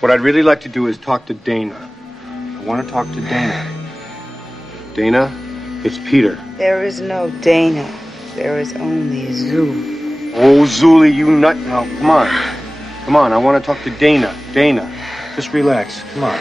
What I'd really like to do is talk to Dana. I want to talk to Dana. Dana, it's Peter. There is no Dana. There is only Zuul. Oh, Zuli, you nut. Now, come on. Come on, I want to talk to Dana. Dana, just relax. Come on.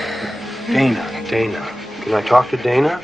Dana, Dana. Can I talk to Dana?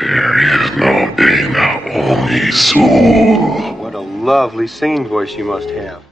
There is no Dana, only Zuul. What a lovely singing voice you must have.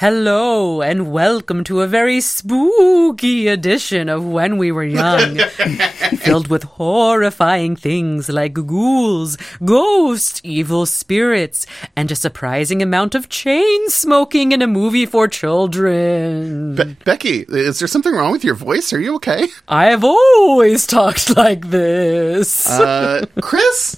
Hello, and welcome to a very spooky edition of When We Were Young, filled with horrifying things like ghouls, ghosts, evil spirits, and a surprising amount of chain smoking in a movie for children. Be- Becky, is there something wrong with your voice? Are you okay? I have always talked like this. Uh, Chris,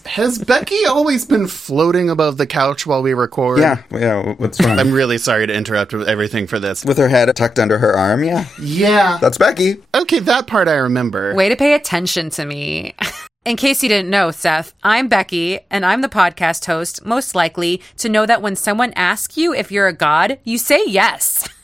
has Becky always been floating above the couch while we record? Yeah, yeah. What's wrong? I'm really sorry to interrupt with everything for this. With her head tucked under her arm. Yeah, Yeah. that's Becky. Okay, that part I remember. Way to pay attention to me. In case you didn't know, Seth, I'm Becky, and I'm the podcast host most likely to know that when someone asks you if you're a god, you say yes.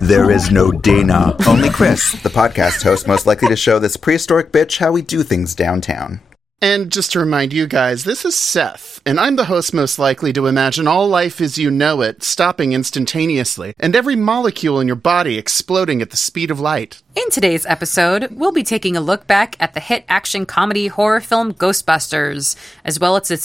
There is no Dana, only Chris, the podcast host most likely to show this prehistoric bitch how we do things downtown. And just to remind you guys, this is Seth, and I'm the host most likely to imagine all life as you know it stopping instantaneously, and every molecule in your body exploding at the speed of light. In today's episode, we'll be taking a look back at the hit action comedy horror film Ghostbusters, as well as its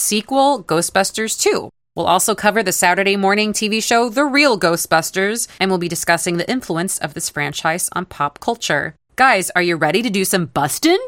sequel, Ghostbusters 2. We'll also cover the Saturday morning TV show The Real Ghostbusters, and we'll be discussing the influence of this franchise on pop culture. Guys, are you ready to do some bustin'?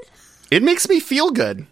It makes me feel good.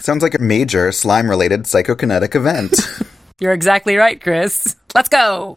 Sounds like a major slime related psychokinetic event. You're exactly right, Chris. Let's go.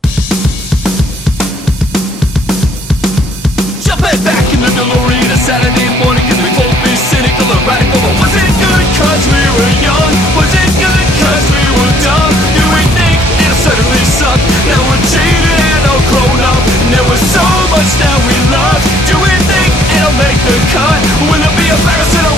Jumping back in the DeLorean a Saturday morning Can we both be cynical or radical But was it good cause we were young? Was it good cause we were dumb? Do we think it certainly sucked? Now we're jaded and all grown up And there was so much that we loved Do we think it'll make the cut? Will it be embarrassing or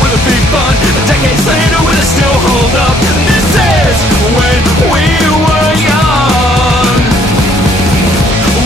fun? Decades later will it still hold up? This is when we were young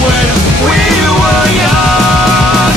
When we were young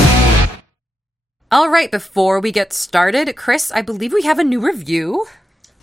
All right, before we get started, Chris, I believe we have a new review.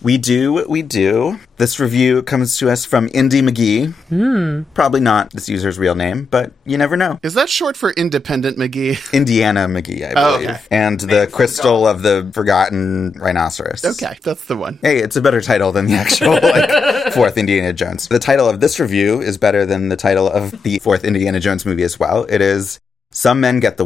We do, what we do. This review comes to us from Indy McGee. Hmm. Probably not this user's real name, but you never know. Is that short for Independent McGee? Indiana McGee, I Oh, believe. okay. And the crystal of the forgotten rhinoceros. Okay, that's the one. Hey, it's a better title than the actual like fourth Indiana Jones. The title of this review is better than the title of the fourth Indiana Jones movie as well. It is Some Men Get the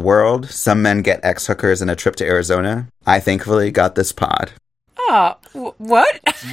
World, Some Men Get Ex Hookers and a Trip to Arizona. I thankfully got this pod. Ah, w- what?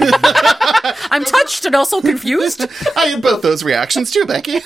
I'm touched and also confused. I had both those reactions too, Becky.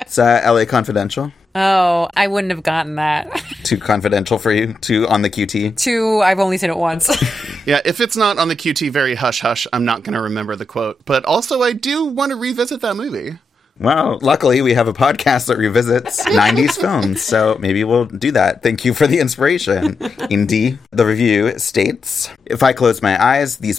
It's uh, LA Confidential. Oh, I wouldn't have gotten that. Too confidential for you. Too on the QT. Two, I've only seen it once. Yeah, if it's not on the QT very hush hush, I'm not going to remember the quote. But also, I do want to revisit that movie. Well, luckily we have a podcast that revisits 90s films, so maybe we'll do that. Thank you for the inspiration. Indy. The review states If I close my eyes, these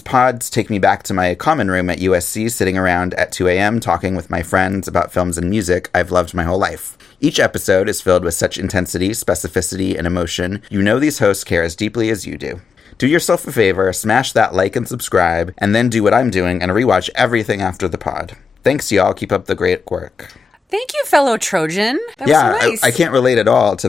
pods take me back to my common room at USC, sitting around at 2 a.m., talking with my friends about films and music I've loved my whole life. Each episode is filled with such intensity, specificity, and emotion. You know these hosts care as deeply as you do. Do yourself a favor, smash that like and subscribe, and then do what I'm doing and rewatch everything after the pod. Thanks, y'all. Keep up the great work. Thank you, fellow Trojan. That yeah, was nice. I, I can't relate at all to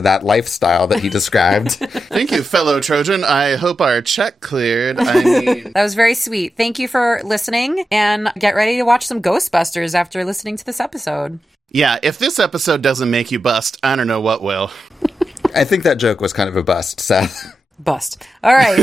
that lifestyle that he described. Thank you, fellow Trojan. I hope our check cleared. I mean, That was very sweet. Thank you for listening and get ready to watch some Ghostbusters after listening to this episode. yeah, if this episode doesn't make you bust, I don't know what will. I think that joke was kind of a bust, Seth. Bust. All right.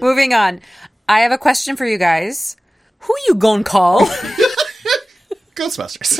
Moving on. I have a question for you guys. Who you gonna call? Ghostbusters.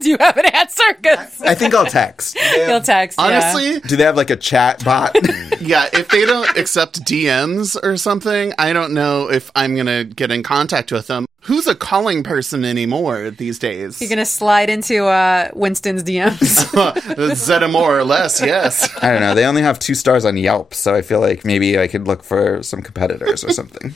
Do you have an answer? 'Cause I think I'll text. He'll text. yeah. Honestly, Do they have like a chat bot? yeah, if they don't accept DMs or something, I don't know if I'm going to get in contact with them. Who's a calling person anymore these days? You're gonna slide into uh, Winston's DMs. Zeta more or less, yes. I don't know. They only have two stars on Yelp, so I feel like maybe I could look for some competitors or something.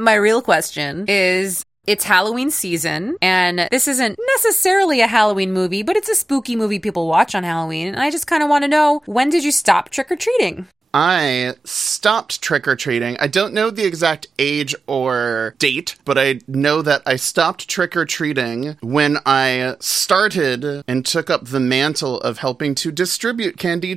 My real question is It's Halloween season, and this isn't necessarily a Halloween movie, but it's a spooky movie people watch on Halloween. And I just kind of want to know when did you stop trick or treating? I stopped trick or treating. I don't know the exact age or date, but I know that I stopped trick or treating when I started and took up the mantle of helping to distribute candy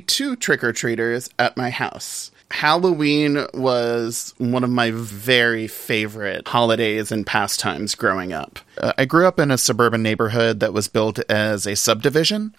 to trick or treaters at my house. Halloween was one of my very favorite holidays and pastimes growing up. Uh, I grew up in a suburban neighborhood that was built as a subdivision,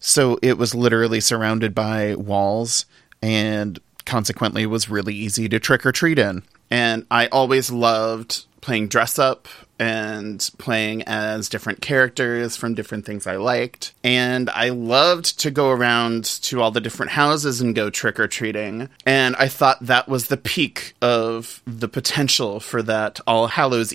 so it was literally surrounded by walls and consequently was really easy to trick or treat in. And I always loved playing dress up and playing as different characters from different things I liked. And I loved to go around to all the different houses and go trick or treating. And I thought that was the peak of the potential for that All Hallows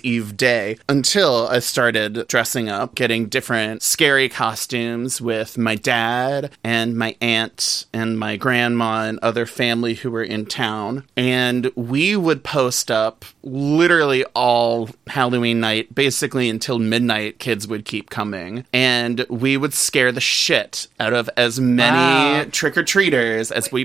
Eve day until I started dressing up, getting different scary costumes with my dad and my aunt and my grandma and other family who were in town. And we would post up literally all Halloween night basically until midnight kids would keep coming and we would scare the shit out of as many Wow. trick-or-treaters as we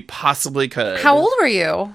possibly could How old were you?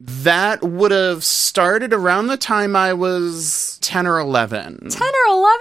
that would have started around the time i was 10 or 11 10 or 11?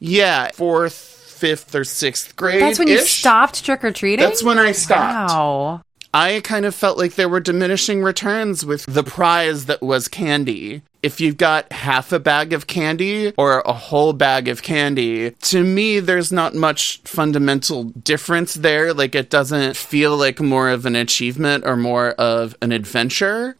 yeah fourth fifth or sixth grade That's when you stopped trick or treating? that's when i stopped Wow. I kind of felt like there were diminishing returns with the prize that was candy. If you've got half a bag of candy or a whole bag of candy, to me, there's not much fundamental difference there. Like, it doesn't feel like more of an achievement or more of an adventure.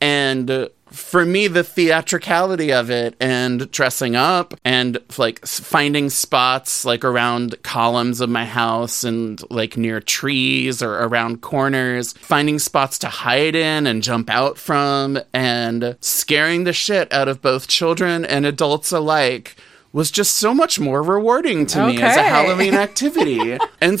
And for me, the theatricality of it and dressing up and like finding spots like around columns of my house and like near trees or around corners, finding spots to hide in and jump out from, and scaring the shit out of both children and adults alike. Was just so much more rewarding to me as a Halloween activity. and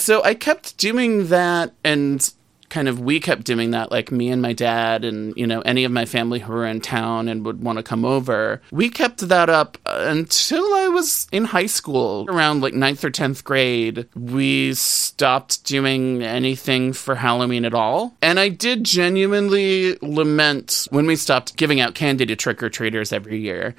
so I kept doing that and kind of we kept doing that like me and my dad and you know any of my family who were in town and would want to come over. We kept that up until i was in high school around like ninth or 10th grade. We stopped doing anything for halloween at all. And i did genuinely lament when we stopped giving out candy to trick-or-treaters every year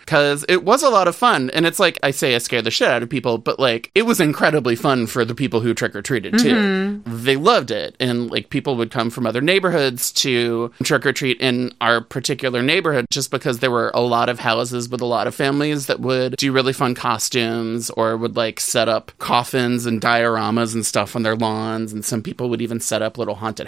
because it was a lot of fun. And it's like i say i scare the shit out of people but like it was incredibly fun for the people who trick-or-treated too. Mm-hmm. They loved it. And like people would come from other neighborhoods to trick or treat in our particular neighborhood just because there were a lot of houses with a lot of families that would do really fun costumes or would like set up coffins and dioramas and stuff on their lawns and some people would even set up little haunted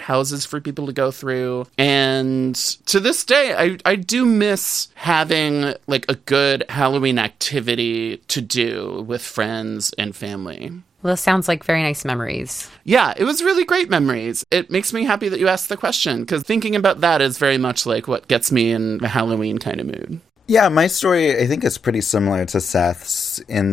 houses for people to go through. And to this day I, I do miss having like a good halloween activity to do with friends and family Well, this sounds like very nice memories. yeah, it was really great memories. It makes me happy that you asked the question because thinking about that is very much like what gets me in a Halloween kind of mood. Yeah, my story I think is pretty similar to Seth's in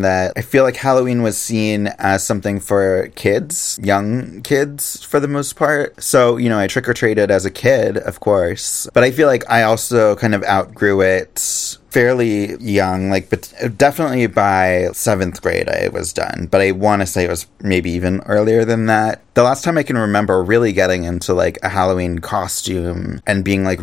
that I feel like Halloween was seen as something for kids, young kids for the most part. So, you know, I trick or treated as a kid, of course, but I feel like I also kind of outgrew it fairly young, like but definitely by seventh grade I was done. But I want to say it was maybe even earlier than that. The last time I can remember really getting into like a Halloween costume and being like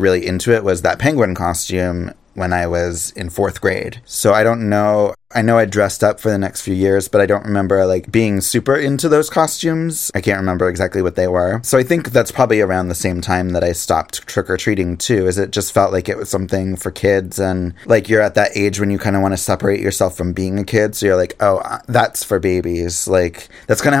really into it was that penguin costume when I was in fourth grade. So I don't know. I know I dressed up for the next few years, but I don't remember like being super into those costumes. I can't remember exactly what they were. So I think that's probably around the same time that I stopped trick or treating too, is it just felt like it was something for kids and like you're at that age when you kind of want to separate yourself from being a kid. So you're like, oh, uh, that's for babies. Like that's kind of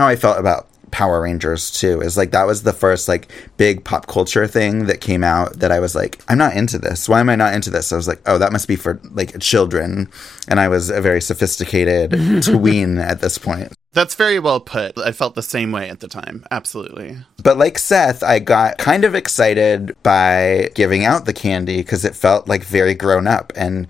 how I felt about Power Rangers too. Is like that was the first like big pop culture thing that came out that I was like, I'm not into this. Why am I not into this? I was like, oh, that must be for like children. And I was a very sophisticated tween at this point. That's very well put. I felt the same way at the time. Absolutely. But like Seth, I got kind of excited by giving out the candy because it felt like very grown up. And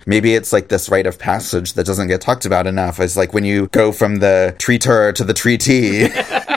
maybe it's like this rite of passage that doesn't get talked about enough. It's like when you go from the tree tour to the tree tea.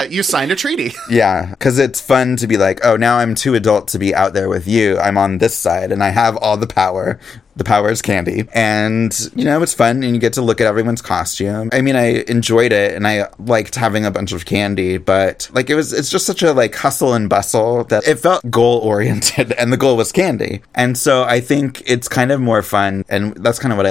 Yeah, you signed a treaty. Yeah, because it's fun to be like, oh, now I'm too adult to be out there with you. I'm on this side and I have all the power. The power is candy. And, you know, it's fun and you get to look at everyone's costume. I mean, I enjoyed it and I liked having a bunch of candy, but like it was, it's just such a like hustle and bustle that it felt goal oriented and the goal was candy. And so I think it's kind of more fun. And that's kind of what I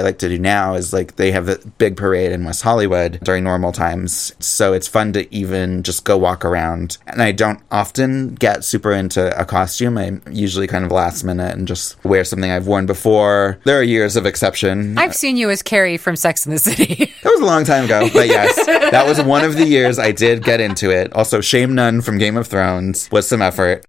like to do now is like they have a big parade in West Hollywood during normal times. So it's fun to even just go walk around. And I don't often get super into a costume. I'm usually kind of last minute and just wear something I've worn before. There are years of exception. I've seen you as Carrie from Sex in the City. That was a long time ago, but yes, that was one of the years I did get into it. Also, Shame Nun from Game of Thrones was some effort.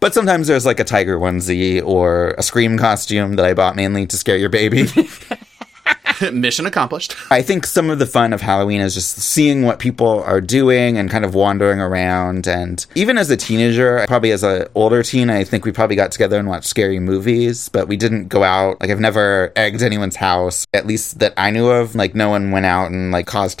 But sometimes there's like a tiger onesie or a scream costume that I bought mainly to scare your baby. Mission accomplished. I think some of the fun of Halloween is just seeing what people are doing and kind of wandering around. And even as a teenager, probably as an older teen, I think we probably got together and watched scary movies, but we didn't go out. Like I've never egged anyone's house, at least that I knew of. Like no one went out and like caused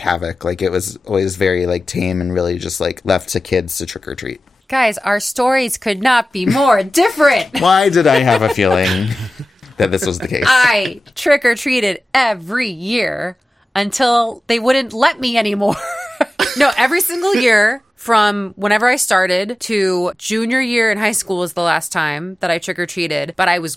havoc. Like it was always very like tame and really just like left to kids to trick or treat. Guys, our stories could not be more different. Why did I have a feeling that this was the case? I trick or treated every year until they wouldn't let me anymore. no, every single year from whenever I started to junior year in high school was the last time that I trick or treated. But I was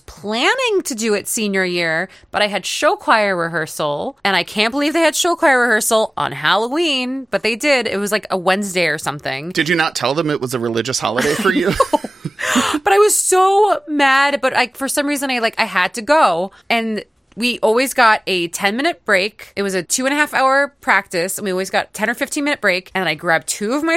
planning to do it senior year, but I had show choir rehearsal. And I can't believe they had show choir rehearsal on Halloween, but they did. It was like a Wednesday or something. Did you not tell them it was a religious holiday for you? but I was so mad. But like for some reason, I like I had to go, and we always got a 10 minute break. It was a two and a half hour practice, and we always got 10 or 15 minute break. And I grabbed two of my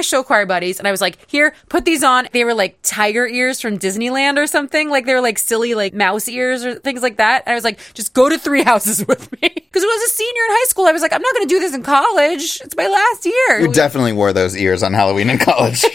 show choir buddies, and I was like, "Here, put these on." They were like tiger ears from Disneyland or something. Like they were like silly like mouse ears or things like that. And I was like, "Just go to three houses with me," because it was a senior in high school. I was like, "I'm not going to do this in college. It's my last year." You definitely wore those ears on Halloween in college.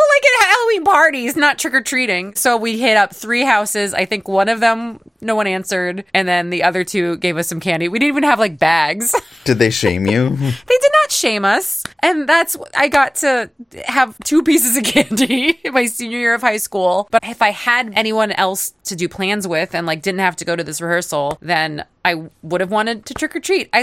Well, like at Halloween parties, not trick or treating. So we hit up three houses. I think one of them, no one answered. And then the other two gave us some candy. We didn't even have like bags. Did they shame you? they did not shame us. And that's, I got to have two pieces of candy in my senior year of high school. But if I had anyone else to do plans with and like didn't have to go to this rehearsal, then I would have wanted to trick or treat. I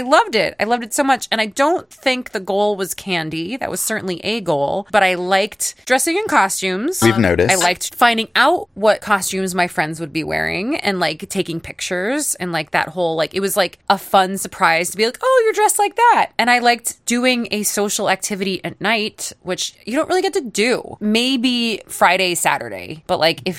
loved it. I loved it so much. And I don't think the goal was candy. That was certainly a goal, but I liked dressing in costumes. We've noticed. I liked finding out what costumes my friends would be wearing and like taking pictures and like that whole like it was like a fun surprise to be like, "Oh, you're dressed like that." And I liked doing a social activity at night, which you don't really get to do. Maybe Friday, Saturday. But like if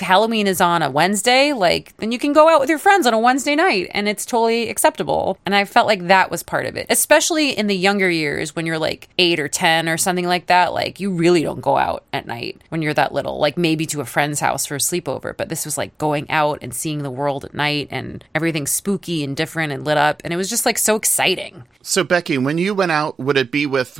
Halloween is on a Wednesday, like then you can go out with your friends on a Wednesday night and it's totally acceptable. And I felt like that was part of it. Especially in the younger years when you're like 8 or 10 or something like that, like you really don't go out at night when you're that little. Like maybe to a friend's house for a sleepover, but this was like going out and seeing the world at night and everything spooky and different and lit up and it was just like so exciting. so, Becky, when you went out, would it be with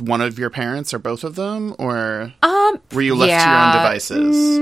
one of your parents or both of them? Or Um were you left to your own devices?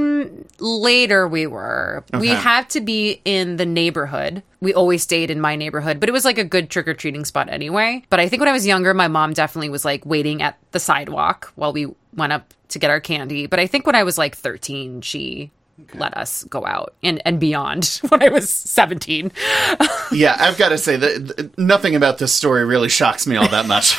later we were. We Okay. had to be in the neighborhood. We always stayed in my neighborhood, but it was like a good trick or treating spot anyway. But I think when I was younger, my mom definitely was like waiting at the sidewalk while we went up to get our candy. But I think when I was like 13, she let us go out and, and beyond when I was 17. yeah, I've got to say that nothing about this story really shocks me all that much.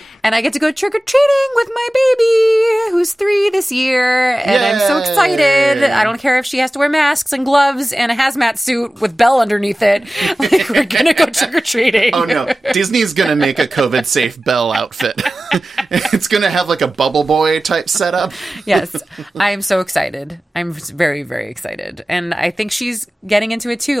and I get to go trick or treating with my baby, who's three this year, and I'm so excited. I don't care if she has to wear masks and gloves and a hazmat suit with Belle underneath it. Like we're gonna go trick or treating. oh no, Disney's gonna make a COVID safe Belle outfit. it's gonna have like a bubble boy type setup. yes, I am so excited. I'm very, very excited, and I think she's getting into it too.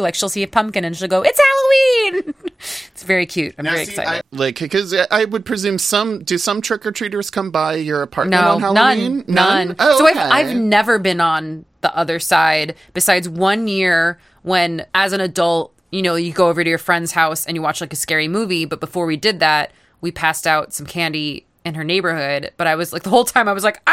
Like she'll see a pumpkin and she'll go, "It's Halloween." it's very cute. I'm Now, very see, excited. I, like, because I would presume some do some trick or treaters come by your apartment No, on Halloween? none, none. Oh, so okay. I've I've never been on the other side besides one year when, as an adult, you know, you go over to your friend's house and you watch like a scary movie. But before we did that, we passed out some candy in her neighborhood. But I was like, the whole time I was like, I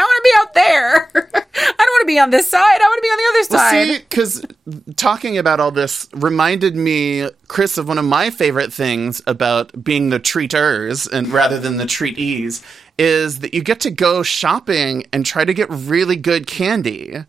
want to be out there. I don't want to be on this side. I want to be on the other Well, side. see, because talking about all this reminded me, Chris, of one of my favorite things about being the treaters and rather than the treatees is that you get to go shopping and try to get really good candy.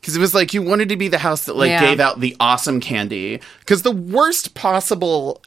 Because it was like you wanted to be the house that like Yeah. gave out the awesome candy. Because the worst possible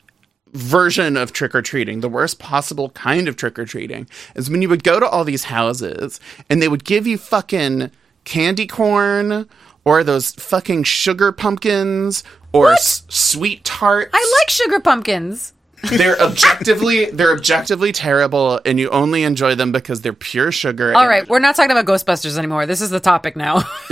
version of trick or treating, the worst possible kind of trick or treating, is when you would go to all these houses and they would give you fucking candy corn or those fucking sugar pumpkins or s- sweet tarts. I like sugar pumpkins. They're objectively they're objectively terrible, and you only enjoy them because they're pure sugar. All and- right, we're not talking about Ghostbusters anymore. This is the topic now.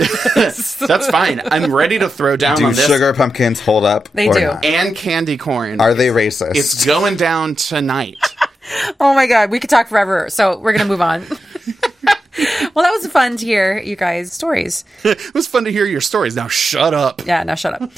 that's fine. I'm ready to throw down Do on this. sugar pumpkins hold up? They or do. not? and candy corn. Are they racist? It's going down tonight. oh my god, we could talk forever. So we're gonna move on. well, that was fun to hear you guys' stories. it was fun to hear your stories. Now shut up. Yeah, now shut up.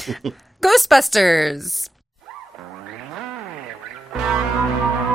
Ghostbusters. There's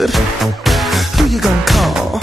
neighborhood. Who you gonna call?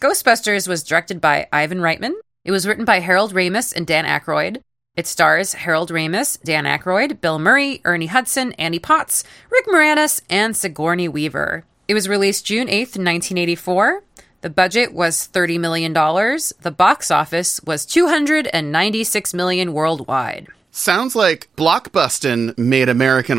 Ghostbusters was directed by Ivan Reitman. It was written by Harold Ramis and Dan Aykroyd. It stars Harold Ramis, Dan Aykroyd, Bill Murray, Ernie Hudson, Annie Potts, Rick Moranis, and Sigourney Weaver. It was released June 8th, 1984. The budget was $30 million. The box office was 296 million worldwide. Sounds like blockbusting made American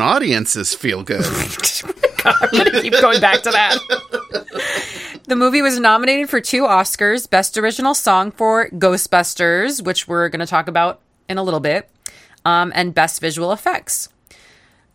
audiences feel good. I'm gonna keep going back to that. the movie was nominated for two Oscars Best Original Song for Ghostbusters, which we're going to talk about in a little bit, um, and Best Visual Effects.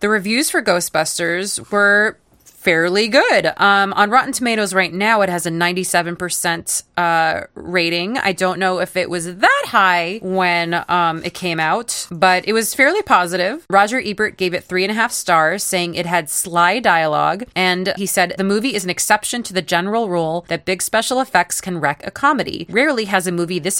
The reviews for Ghostbusters were fairly good. Um, on Rotten Tomatoes right now, it has a 97% uh, rating. I don't know if it was that high when um, it came out, but it was fairly positive. Roger Ebert gave it three and a half stars, saying it had sly dialogue, and he said the movie is an exception to the general rule that big special effects can wreck a comedy. Rarely has a movie this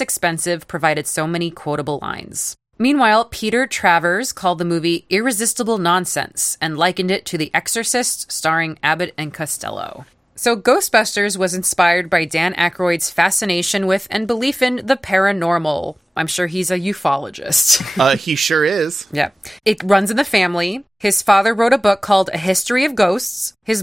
expensive provided so many quotable lines. Meanwhile, Peter Travers called the movie irresistible nonsense and likened it to The Exorcist starring Abbott and Costello. So, Ghostbusters was inspired by Dan Aykroyd's fascination with and belief in the paranormal. I'm sure he's a ufologist. uh, he sure is. Yeah. It runs in the family. His father wrote a book called A History of Ghosts. His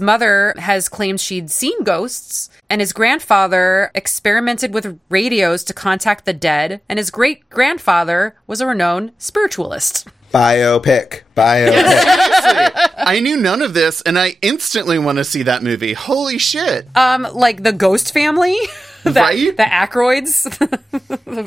mother has claimed she'd seen ghosts. And his grandfather experimented with radios to contact the dead. And his great grandfather was a renowned spiritualist. Biopic. Biopic. I knew none of this, and I instantly want to see that movie. Holy shit! Um, like the Ghost family? the, Right? The Aykroyds?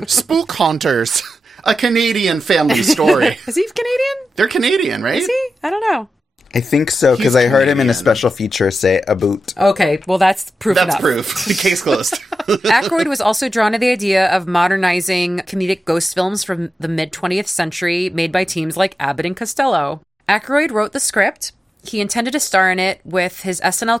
Spook Hunters, a Canadian family story. Is he Canadian? They're Canadian, right? Is he? I don't know. I think so because I heard him in a special feature say a boot. Okay, well, that's proof That's enough. proof. The case closed. Aykroyd was also drawn to the idea of modernizing comedic ghost films from the mid 20th century made by teams like Abbott and Costello. Aykroyd wrote the script. He intended to star in it with his SNL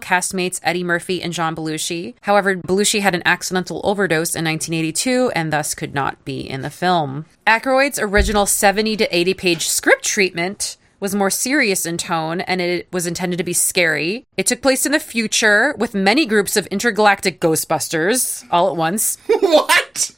castmates Eddie Murphy and John Belushi. However, Belushi had an accidental overdose in 1982 and thus could not be in the film. Aykroyd's original 70 to 80 page script treatment was more serious in tone and it was intended to be scary. It took place in the future with many groups of intergalactic Ghostbusters all at once. what?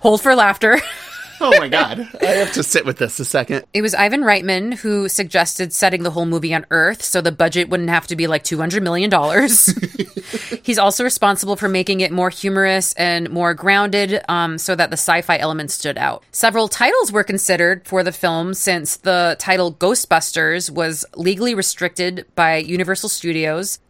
Hold for laughter. Oh my god. I have to sit with this a second. It was Ivan Reitman who suggested setting the whole movie on Earth so the budget wouldn't have to be like $200 million. He's also responsible for making it more humorous and more grounded um, so that the sci fi element stood out. Several titles were considered for the film since the title Ghostbusters was legally restricted by Universal Studios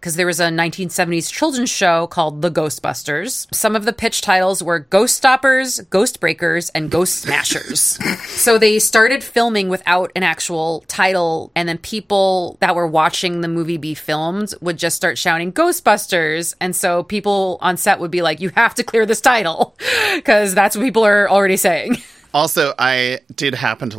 because there was a 1970s children's show called The Ghostbusters. Some of the pitch titles were Ghost Stoppers, Ghost Breakers, and Ghost Smashers. so they started filming without an actual title, and then people that were watching the movie be filmed would just start shouting Ghostbusters. And so people on set would be like, You have to clear this title because that's what people are already saying. Also, I did happen to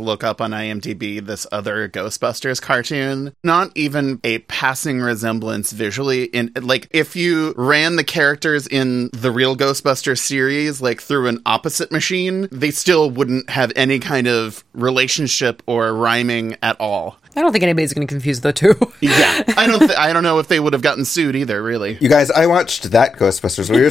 look up on IMDb this other Ghostbusters cartoon. Not even a passing resemblance visually. In like, if you ran the characters in the real Ghostbusters series like through an opposite machine, they still wouldn't have any kind of relationship or rhyming at all. I don't think anybody's going to confuse the two. Yeah, I don't. Th- I don't know if they would have gotten sued either. Really. You guys, I watched that Ghostbusters. We were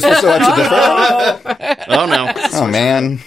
supposed to watch a different. Oh no. Oh man,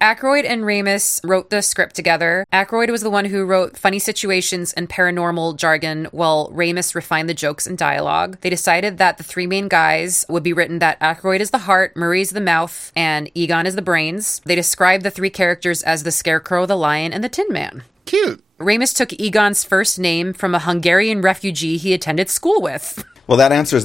Aykroyd and Ramis wrote the script together. Aykroyd was the one who wrote funny situations and paranormal jargon, while Ramis refined the jokes and dialogue. They decided that the three main guys would be written that Aykroyd is the heart, Murray's the mouth, and Egon is the brains. They described the three characters as the Scarecrow, the Lion, and the Tin Man. Cute. Ramis took Egon's first name from a Hungarian refugee he attended school with. well that answers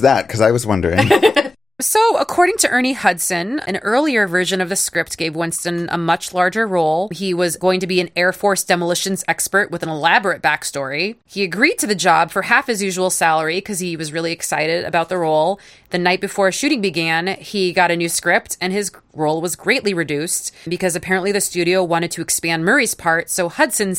that because I was wondering. So, according to Ernie Hudson, an earlier version of the script gave Winston a much larger role. He was going to be an Air Force demolitions expert with an elaborate backstory. He agreed to the job for half his usual salary because he was really excited about the role. The night before shooting began, he got a new script and his role was greatly reduced because apparently the studio wanted to expand Murray's part, so Hudson's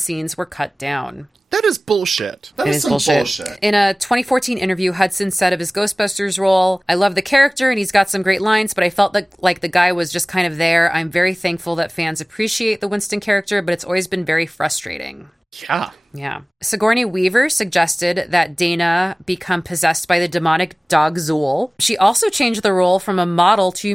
scenes were cut down. That is bullshit. That is, is some bullshit. bullshit. In a 2014 interview, Hudson said of his Ghostbusters role, I love the character and he's got some great lines, but I felt like, like the guy was just kind of there. I'm very thankful that fans appreciate the Winston character, but it's always been very frustrating. Yeah. Yeah. Sigourney Weaver suggested that Dana become possessed by the demonic dog Zuul. She also changed the role from a model to a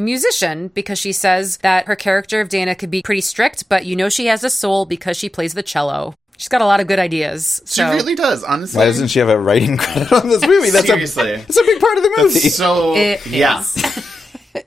musician because she says that her character of Dana could be pretty strict, but you know she has a soul because she plays the cello. She's got a lot of good ideas. She really does, honestly. Why doesn't she have a writing credit on this movie? That's Seriously. a it's a big part of the movie. so It yeah.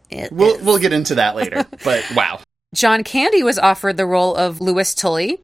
It We'll is. we'll get into that later. But wow. John Candy was offered the role of Louis Tully.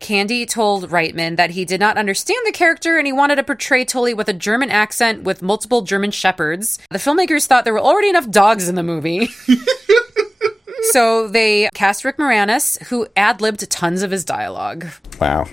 Candy told Reitman that he did not understand the character and he wanted to portray Tully with a German accent with multiple German shepherds. The filmmakers thought there were already enough dogs in the movie. so they cast Rick Moranis, who ad libbed tons of his dialogue. wow.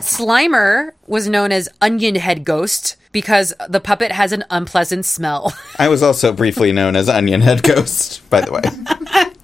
Slimer was known as Onion Head Ghost because the puppet has an unpleasant smell. I was also briefly known as Onion Head Ghost, by the way.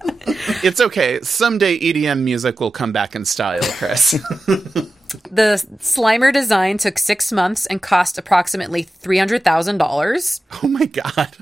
It's okay. Someday EDM music will come back in style, Chris. The Slimer design took six months and cost approximately $300,000. oh my god.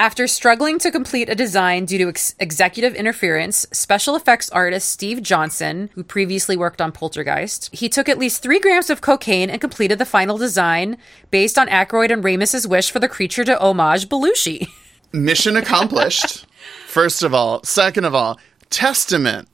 After struggling to complete a design due to ex- executive interference, special effects artist Steve Johnson, who previously worked on Poltergeist, he took at least three grams of cocaine and completed the final design based on Aykroyd and Ramis's wish for the creature to homage Belushi. Mission accomplished. First of all, second of all, testament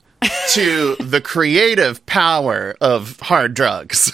to the creative power of hard drugs.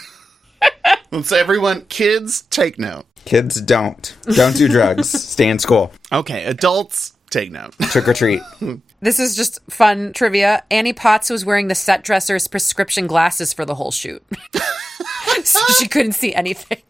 Let's everyone, kids, take note. Kids don't. Don't do drugs. Stay in school. Okay, adults, take note. Trick or treat. This is just fun trivia. Annie Potts was wearing the set dresser's prescription glasses for the whole shoot. so she couldn't see anything.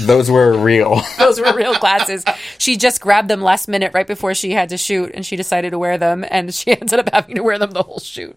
Those were real. Those were real glasses. She just grabbed them last minute right before she had to shoot and she decided to wear them and she ended up having to wear them the whole shoot.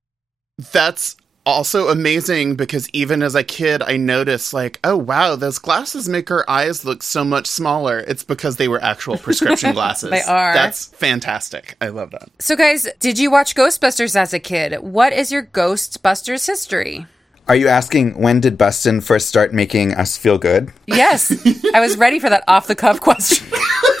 That's also amazing because even as a kid, I noticed, like, oh wow, those glasses make her eyes look so much smaller. It's because they were actual prescription glasses. They are. That's fantastic. I love that. So guys, did you watch Ghostbusters as a kid? What is your Ghostbusters history? Are you asking when did Bustin first start making us feel good? Yes, I was ready for that off the cuff question.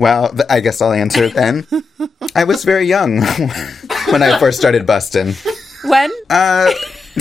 Well, th- I guess I'll answer then. I was very young when I first started busting. When? Uh,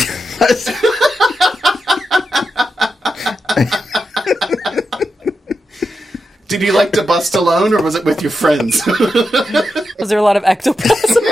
Did you like to bust alone or was it with your friends? Was there a lot of ectoplasm?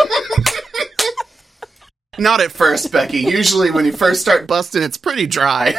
Not at first, Becky. Usually when you first start busting, it's pretty dry.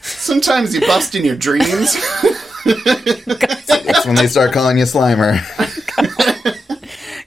Sometimes you bust in your dreams. That's when they start calling you Slimer.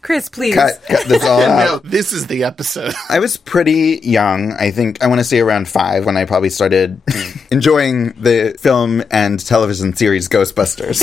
Chris, please. Cut, cut this all out. no, this is the episode. I was pretty young. I think I want to say around five when I probably started enjoying the film and television series Ghostbusters.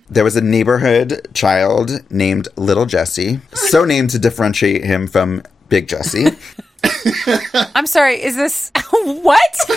there was a neighborhood child named Little Jesse, so named to differentiate him from Big Jesse. I'm sorry, is this what?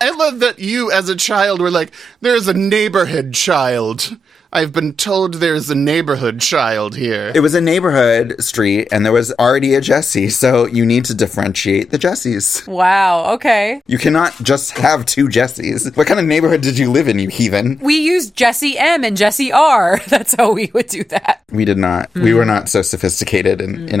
I love that you, as a child, were like, there's a neighborhood child. I've been told there's a neighborhood child here. It was a neighborhood street, and there was already a Jesse, so you need to differentiate the Jessies. wow, okay. You cannot just have two Jessies. What kind of neighborhood did you live in, you heathen? We used Jesse M and Jesse R. That's how we would do that. We did not. We hmm. were not so sophisticated in, in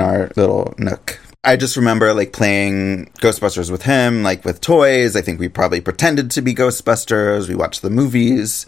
our little nook. I just remember like playing Ghostbusters with him, like with toys. I think we probably pretended to be Ghostbusters. We watched the movies.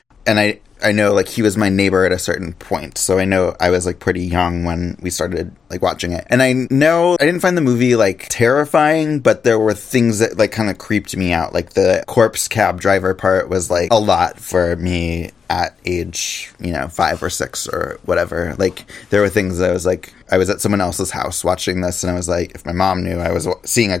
And I I know like he was my neighbor at a certain point. So I know I was like pretty young when we started like watching it. And I know I didn't find the movie like terrifying, but there were things that like kind of creeped me out. Like the corpse cab driver part was like a lot for me at age, you know, five or six or whatever. Like there were things that I was like, I was at someone else's house watching this, and I was like, if my mom knew I was seeing a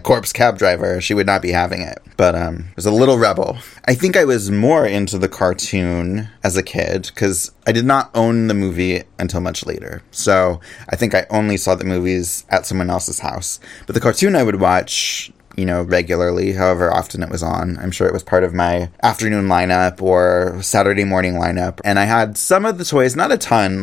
corpse cab driver, she would not be having it. But um, I was a little rebel. I think I was more into the cartoon as a kid because I did not own the movie until much later. So I think I only saw the movies at someone else's house. But the cartoon I would watch you know, regularly, however often it was on. I'm sure it was part of my afternoon lineup or Saturday morning lineup. And I had some of the toys, not a ton,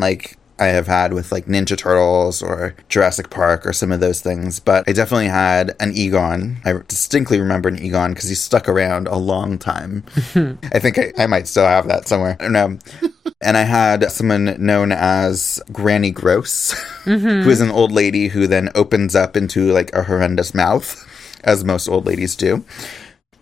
like I have had with like Ninja Turtles or Jurassic Park or some of those things, but I definitely had an Egon. I distinctly remember an Egon because he stuck around a long time. I think I, I might still have that somewhere. I don't know. And I had someone known as Granny Gross, mm-hmm. who is an old lady who then opens up into like a horrendous mouth, as most old ladies do.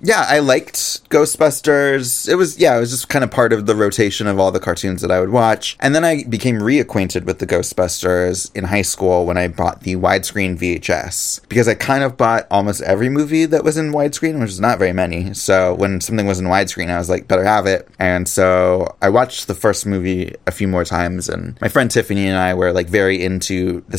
Yeah, I liked Ghostbusters. It was, yeah, it was just kind of part of the rotation of all the cartoons that I would watch. And then I became reacquainted with the Ghostbusters in high school when I bought the widescreen VHS. Because I kind of bought almost every movie that was in widescreen, which is not very many. So when something was in widescreen, I was like, better have it. And so I watched the first movie a few more times. And my friend Tiffany and I were like very into the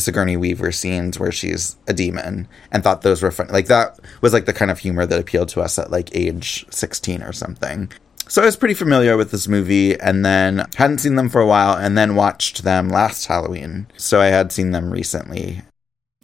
Sigourney Weaver scenes where she's a demon and thought those were fun. Like that was like the kind of humor that appealed to us at like age 16 or something. So I was pretty familiar with this movie and then hadn't seen them for a while and then watched them last Halloween. So I had seen them recently.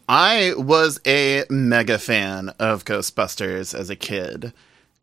I was a mega fan of Ghostbusters as a kid.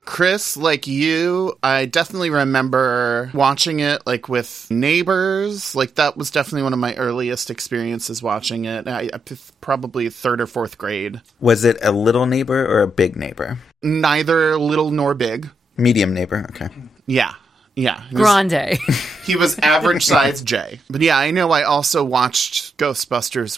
Chris, like you, I definitely remember watching it like with neighbors. Like that was definitely one of my earliest experiences watching it. I, I probably third or fourth grade. Was it a little neighbor or a big neighbor? Neither little nor big. Medium neighbor. Okay. Yeah. Yeah. He was- Grande. He was average size J. But yeah, I know I also watched Ghostbusters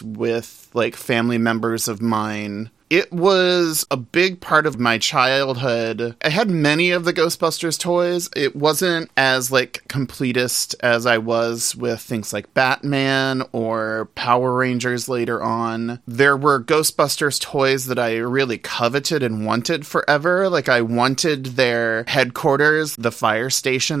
with like family members of mine. It was a big part of my childhood. I had many of the Ghostbusters toys. It wasn't as like completist as I was with things like Batman or Power Rangers later on. There were Ghostbusters toys that I really coveted and wanted forever. Like I wanted their headquarters, the fire station.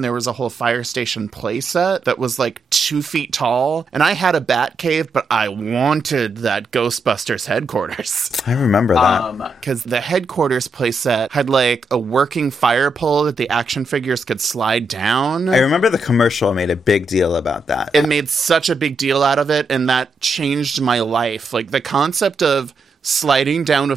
There was a whole fire station playset that was like two feet tall. And I had a bat cave, but I wanted that Ghostbusters headquarters. I remember that. Um, because the headquarters playset had like a working fire pole that the action figures could slide down. I remember the commercial made a big deal about that. it made such a big deal out of it, and that changed my life. Like the concept of sliding down a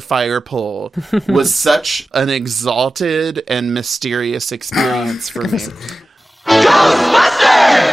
fire pole was such an exalted and mysterious experience for me.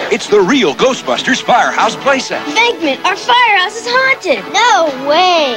It's the real Ghostbusters Firehouse playset. Figment, our firehouse is haunted. No way.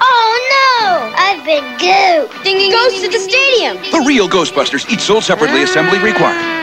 Oh no! I've been gooped. Ding, ding, Ghost at the stadium. The real Ghostbusters, each sold separately, assembly required.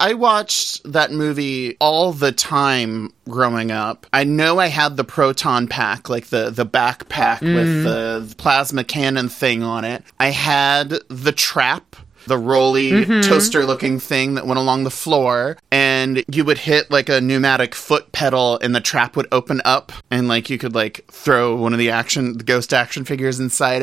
I watched that movie all the time growing up. I know I had the proton pack, like the the backpack with mm-hmm. the plasma cannon thing on it. I had the trap, the rolly mm-hmm. toaster looking thing that went along the floor, and you would hit like a pneumatic foot pedal and the trap would open up and like you could like throw one of the action the ghost action figures inside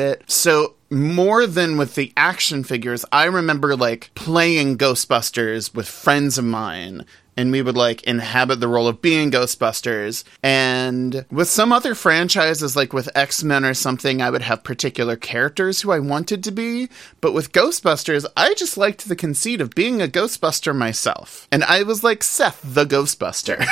it. So more than with the action figures, I remember like playing Ghostbusters with friends of mine. And we would like inhabit the role of being Ghostbusters. And with some other franchises, like with X Men or something, I would have particular characters who I wanted to be. But with Ghostbusters, I just liked the conceit of being a Ghostbuster myself. And I was like Seth the Ghostbuster.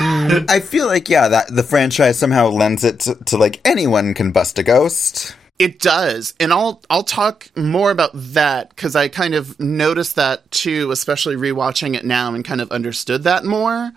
I feel like yeah, that the franchise somehow lends it to, to like anyone can bust a ghost. It does. And I'll I'll talk more about that cuz I kind of noticed that too, especially rewatching it now and kind of understood that more.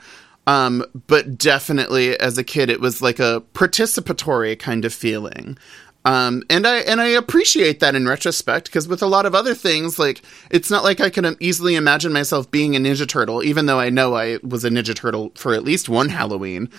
Um, but definitely as a kid it was like a participatory kind of feeling. Um, and I and I appreciate that in retrospect because with a lot of other things, like it's not like I can easily imagine myself being a Ninja Turtle, even though I know I was a Ninja Turtle for at least one Halloween.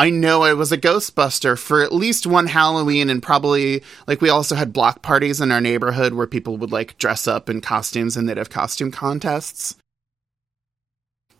I know I was a Ghostbuster for at least one Halloween, and probably like we also had block parties in our neighborhood where people would like dress up in costumes and they'd have costume contests.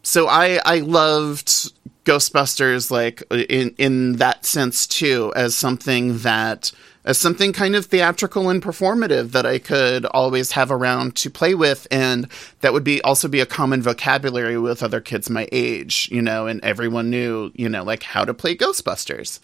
So I I loved Ghostbusters like in in that sense too as something that as something kind of theatrical and performative that I could always have around to play with and that would be also be a common vocabulary with other kids my age, you know, and everyone knew, you know, like how to play Ghostbusters.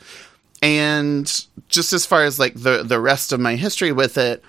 And just as far as like the the rest of my history with it,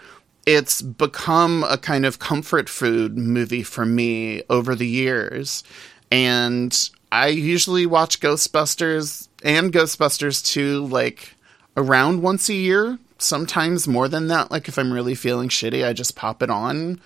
it's become a kind of comfort food movie for me over the years. And I usually watch Ghostbusters and Ghostbusters 2 like around once a year, sometimes more than that. Like if I'm really feeling shitty, I just pop it on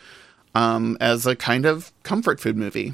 um, as a kind of comfort food movie.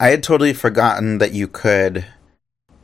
I had totally forgotten that you could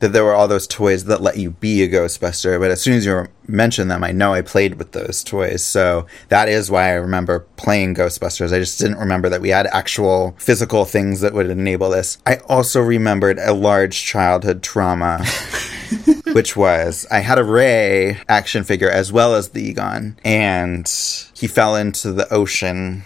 that there were all those toys that let you be a Ghostbuster, but as soon as you mentioned them, I know I played with those toys. So that is why I remember playing Ghostbusters. I just didn't remember that we had actual physical things that would enable this. I also remembered a large childhood trauma. which was I had a Ray action figure as well as the Egon, and he fell into the ocean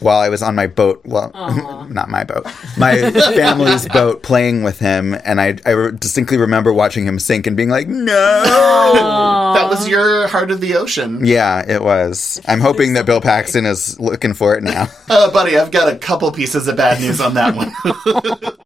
while I was on my boat. Well, not my boat, my family's boat, playing with him, and I, I distinctly remember watching him sink and being like, "No!" That was your Heart of the Ocean. Yeah, it was. I'm hoping that Bill Paxton is looking for it now. Uh, buddy, I've got a couple pieces of bad news on that one.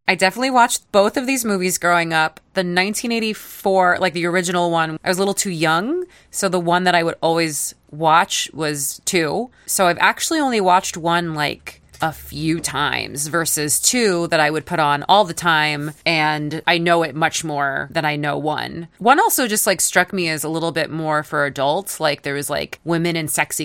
I definitely watched both of these movies growing up. The 1984, like the original one, I was a little too young. So the one that I would always watch was two. So I've actually only watched one like a few times versus two that I would put on all the time. And I know it much more than I know one. One also just like struck me as a little bit more for adults. Like there was like women in sexy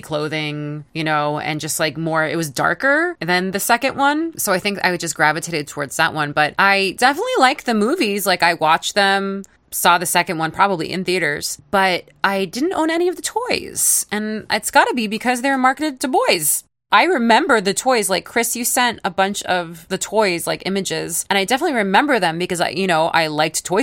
clothing, you know, and just like more, it was darker than the second one. So I think I just gravitated towards that one. But I definitely like the movies. Like I watch them saw the second one probably in theaters, but I didn't own any of the toys. And it's got to be because they were marketed to boys. I remember the toys. Like Chris, you sent a bunch of the toys, like images, and I definitely remember them because I, you know, I liked toy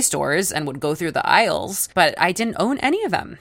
stores and would go through the aisles, but I didn't own any of them.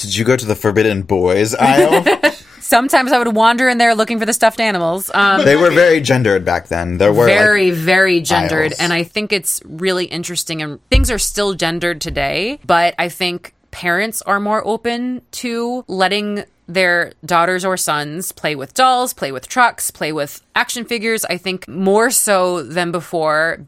Did you go to the Forbidden Boys aisle? Sometimes I would wander in there looking for the stuffed animals. Um, they were very gendered back then. There were very, like, very gendered. aisles. And I think it's really interesting. And things are still gendered today, but I think parents are more open to letting their daughters or sons play with dolls, play with trucks, play with action figures. I think more so than before,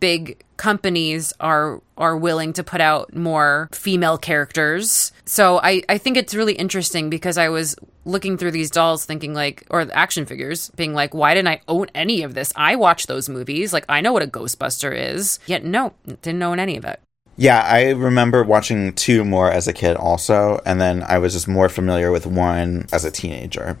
big companies are are willing to put out more female characters. So I, I think it's really interesting because I was looking through these dolls thinking like or action figures being like why didn't I own any of this? I watch those movies. Like I know what a Ghostbuster is. Yet no, didn't own any of it. Yeah, I remember watching two more as a kid also, and then I was just more familiar with one as a teenager.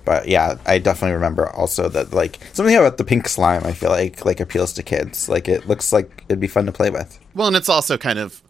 But yeah, I definitely remember also that like something about the pink slime I feel like like appeals to kids. Like it looks like it'd be fun to play with. well, and it's also kind of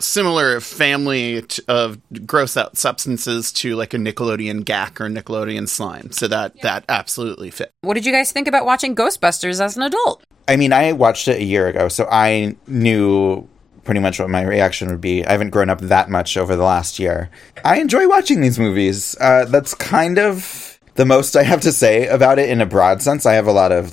similar family t- of gross out substances to like a Nickelodeon Gak or Nickelodeon slime. So that that absolutely fit. What did you guys think about watching Ghostbusters as an adult? I mean, I watched it a year ago, so I knew pretty much what my reaction would be. I haven't grown up that much over the last year. I enjoy watching these movies. Uh, that's kind of the most I have to say about it in a broad sense. I have a lot of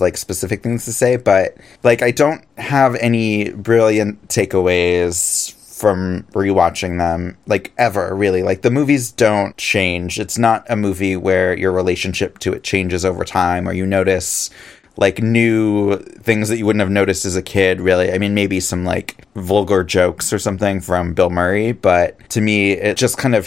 like specific things to say, but like I don't have any brilliant takeaways from rewatching them like ever really like the movies don't change it's not a movie where your relationship to it changes over time or you notice like new things that you wouldn't have noticed as a kid really. I mean maybe some like vulgar jokes or something from bill murray but to me it just kind of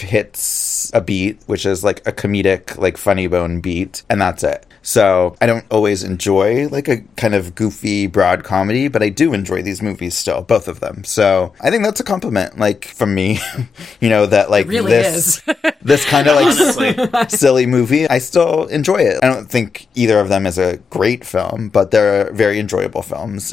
hits a beat which is like a comedic like funny bone beat and that's it So I don't always enjoy like a kind of goofy, broad comedy, but I do enjoy these movies still, both of them. So I think that's a compliment, like from me, you know, that like really this, this kind of like silly movie, I still enjoy it. I don't think either of them is a great film, but they're very enjoyable films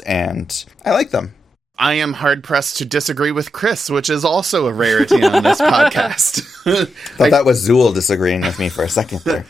and I like them. I am hard pressed to disagree with Chris, which is also a rarity on this podcast. Thought that was Zuul disagreeing with me for a second there.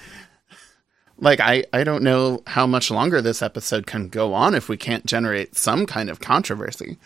Like I, I don't know how much longer this episode can go on if we can't generate some kind of controversy.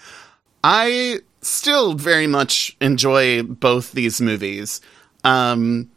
I still very much enjoy both these movies. Um,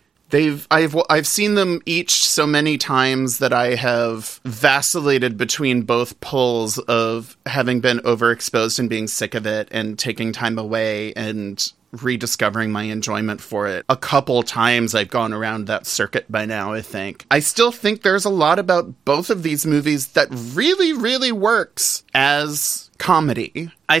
they've I've I've seen them each so many times that I have vacillated between both poles of having been overexposed and being sick of it and taking time away and rediscovering my enjoyment for it. A couple times I've gone around that circuit by now, I think. I still think there's a lot about both of these movies that really really works as comedy. I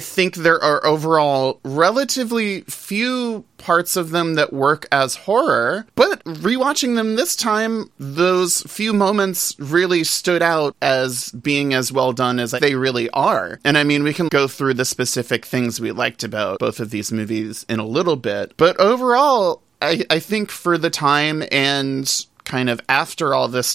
think there are overall relatively few parts of them that work as horror, but rewatching them this time, those few moments really stood out as being as well done as they really are. And I mean, we can go through the specific things we liked about both of these movies in a little bit, but overall, I, I think for the time and kind of after all this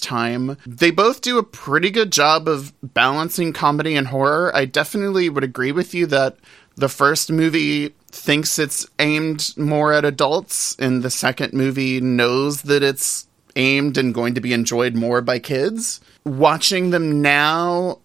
time. They both do a pretty good job of balancing comedy and horror. I definitely would agree with you that the first movie thinks it's aimed more at adults, and the second movie knows that it's aimed and going to be enjoyed more by kids. Watching them now,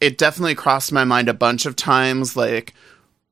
it definitely crossed my mind a bunch of times, like,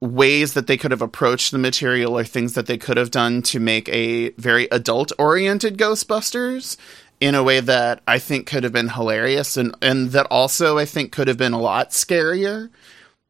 ways that they could have approached the material or things that they could have done to make a very adult oriented Ghostbusters in a way that I think could have been hilarious and, and that also I think could have been a lot scarier.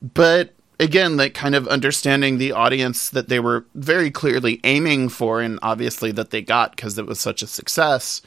But again, like kind of understanding the audience that they were very clearly aiming for and obviously that they got because it was such a success.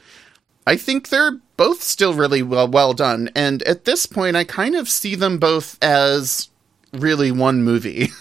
I think they're both still really well well done. And at this point I kind of see them both as really one movie.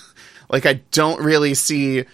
like I don't really see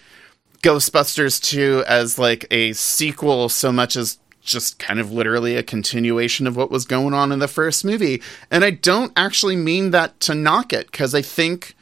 Ghostbusters 2 as like a sequel so much as just kind of literally a continuation of what was going on in the first movie. And I don't actually mean that to knock it because I think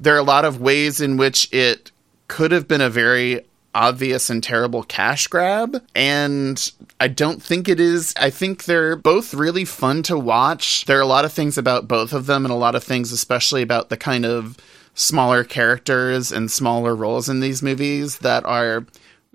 there are a lot of ways in which it could have been a very obvious and terrible cash grab. And I don't think it is. I think they're both really fun to watch. There are a lot of things about both of them, and a lot of things, especially about the kind of smaller characters and smaller roles in these movies that are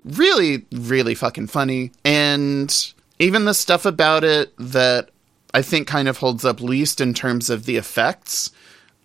really, really fucking funny. And even the stuff about it that I think kind of holds up least in terms of the effects,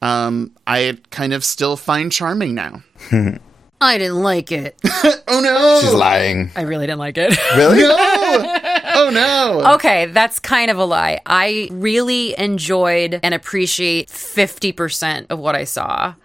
um, I kind of still find charming now. I didn't like it. oh no! She's lying. I really didn't like it. Really? No! oh no! Okay, that's kind of a lie. I really enjoyed and appreciate 50% of what I saw.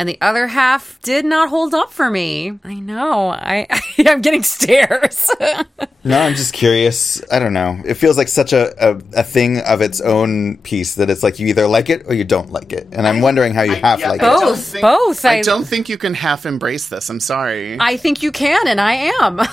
And the other half did not hold up for me. I know. I, I'm getting stares. No, I'm just curious. I don't know. It feels like such a, a, a thing of its own piece that it's like you either like it or you don't like it. And I'm wondering how you half Yeah, like I it. don't Both, think- both. I I- don't think you can half embrace this. I'm sorry. I think you can, and I am.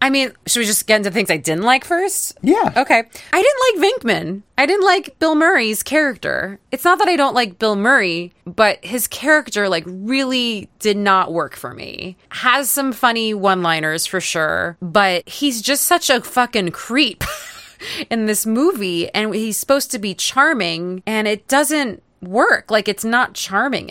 I mean, should we just get into things I didn't like first? Yeah. Okay. I didn't like Venkman. I didn't like Bill Murray's character. It's not that I don't like Bill Murray, but his character, like, really did not work for me. Has some funny one liners for sure, but he's just such a fucking creep in this movie, and he's supposed to be charming, and it doesn't work. Like it's not charming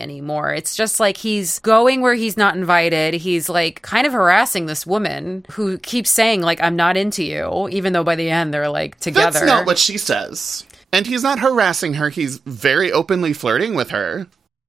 anymore. It's just like he's going where he's not invited. He's like kind of harassing this woman who keeps saying like I'm not into you, even though by the end they're like together. That's not what she says. And he's not harassing her. He's very openly flirting with her.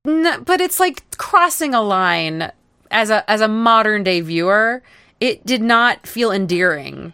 N- but it's like crossing a line as a as a modern day viewer. It did not feel endearing.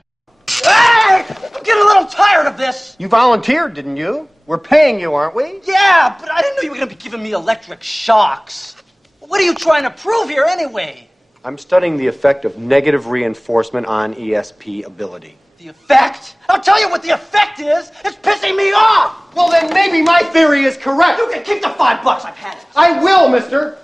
Hey! I'm getting a little tired of this. You volunteered, didn't you? We're paying you, aren't we? Yeah, but I didn't know you were going to be giving me electric shocks. What are you trying to prove here anyway? I'm studying the effect of negative reinforcement on ESP ability. The effect? I'll tell you what the effect is. It's pissing me off. Well, then maybe my theory is correct. You can keep the five bucks. I've had it. I will, mister.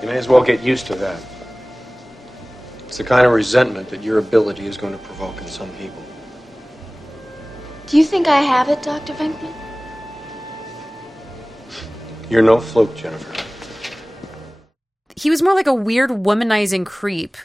You may as well get used to that. It's the kind of resentment that your ability is going to provoke in some people. Do you think I have it, Dr. Venkman? You're no fluke, Jennifer. he was more like a weird womanizing creep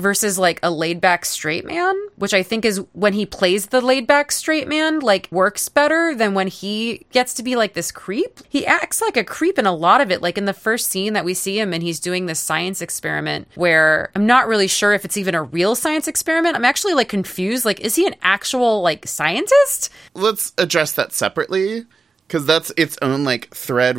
versus like a laid back straight man, which I think is when he plays the laid back straight man, like works better than when he gets to be like this creep. He acts like a creep in a lot of it. Like in the first scene that we see him and he's doing this science experiment where I'm not really sure if it's even a real science experiment. I'm actually like confused. Like, is he an actual like scientist? Let's address that separately because that's its own like thread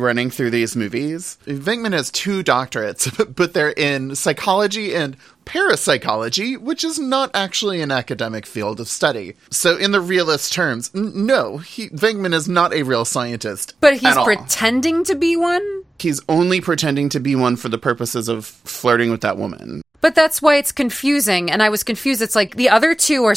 running through these movies. Venkman has two doctorates, but they're in psychology and parapsychology, which is not actually an academic field of study. So, in the realist terms, n- no, he, Venkman is not a real scientist. But he's pretending to be one? He's only pretending to be one for the purposes of flirting with that woman. But that's why it's confusing. And I was confused. It's like the other two are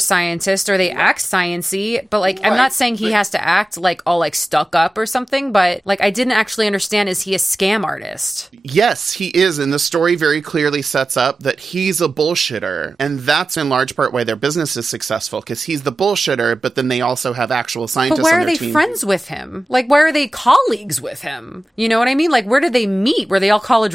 scientists or they act sciency, but like I'm not saying he has to act like all like stuck up or something, but like I didn't actually understand is he a scam artist? Yes, he is, and the story very clearly sets up that he's a bullshitter, and that's in large part why their business is successful because he's the bullshitter. But then they also have actual scientists. But why are they team. friends with him? Like why are they colleagues with him? You know what I mean? Like where did they meet? Were they all college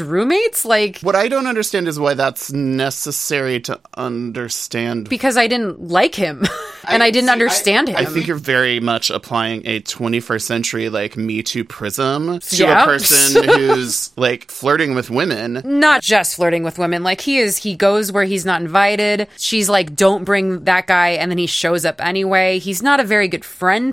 roommates? Like What I don't understand is why that's necessary to understand. because I didn't like him and I, didn't understand him. I think you're very much applying a 21st century like Me Too prism to Yeah. a person who's like flirting with women. not just flirting with women like he is he goes where he's not invited she's like don't bring that guy and then he shows up anyway he's not a very good friend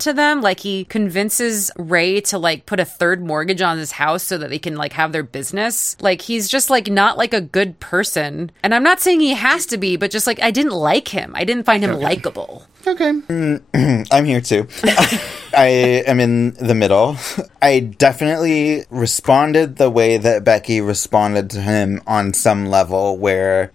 to them like he convinces ray to like put a third mortgage on his house so that they can like have their business like he's just like not like a good person and i'm not saying he has to be but just like i didn't like him i didn't find him likable Okay. Mm, I'm here too. I am in the middle. I definitely responded the way that Becky responded to him on some level, where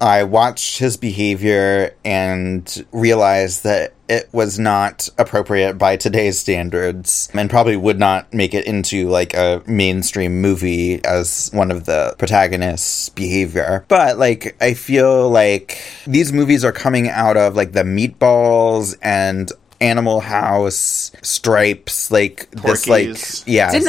I watched his behavior and realized that it was not appropriate by today's standards and probably would not make it into like a mainstream movie as one of the protagonists' behavior. But like, I feel like these movies are coming out of like the meatballs and Animal House, Stripes, like this, like yeah, didn't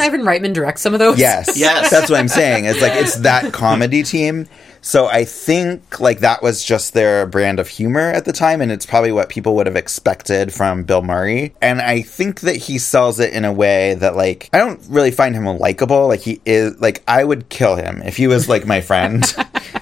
ivan reitman direct some of those Yes. Yes. That's what I'm saying. It's like it's that comedy team. So I think like that was just their brand of humor at the time and it's probably what people would have expected from Bill Murray. And I think that he sells it in a way that like I don't really find him likable. Like he is like I would kill him if he was like my friend.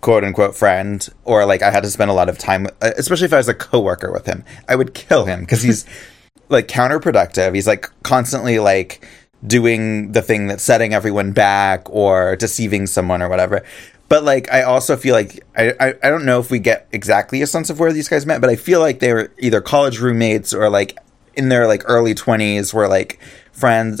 quote unquote friend or like I had to spend a lot of time uh, especially if I was a coworker with him. I would kill him cuz he's like counterproductive. He's like constantly like doing the thing that's setting everyone back or deceiving someone or whatever. But like I also feel like I, I I don't know if we get exactly a sense of where these guys met, but I feel like they were either college roommates or like in their like early twenties were like friends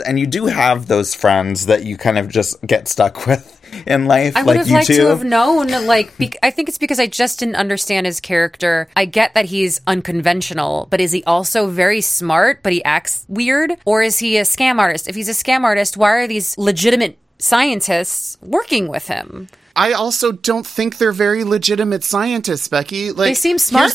and you do have those friends that you kind of just get stuck with in life I would like have you liked two. to have known. Like, be- I think it's because I just didn't understand his character. I get that he's unconventional, but is he also very smart, but he acts weird? Or is he a scam artist? If he's a scam artist, why are these legitimate scientists working with him? I also don't think they're very legitimate scientists, Becky. Like They seem smart, here's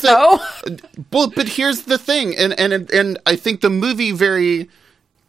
the- Well, but here's the thing, and and and I think the movie very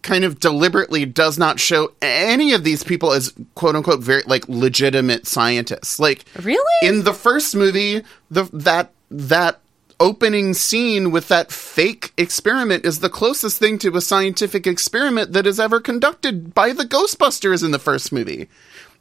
kind of deliberately does not show any of these people as quote unquote very like legitimate scientists. Like Really? in the first movie, the that that opening scene with that fake experiment is the closest thing to a scientific experiment that is ever conducted by the Ghostbusters in the first movie.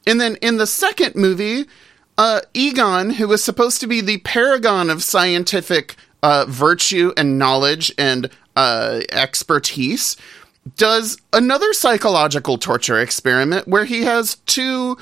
And then in the second movie, uh, Egon, who was supposed to be the paragon of scientific uh, virtue and knowledge and uh, expertise, does another psychological torture experiment where he has two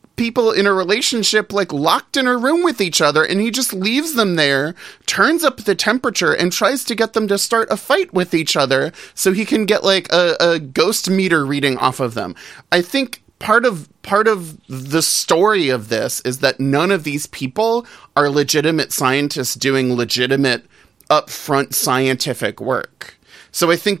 people in a relationship like locked in a room with each other and he just leaves them there turns up the temperature and tries to get them to start a fight with each other so he can get like a, a ghost meter reading off of them. I think part of part of the story of this is that none of these people are legitimate scientists doing legitimate upfront scientific work. So I think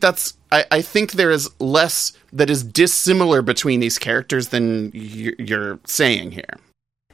that's I, I think there is less that is dissimilar between these characters than you're, you're saying here.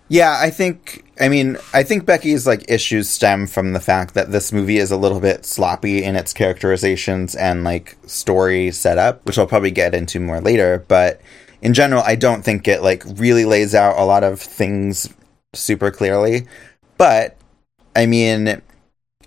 Yeah, I think. I mean, I think Becky's like issues stem from the fact that this movie is a little bit sloppy in its characterizations and like story setup, which I'll probably get into more later. But in general, I don't think it like really lays out a lot of things super clearly. But I mean,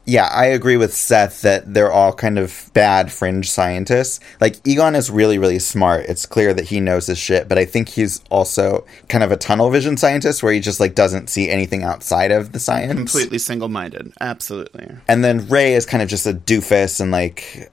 yeah, I agree with Seth that they're all kind of bad fringe scientists. Like Egon is really, really smart. It's clear that he knows his shit, but I think he's also kind of a tunnel vision scientist where he just like doesn't see anything outside of the science. Completely single minded. Absolutely. And then Ray is kind of just a doofus and like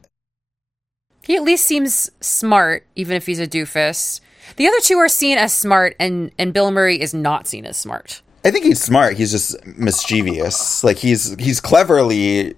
He at least seems smart, even if he's a doofus. The other two are seen as smart, and, and Bill Murray is not seen as smart. I think he's smart. He's just mischievous. Like he's he's cleverly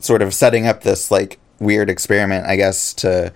sort of setting up this like weird experiment, I guess, to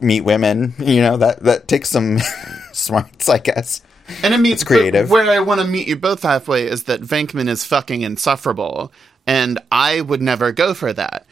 meet women. You know that that takes some smarts, I guess. And it meets It's creative. Where I want to meet you both halfway is that Venkman is fucking insufferable, and I would never go for that.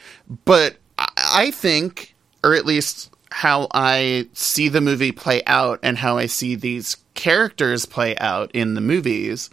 But I- I think, or at least how I see the movie play out and how I see these characters play out in the movies,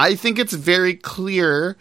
I think it's very clear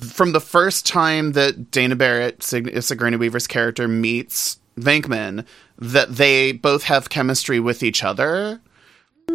from the first time that Dana Barrett, Sig- Sigourney Weaver's character, meets Venkman, that they both have chemistry with each other.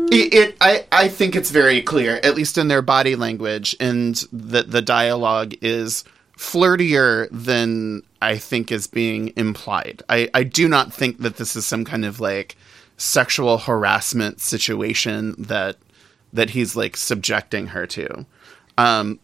It, it I, I think it's very clear, at least in their body language, and that the dialogue is flirtier than I think is being implied. I, I do not think that this is some kind of like sexual harassment situation that that he's like subjecting her to. Um,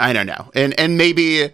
I don't know, and and maybe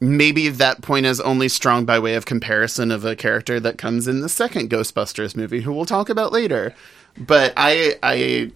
maybe that point is only strong by way of comparison of a character that comes in the second Ghostbusters movie, who we'll talk about later. But I I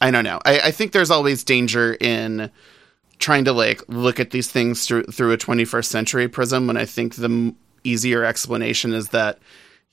I don't know. I, I think there's always danger in trying to like look at these things through through a 21st century prism. When I think the m- easier explanation is that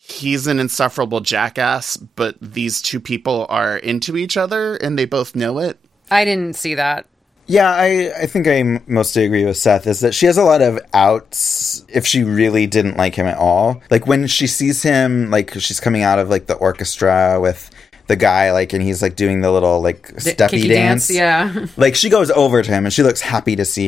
he's an insufferable jackass, but these two people are into each other and they both know it. I didn't see that. Yeah, I, I think I mostly agree with Seth is that she has a lot of outs if she really didn't like him at all. Like when she sees him, like she's coming out of like the orchestra with the guy, like, and he's like doing the little like steppy kicky dance. yeah. Like she goes over to him and she looks happy to see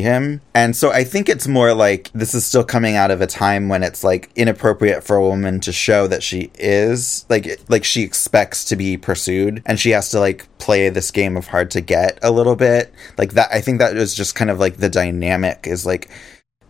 him. And so I think it's more like this is still coming out of a time when it's like inappropriate for a woman to show that she is like like she expects to be pursued and she has to like play this game of hard to get a little bit. Like that I think that is just kind of like the dynamic is like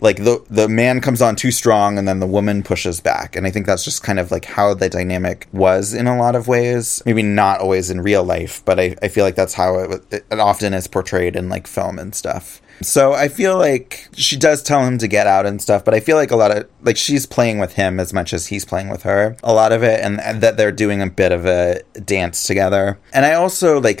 like the the man comes on too strong and then the woman pushes back. And i think that's just kind of like how the dynamic was in a lot of ways. Maybe not always in real life but i, I feel like that's how it, it often is portrayed in like film and stuff so i feel like she does tell him to get out and stuff but i feel like a lot of like she's playing with him as much as he's playing with her a lot of it and, and that they're doing a bit of a dance together. And i also like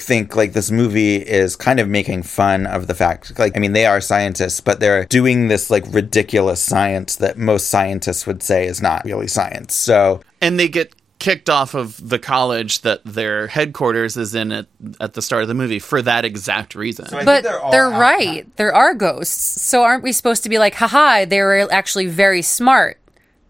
think like this movie is kind of making fun of the fact like i mean they are scientists but they're doing this like ridiculous science that most scientists would say is not really science. So and they get kicked off of the college that their headquarters is in at, at the start of the movie for that exact reason. But they're, right. There are ghosts. So aren't we supposed to be like, haha, they were actually very smart?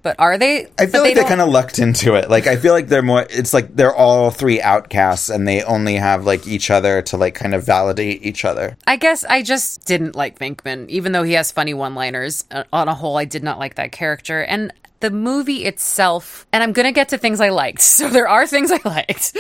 But are they? I feel like they, kind of lucked into it. Like I feel like they're more. It's like they're all three outcasts, and they only have like each other to like kind of validate each other. I guess I just didn't like Venkman, even though he has funny one-liners. Uh, on a whole, I did not like that character, and the movie itself. And I'm gonna get to things I liked, so there are things I liked,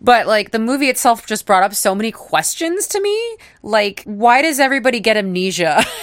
but like the movie itself just brought up so many questions to me. Like, why does everybody get amnesia?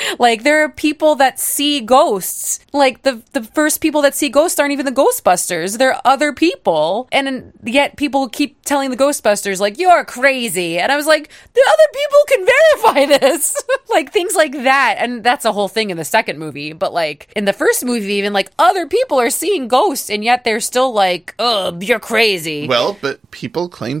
like there are people that see ghosts. Like the the first people that see ghosts aren't even the Ghostbusters. They're other people. And yet people keep telling the Ghostbusters like you're crazy. And I was like, the other people can verify this. like things like that. And that's a whole thing in the second movie, but like in the first movie even like other people are seeing ghosts and yet they're still like, "Ugh, you're crazy." Well, but people claim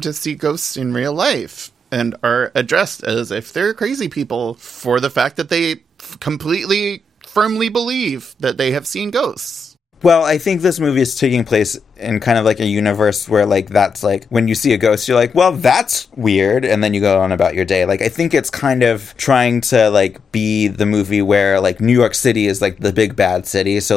to see ghosts in real life and are addressed as if they're crazy people for the fact that they completely firmly believe that they have seen ghosts. Well, I think this movie is taking place in kind of like a universe where like that's like when you see a ghost, you're like, well, that's weird, and then you go on about your day. Like I think it's kind of trying to like be the movie where like New York City is like the big bad city, so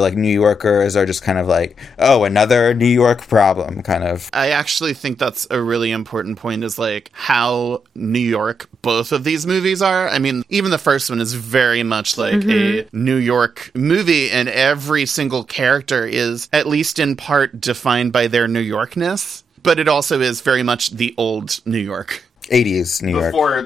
like New Yorkers are just kind of like, oh, another New York problem, kind of. I actually think that's a really important point is like how New York both of these movies are. I mean, even the first one is very much like a mm-hmm. New York movie, and every single character is, at least in part, defined by their New Yorkness. But it also is very much the old New York. 80s New York, Before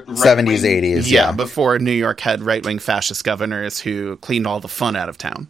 70s, 80s, yeah, yeah. before New York had right wing fascist governors who cleaned all the fun out of town.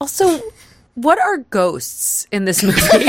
Also, what are ghosts in this movie?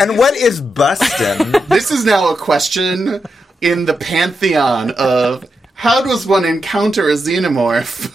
And what is bustin'? this is now a question in the pantheon of how does one encounter a xenomorph?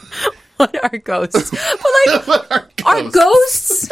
what are ghosts? But like, are ghosts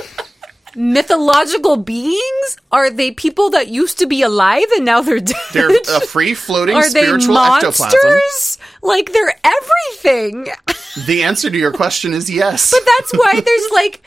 mythological beings? Are they people that used to be alive and now they're dead? They're a free floating Are they spiritual ectoplasm. monsters? Like they're everything. The answer to your question is yes. But that's why there's like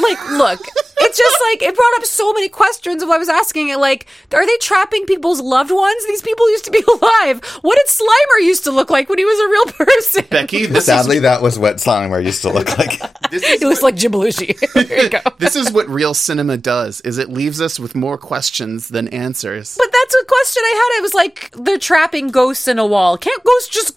like look, it's just like it brought up so many questions of what I was asking it like are they trapping people's loved ones? These people used to be alive. What did Slimer used to look like when he was a real person? Becky, this Sadly, is that was what Slimer used to look like. He looks like Jim Belushi. there you this is what real cinema does is it leaves us with more questions than answers. But that's a question I had. I was like, they're trapping ghosts in a wall. Can't ghosts just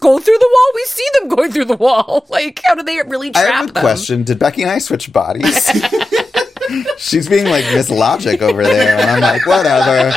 go through the wall? We see them going through the wall. Like, how do they really I trap have a them? question. Did Becky and I switch bodies? She's being like Miss Logic over there, and I'm like, whatever.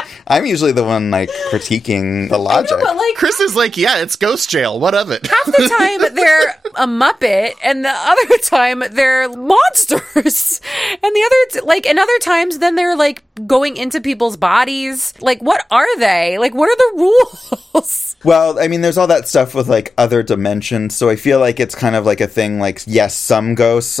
I'm usually the one like critiquing the logic. But like, Chris is like, yeah, it's ghost jail. What of it? half the time they're a muppet, and the other time they're monsters, and the other t- like, and other times then they're like going into people's bodies. Like, what are they? Like, what are the rules? Well, I mean, there's all that stuff with like other dimensions, so I feel like it's kind of like a thing. Like, yes, some ghosts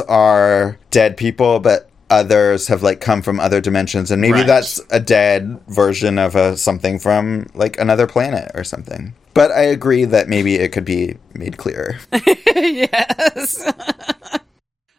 are dead people, but others have like come from other dimensions, and maybe Right. that's a dead version of a something from like another planet or something. But I agree that maybe it could be made clearer. yes.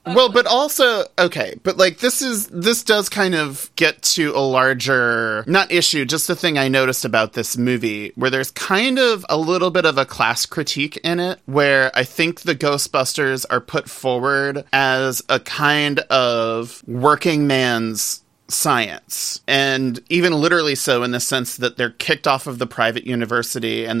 Uh, well, but also okay, but like this is this does kind of get to a larger not issue, just a thing I noticed about this movie where there's kind of a little bit of a class critique in it where I think the Ghostbusters are put forward as a kind of working man's science and even literally so in the sense that they're kicked off of the private university and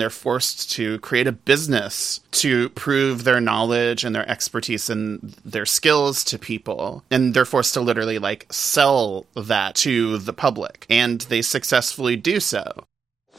they're forced to create a business to prove their knowledge and their expertise and their skills to people and they're forced to literally like sell that to the public and they successfully do so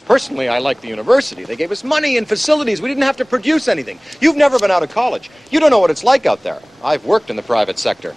Personally, I like the university. They gave us money and facilities. We didn't have to produce anything. You've never been out of college. You don't know what it's like out there. I've worked in the private sector.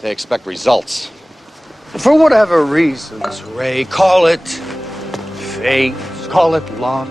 They expect results. For whatever reasons, Ray, call it fate, call it luck,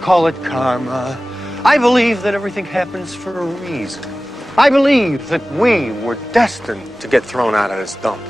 call it karma. I believe that everything happens for a reason. I believe that we were destined to get thrown out of this dump.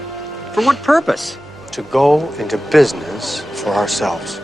For what purpose? To go into business for ourselves.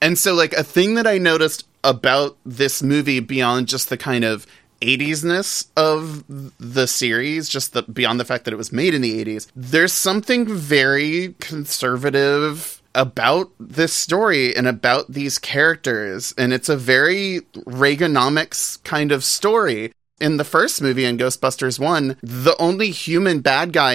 And so, like, a thing that I noticed about this movie beyond just the kind of 80s-ness of the series, just the beyond the fact that it was made in the 80s, there's something very conservative about this story and about these characters. And it's a very Reaganomics kind of story. In the first movie, in Ghostbusters 1, the only human bad guy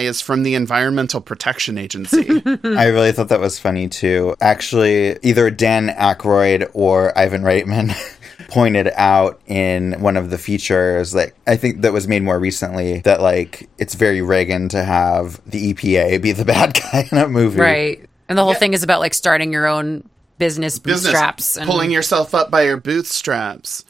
is from the Environmental Protection Agency. I really thought that was funny too. Actually, either Dan Aykroyd or Ivan Reitman pointed out in one of the features that I think that was made more recently that like it's very Reagan to have the EPA be the bad guy in a movie. Right. And the whole thing is about like starting your own business business, and pulling yourself up by your bootstraps.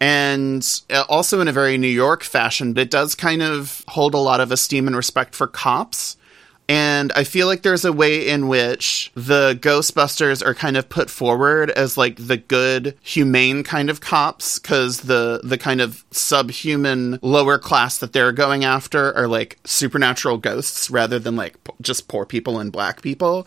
And uh, also in a very New York fashion, but it does kind of hold a lot of esteem and respect for cops. And I feel like there's a way in which the Ghostbusters are kind of put forward as like the good, humane kind of cops, because the the kind of subhuman lower class that they're going after are like supernatural ghosts rather than like p- just poor people and black people.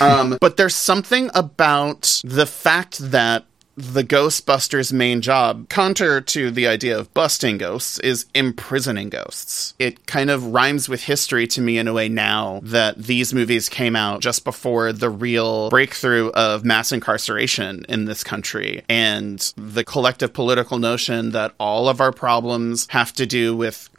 Um, but there's something about the fact that the Ghostbusters' main job, counter to the idea of busting ghosts, is imprisoning ghosts. It kind of rhymes with history to me in a way now that these movies came out just before the real breakthrough of mass incarceration in this country and the collective political notion that all of our problems have to do with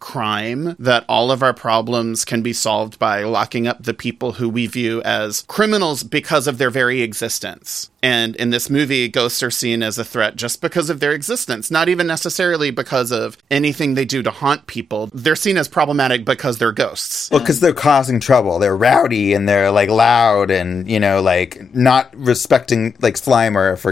crime, that all of our problems can be solved by locking up the people who we view as criminals because of their very existence. And in this movie, ghosts are seen as a threat just because of their existence, not even necessarily because of anything they do to haunt people. They're seen as problematic because they're ghosts. Well, because they're causing trouble. They're rowdy and they're like loud and, you know, like not respecting, like Slimer, for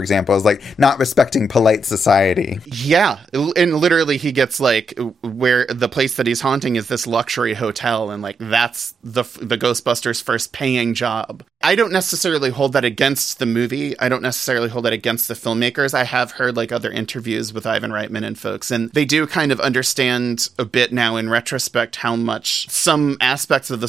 example, is like not respecting polite society. Yeah. And literally, he gets like where the place that he's haunting is this luxury hotel, and like that's the, the Ghostbusters' first paying job. I don't necessarily hold that against the movie. I don't necessarily hold that against the filmmakers. I have heard like other interviews with Ivan Reitman and folks, and they do kind of understand a bit now in retrospect how much some aspects of the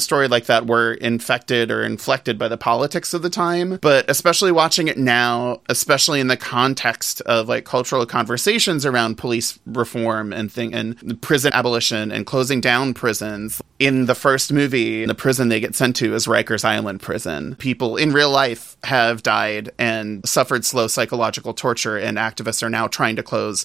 story like that were infected or inflected by the politics of the time. But especially watching it now, especially in the context of like cultural conversations around police reform and thing and prison abolition and closing down prisons. In the first movie, the prison they get sent to is Rikers Island prison people in real life have died and suffered slow psychological torture, and activists are now trying to close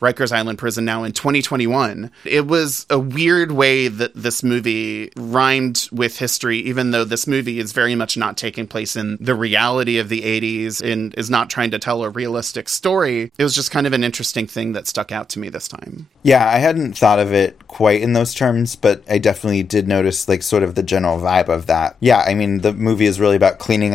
Rikers Island prison now in 2021. It was a weird way that this movie rhymed with history, even though this movie is very much not taking place in the reality of the 80s and is not trying to tell a realistic story. It was just kind of an interesting thing that stuck out to me this time. Yeah, I hadn't thought of it quite in those terms, but I definitely did notice like sort of the general vibe of that. Yeah, I mean, the movie is really about cleaning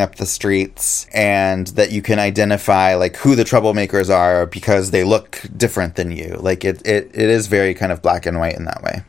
up the streets and that you can identify like who the troublemakers are because they look different than you. Like it it, it is very kind of black and white in that way.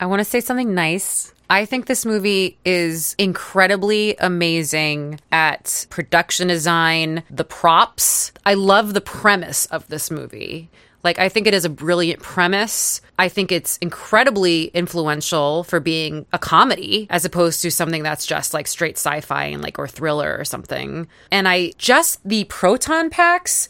I want to say something nice. I think this movie is incredibly amazing at production design, the props. I love the premise of this movie. Like, I think it is a brilliant premise. I think it's incredibly influential for being a comedy as opposed to something that's just like straight sci fi and like or thriller or something. And I just the proton packs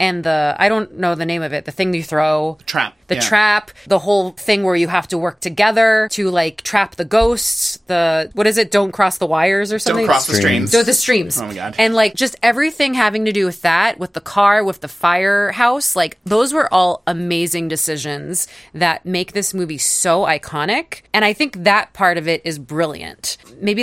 and the I don't know the name of it, the thing you throw. Trap. The Yeah. trap, the whole thing where you have to work together to like trap the ghosts, the what is it, don't cross the wires or something? Don't cross the streams. So the streams. Oh my God. And like just everything having to do with that, with the car, with the firehouse, like those were all amazing decisions that make this movie so iconic. And I think that part of it is brilliant. Maybe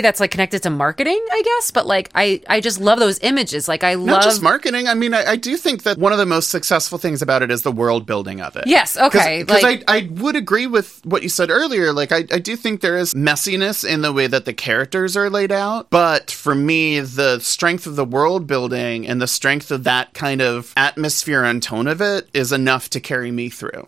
that's like connected to marketing, I guess, but like I I just love those images. Like I Not love just marketing. I mean, I, I do think that one of the most successful things about it is the world building of it. Yes, okay, Because like- I, I would agree with what you said earlier. Like, I, I do think there is messiness in the way that the characters are laid out. But for me, the strength of the world building and the strength of that kind of atmosphere and tone of it is enough to carry me through.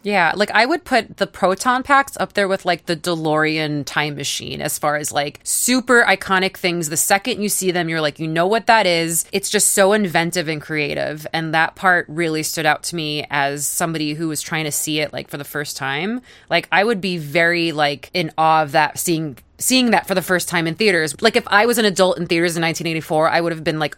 Yeah, like I would put the proton packs up there with like the DeLorean time machine as far as like super iconic things. The second you see them, you're like, you know what that is. It's just so inventive and creative. And that part really stood out to me as somebody who was trying to see it like for the first time. Like I would be very like in awe of that seeing seeing that for the first time in theaters. Like if I was an adult in theaters in 1984, I would have been like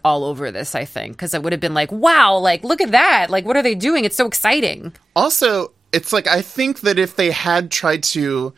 all over this, I think, because I would have been like, wow, like look at that. Like what are they doing? It's so exciting. Also, it's like I think that if they had tried to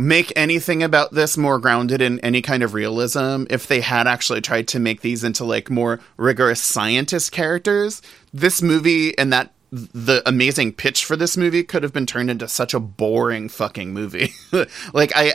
make anything about this more grounded in any kind of realism, if they had actually tried to make these into like more rigorous scientist characters, this movie and that the amazing pitch for this movie could have been turned into such a boring fucking movie. like I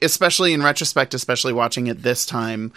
especially in retrospect, especially watching it this time,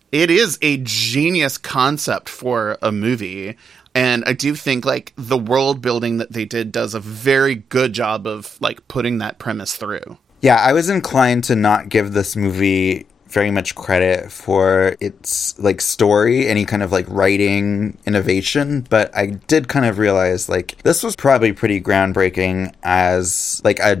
it is a genius concept for a movie. And I do think like the world building that they did does a very good job of like putting that premise through. Yeah, I was inclined to not give this movie very much credit for its like story, any kind of like writing innovation, but I did kind of realize like this was probably pretty groundbreaking as like a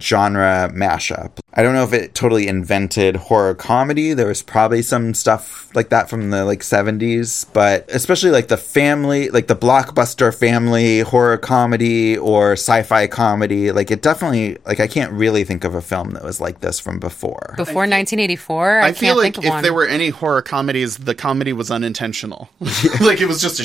genre mashup. I don't know if it totally invented horror comedy. There was probably some stuff like that from the like 70s, but especially like the family, like the blockbuster family horror comedy or sci-fi comedy, like it definitely like I can't really think of a film that was like this from before. Before 1984, I, I, feel can't like think of if one. there were any horror comedies, the comedy was unintentional. like it was just a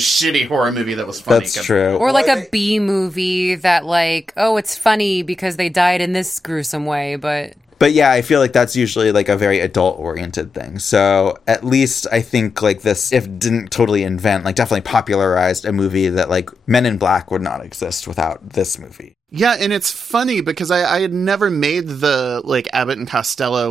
shitty horror movie that was funny. That's true. or like a B movie that like, oh, it's funny because they died in this gruesome way, but But yeah, I feel like that's usually like a very adult oriented thing. So at least I think like this, if didn't totally invent, like definitely popularized a movie that like Men in Black would not exist without this movie. Yeah, and it's funny because I, I had never made the like Abbott and Costello,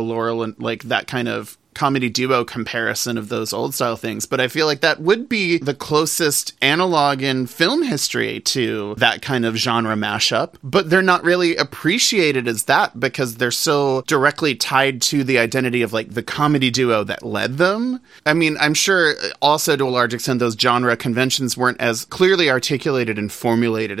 Laurel, and like that kind of comedy duo comparison of those old style things, but I feel like that would be the closest analog in film history to that kind of genre mashup. But they're not really appreciated as that because they're so directly tied to the identity of like the comedy duo that led them. I mean, I'm sure also to a large extent those genre conventions weren't as clearly articulated and formulated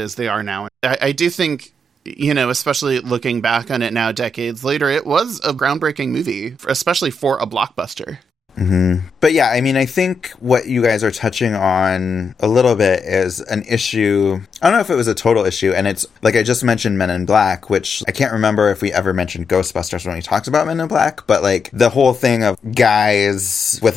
as they are now. I, I do think you know, especially looking back on it now, decades later, it was a groundbreaking movie, especially for a blockbuster. hmm But yeah, I mean, I think what you guys are touching on a little bit is an issue. I don't know if it was a total issue, and it's like I just mentioned Men in Black, which I can't remember if we ever mentioned Ghostbusters when we talked about Men in Black, but like the whole thing of guys with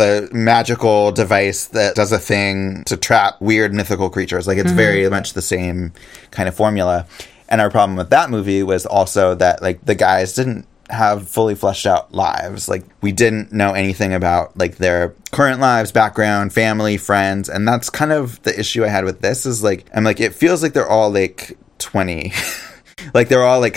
a magical device that does a thing to trap weird mythical creatures, like it's Mhm. very much the same kind of formula. And our problem with that movie was also that like the guys didn't have fully fleshed out lives. Like we didn't know anything about like their current lives, background, family, friends, and that's kind of the issue I had with this is like I'm like it feels like they're all like 20. like they're all like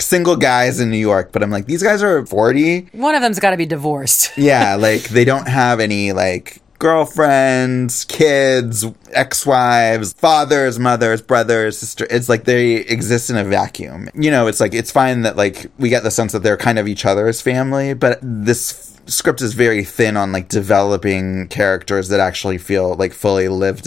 single guys in New York, but I'm like these guys are 40. one of them's got to be divorced. Yeah, like they don't have any like girlfriends, kids, ex-wives, fathers, mothers, brothers, sister. It's like they exist in a vacuum. You know, it's like it's fine that like we get the sense that they're kind of each other's family, but this f- script is very thin on like developing characters that actually feel like fully lived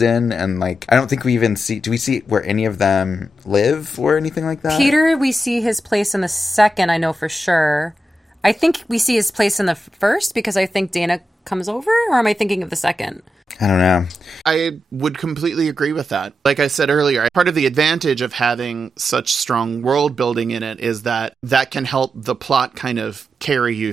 in and like I don't think we even see do we see where any of them live or anything like that? Peter, we see his place in the second, I know for sure. I think we see his place in the first because I think Dana comes over, or am I thinking of the second? I don't know. I would completely agree with that. Like I said earlier, part of the advantage of having such strong world building in it is that that can help the plot kind of carry you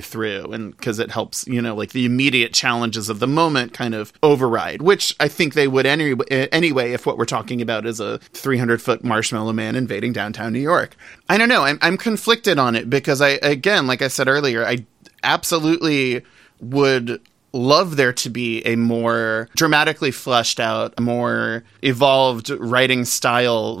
through and because it helps, you know, like the immediate challenges of the moment kind of override, which I think they would any, anyway if what we're talking about is a 300 foot marshmallow man invading downtown New York. I don't know. I'm, I'm conflicted on it because I, again, like I said earlier, I absolutely would love there to be a more dramatically fleshed out, more evolved writing style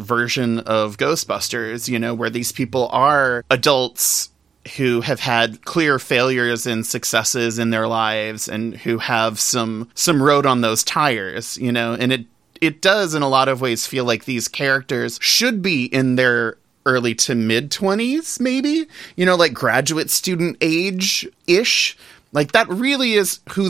version of Ghostbusters, you know, where these people are adults who have had clear failures and successes in their lives and who have some some road on those tires, you know, and it it does in a lot of ways feel like these characters should be in their early to mid 20s maybe, you know, like graduate student age ish like that really is who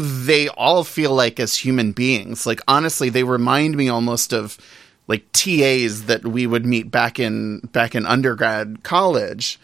they all feel like as human beings. Like honestly, they remind me almost of like TAs that we would meet back in back in undergrad college.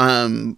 Um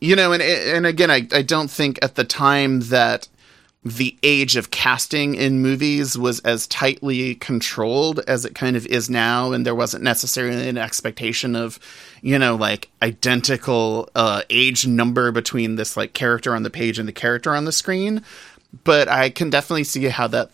you know, and and again, I, I don't think at the time that the age of casting in movies was as tightly controlled as it kind of is now and there wasn't necessarily an expectation of you know like identical uh age number between this like character on the page and the character on the screen. But i can definitely see how that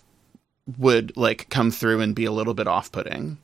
would like come through and be a little bit off-putting.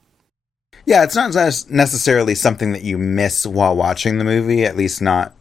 Yeah, it's not necessarily something that you miss while watching the movie, at least not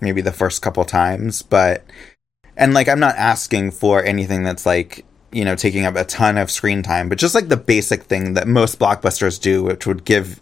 maybe the first couple times, but and like I'm not asking for anything that's like, you know, taking up a ton of screen time, but just like the basic thing that most blockbusters do, which would give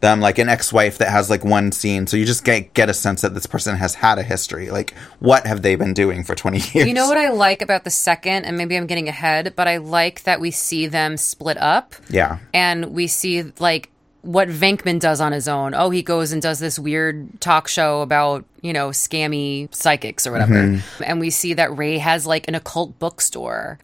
them like an ex-wife that has like one scene so you just get get a sense that this person has had a history. Like what have they been doing for 20 years? You know what I like about the second, and maybe I'm getting ahead, but I like that we see them split up. Yeah. And we see like what Venkman does on his own. Oh, he goes and does this weird talk show about, you know, scammy psychics or whatever. Mhm. And we see that Ray has like an occult bookstore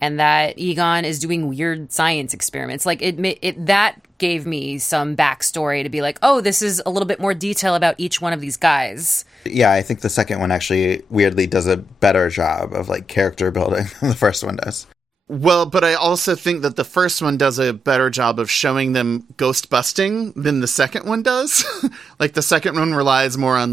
and that Egon is doing weird science experiments. Like it, it that gave me some backstory to be like, oh, this is a little bit more detail about each one of these guys. Yeah, I think the second one actually weirdly does a better job of like character building than the first one does. Well, but I also think that the first one does a better job of showing them ghost busting than the second one does. like the second one relies more on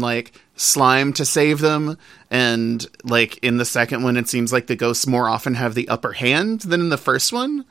like slime to save them and like in the second one it seems like the ghosts more often have the upper hand than in the first one.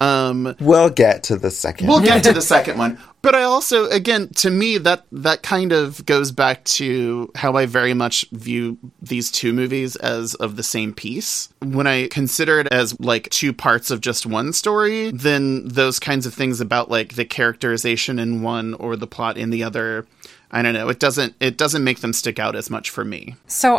Um We'll get to the second. We'll get to the second one. But I also again to me that that kind of goes back to how I very much view these two movies as of the same piece. When I consider it as like two parts of just one story, then those kinds of things about like the characterization in one or the plot in the other I don't know. It doesn't it doesn't make them stick out as much for me. So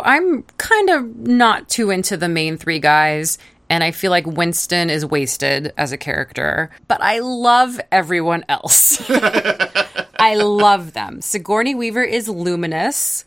I'm kind of not too into the main three guys. And I feel like Winston is wasted as a character, but I love everyone else. I love them. Sigourney Weaver is luminous.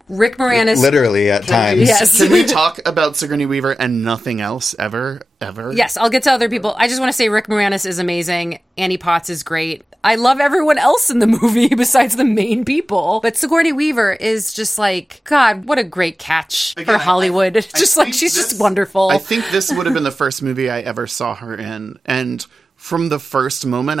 Rick Moranis. Literally at times. Yes. Can we talk about Sigourney Weaver and nothing else ever ever? Yes, I'll get to other people. I just want to say Rick Moranis is amazing. Annie Potts is great. I love everyone else in the movie besides the main people. But Sigourney Weaver is just like, God, what a great catch for Hollywood. just like, she's just wonderful. I think this would have been the first movie I ever saw her in. And from the first moment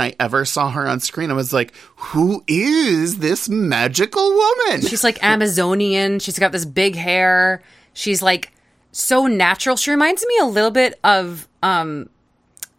I ever saw her on screen, I was like, who is this magical woman? She's like Amazonian. She's got this big hair. She's like so natural. She reminds me a little bit of um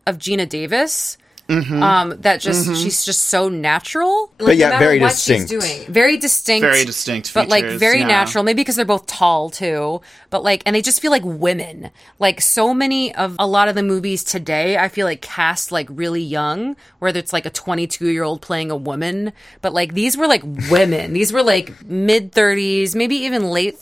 of Geena Davis. Mhm. Um, that just Mhm. she's just so natural, But yeah, no very what distinct. She's doing. Very distinct, Very distinct but like very yeah. natural. Maybe because they're both tall too, but like, and they just feel like women. Like so many of a lot of the movies today, I feel like cast like really young, whether it's like a 22 year old playing a woman, but like these were like women. these were like mid 30s, maybe even late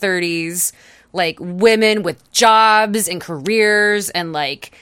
30s, like women with jobs and careers and like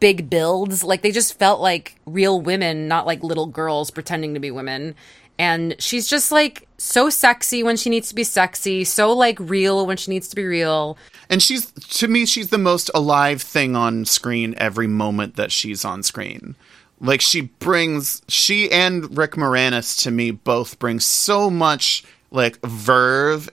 big builds. Like they just felt like real women, not like little girls pretending to be women. And she's just like so sexy when she needs to be sexy, so like real when she needs to be real. And she's to me, she's the most alive thing on screen every moment that she's on screen. Like she brings she and Rick Moranis to me both bring so much like verve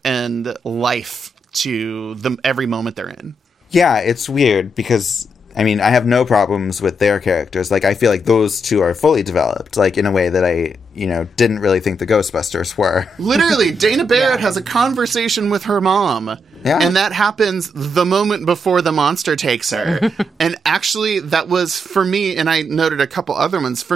and life to them every moment they're in. Yeah, it's weird because I mean, I have no problems with their characters. Like I feel like those two are fully developed, like in a way that I, you know, didn't really think the Ghostbusters were. Literally, Dana Barrett has a conversation with her mom. Yeah. And that happens the moment before the monster takes her. and actually, that was for me, and I noted a couple other ones. For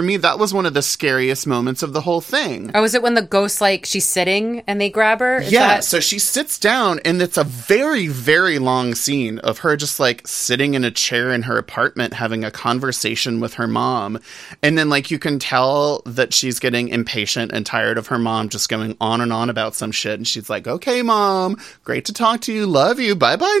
me, that was one of the scariest moments of the whole thing. Oh, is it when the ghost like she's sitting and they grab her? Is yeah, that- so she sits down, and it's a very, very long scene of her just like sitting in a chair in her apartment having a conversation with her mom. And then, like, you can tell that she's getting impatient and tired of her mom just going on and on about some shit. And she's like, okay, mom, great to talk to you. Love you. Bye bye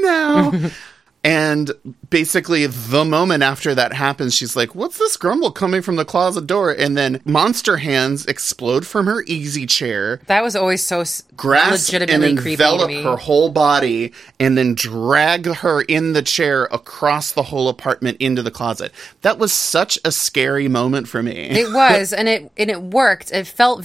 now. And basically, the moment after that happens, she's like, What's this grumble coming from the closet door? And then monster hands explode from her easy chair that was always so s- grasp and legitimately creepy to envelop me. her whole body and then drag her in the chair across the whole apartment into the closet. That was such a scary moment for me. It was, and it and it worked. It felt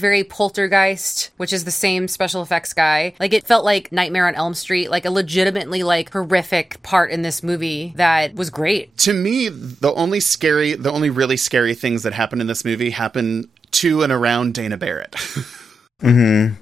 very poltergeist, which is the same special effects guy. Like it felt like Nightmare on Elm Street, like a legitimately like horrific part in this movie that was great. to me, the only scary, the only really scary things that happen in this movie happen to and around Dana Barrett. mm-hmm.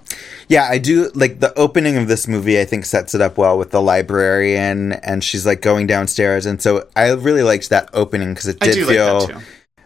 Yeah, I do like the opening of this movie. I think sets it up well with the librarian, and she's like going downstairs, and so I really liked that opening because it I did do like feel that too.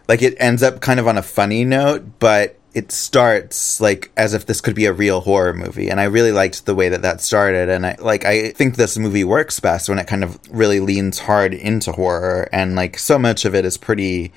like it ends up kind of on a funny note, but it starts like as if this could be a real horror movie, and I really liked the way that that started. And I like I think this movie works best when it kind of really leans hard into horror, and like so much of it is pretty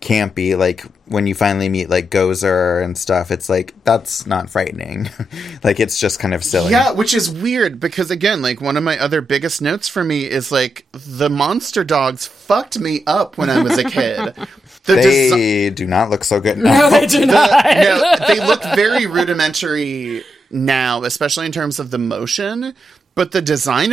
campy like when you finally meet like gozer and stuff it's like that's not frightening like it's just kind of silly Yeah, which is weird because again, like one of my other biggest notes for me is like the monster dogs fucked me up when I was a kid. The they do not look so good. No, they do The- no, they look very rudimentary now, especially in terms of the motion. But the design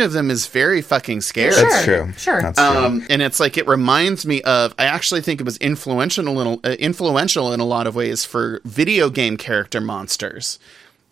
of them is very fucking scary. That's true. Sure. That's true. Um, and it's like it reminds me of. I actually think it was influential in a, uh, influential in a lot of ways for video game character monsters,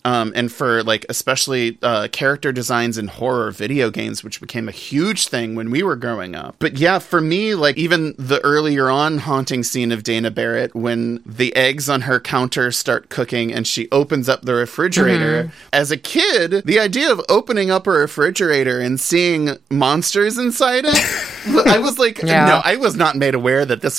um, and for like especially uh, character designs in horror video games, which became a huge thing when we were growing up. But yeah, for me, like even the earlier on haunting scene of Dana Barrett when the eggs on her counter start cooking and she opens up the refrigerator. As a kid, the idea of opening up a refrigerator and seeing monsters inside it, I was like, Yeah. no, I was not made aware that this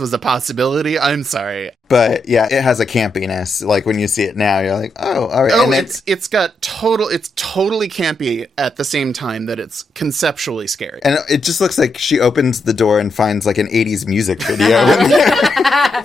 was a possibility. I'm sorry. but yeah, it has a campiness. Like when you see it now, you're like, oh, all right. Oh, and it's it's got total. It's totally campy at the same time that it's conceptually scary. and it just looks like she opens the door and finds like an 80s music video. in there.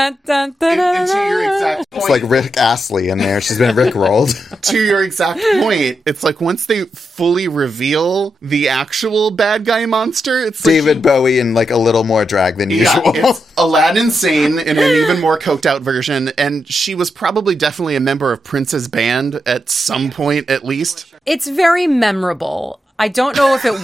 And to your exact it's like Rick Astley in there. She's been Rick rolled. to your exact point, it's like once they fully reveal the actual bad guy monster, it's like David Bowie in like a little more drag than Yeah, usual. it's Aladdin Sane in an even more coked out version, and she was probably definitely a member of Prince's band at some point, at least. It's very memorable. I don't know if it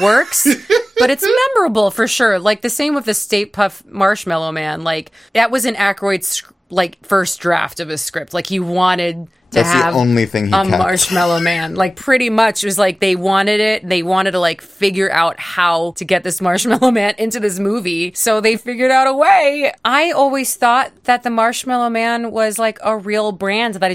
works, but it's memorable for sure. Like the same with the Stay Puft Marshmallow Man. Like that was an Aykroyd's like first draft of his script. Like he wanted to That's the have only thing he a kept. Marshmallow Man. Like pretty much it was like they wanted it. They wanted to like figure out how to get this Marshmallow Man into this movie. So they figured out a way. I always thought that the Marshmallow Man was like a real brand that I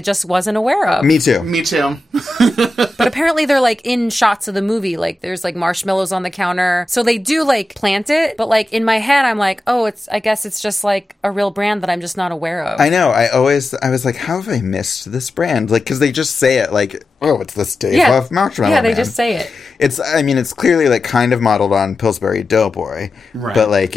just wasn't aware of. Me too. Me too. But apparently they're like in shots of the movie. Like there's like marshmallows on the counter. So they do like plant it, but like in my head I'm like, "Oh, it's I guess it's just like a real brand that I'm just not aware of." I know. I always, I was like, how have I missed this brand? Like, because they just say it like, oh, it's the Stay yeah. Puft Marshmallow Yeah, they Man. just say it. It's, I mean, it's clearly like kind of modeled on Pillsbury Doughboy, Right. but like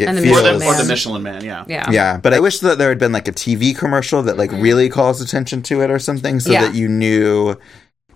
it And the feels. Or the, Michelin or the Man. Michelin Man, yeah. Yeah. Yeah, but I wish that there had been like a TV commercial that like mm-hmm. really calls attention to it or something, so Yeah. that you knew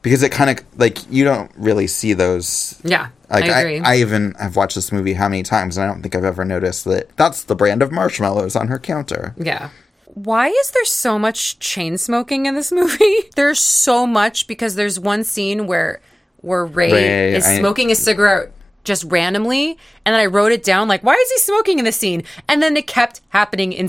because it kind of like you don't really see those. Yeah. Like I agree. I, even have watched this movie how many times, and I don't think I've ever noticed that that's the brand of marshmallows on her counter. Yeah. Why is there so much chain smoking in this movie? There's so much because there's one scene where where Ray, Ray, is I- smoking a cigarette just randomly and then I wrote it down like why is he smoking in the scene? And then it kept happening in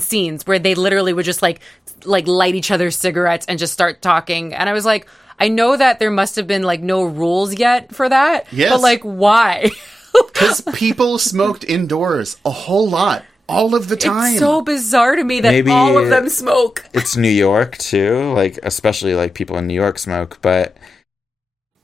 scenes where they literally would just like like light each other's cigarettes and just start talking and I was like I know that there must have been like no rules yet for that, Yes. but like why? Because people smoked indoors a whole lot, all of the time. It's so bizarre to me that Maybe all of them smoke. It's New York too, like especially like people in New York smoke, but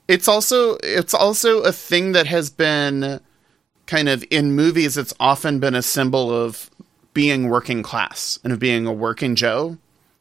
it's also it's also a thing that has been kind of in movies it's often been a symbol of being working class and of being a working joe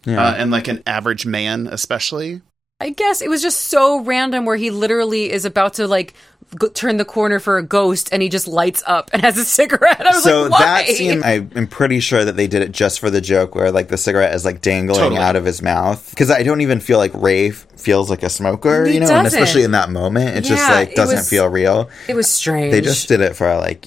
Yeah. uh, and like an average man especially I guess it was just so random where he literally is about to like go- turn the corner for a ghost and he just lights up and has a cigarette. I was so like, why? that scene, I am pretty sure that they did it just for the joke, where like the cigarette is like dangling Totally. out of his mouth. Because I don't even feel like Ray feels like a smoker, He you know, and doesn't. especially in that moment, it just like doesn't was- feel real. it was strange. They just did it for like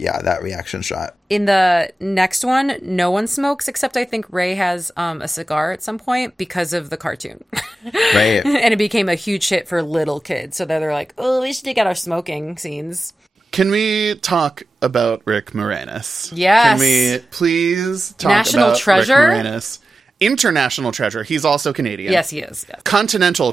yeah that reaction shot. In the next one, no one smokes except I think Ray has um, a cigar at some point because of the cartoon. Right. and it became a huge hit for little kids. So they're like, oh, we should take out our smoking scenes. can we talk about rick moranis Yes. can we please talk National about treasure? rick moranis international treasure he's also canadian Yes, he is. Yes. continental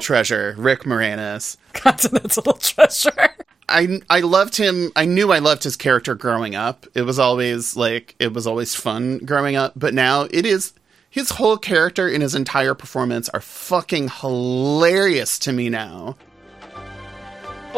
treasure rick moranis Continental treasure. I I loved him. I knew I loved his character growing up. It was always like it was always fun growing up, but now it is his whole character and his entire performance are fucking hilarious to me now.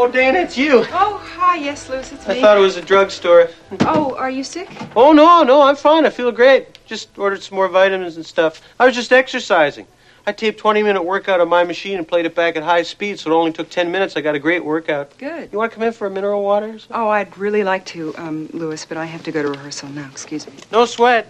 Oh, Dan, it's you. Oh, hi. Yes, Luce, it's me. I thought it was a drugstore. Oh, are you sick? Oh, no, no, I'm fine. I feel great. Just ordered some more vitamins and stuff. I was just exercising. I taped 20 minute workout on my machine and played it back at high speed, so it only took 10 minutes. I got a great workout. Good. You want to come in for a mineral water? Oh, I'd really like to, um, Louis, but I have to go to rehearsal now. Excuse me. No sweat.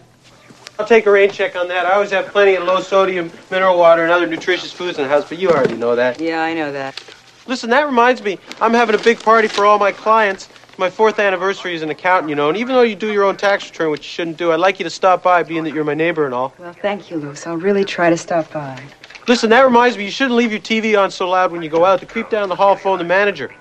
I'll take a rain check on that. I always have plenty of low sodium mineral water and other nutritious foods in the house, but you already know that. Yeah, I know that. Listen, that reminds me, I'm having a big party for all my clients. my fourth anniversary as an accountant, you know, and even though you do your own tax return, which you shouldn't do, I'd like you to stop by, being that you're my neighbor and all. Well, thank you, Louis. I'll really try to stop by. Listen, that reminds me, you shouldn't leave your TV on so loud when you go out. To creep down the hall, phone the manager.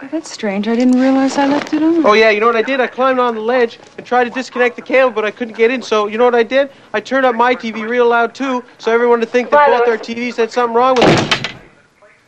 Oh, that's strange. I didn't realize I left it on. Oh, yeah, you know what I did? I climbed on the ledge and tried to disconnect the cable, but I couldn't get in. So, you know what I did? I turned up my TV real loud, too, so everyone would think that both our TVs had something wrong with it.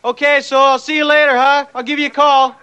Okay, so I'll see you later, huh? I'll give you a call.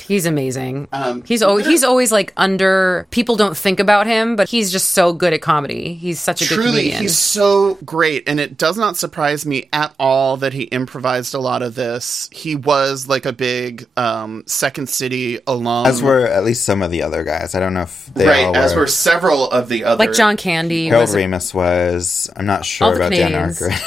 He's amazing. he's always, he's always like under people don't think about him, but he's just so good at comedy. He's such a good Truly, comedian. he's so great, and it does not surprise me at all that he improvised a lot of this. He was like a big um, Second City alum, As were at least some of the other guys. I don't know if they right, all as were. were several of the other, like John Candy. Harold Was, Ramis was. I'm not sure about Dan Canadians.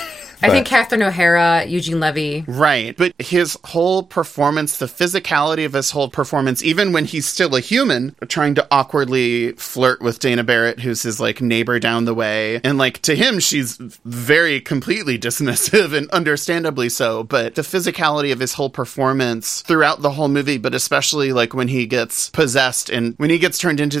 I think Catherine O'Hara, Eugene Levy. Right. But his whole performance, the physicality of his whole performance, even when he's still a human, trying to awkwardly flirt with Dana Barrett, who's his like neighbor down the way. And like to him, she's very completely dismissive and understandably so. But the physicality of his whole performance throughout the whole movie, but especially like when he gets possessed and when he gets turned into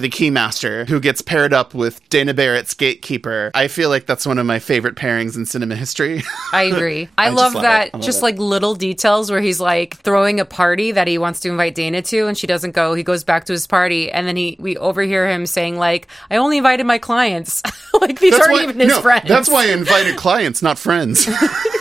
the Keymaster, who gets paired up with Dana Barrett's gatekeeper, I feel like that's one of my favorite pairings in cinema history. I agree. I, I love love that. love just it. like little details where he's like throwing a party that he wants to invite Dana to, and she doesn't go. He goes back to his party, and then he we overhear him saying like, "I only invited my clients. like these aren't why, even his no, friends." That's why I invited clients, not friends.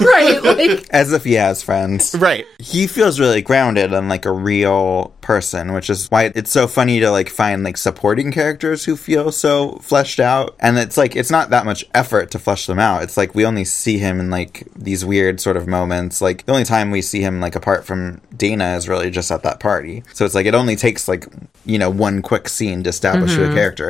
right? Like As if he has friends. Right. He feels really grounded and like a real person, which is why it's so funny to like find like supporting characters who feel so fleshed out. And it's like it's not that much effort to flesh them out. It's like we only see him in like these weird sort of moments. Like the only time we see him like apart from Dana is really just at that party. So it's like it only takes like you know one quick scene to establish who a Mhm. character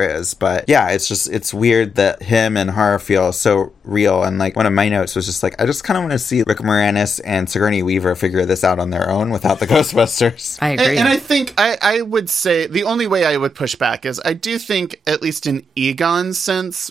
is. But yeah, it's just it's weird that him and her feel so real. And like one of my notes was just like I just kind of want to see Rick Moranis and Sigourney Weaver figure this out on their own without the Ghostbusters. I And, and I think I, I would say the only way I would push back is I do think, at least in Egon's sense,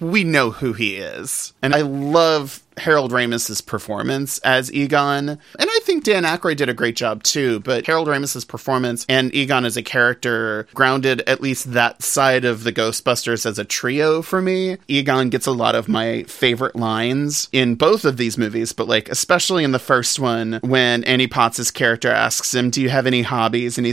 we know who he is. And I love Harold Ramis's performance as Egon. And I think Dan Aykroyd did a great job too, but Harold Ramis's performance and Egon as a character grounded at least that side of the Ghostbusters as a trio for me. Egon gets a lot of my favorite lines in both of these movies, but like especially in the first one when Annie Potts' character asks him, Do you have any hobbies? And he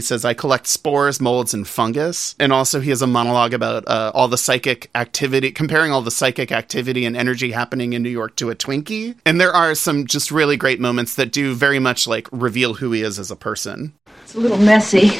says, I collect spores, molds, and fungus. And also he has a monologue about uh, all the psychic activity, comparing all the psychic activity and energy happening in New York to a Twinkie. And there are some just really great moments that do very much like reveal who he is as a person. It's a little messy.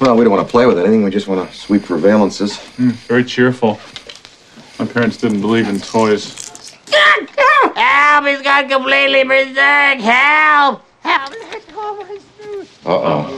Well, we don't want to play with it. anything. We just want to sweep for valences. very cheerful. My parents didn't believe in toys. Help! He's gone completely berserk! Help! Help! Uh oh.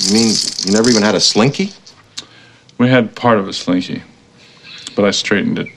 You mean you never even had a slinky? We had part of a slinky, but I straightened it.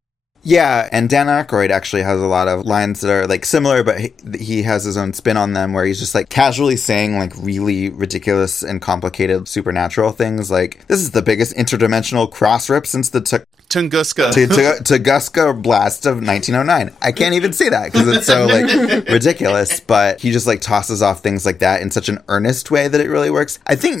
Yeah, and Dan Aykroyd actually has a lot of lines that are like similar, but he, he has his own spin on them where he's just like casually saying like really ridiculous and complicated supernatural things. Like, this is the biggest interdimensional cross rip since the t- Tunguska. Tunguska blast of 1909. I can't even say that because it's so like ridiculous, but he just like tosses off things like that in such an earnest way that it really works. I think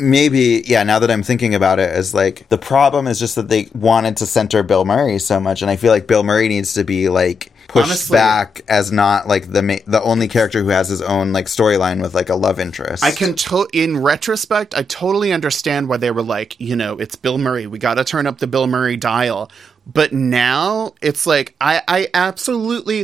maybe, yeah, now that I'm thinking about it, is like the problem is just that they wanted to center Bill Murray so much, and I feel like Bill Murray needs to be like pushed Honestly- back as not like the ma- the only character who has his own like storyline with like a love interest. I can to in retrospect, I totally understand why they were like, you know, it's Bill Murray. We got to turn up the Bill Murray dial. But now it's like I I absolutely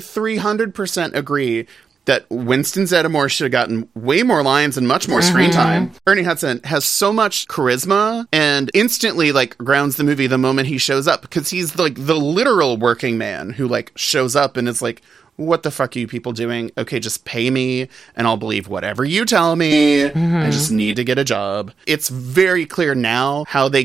300% agree that Winston Zeddemore should have gotten way more lines and much more screen Mhm. time. Ernie Hudson has so much charisma and instantly like grounds the movie the moment he shows up because he's like the literal working man who like shows up and is like what the fuck are you people doing? Okay, just pay me and I'll believe whatever you tell me. I mm-hmm. just need to get a job. It's very clear now how they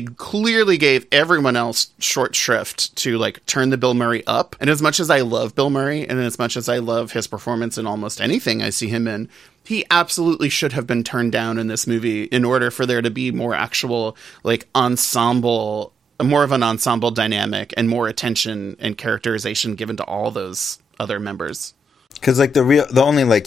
clearly gave everyone else short shrift to like turn the Bill Murray up. And as much as I love Bill Murray and as much as I love his performance in almost anything I see him in, he absolutely should have been turned down in this movie in order for there to be more actual like ensemble more of an ensemble dynamic and more attention and characterization given to all those other members. Because like the real, the only like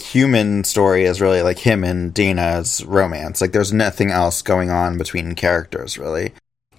human story is really like him and Dana's romance. Like there's nothing else going on between characters really.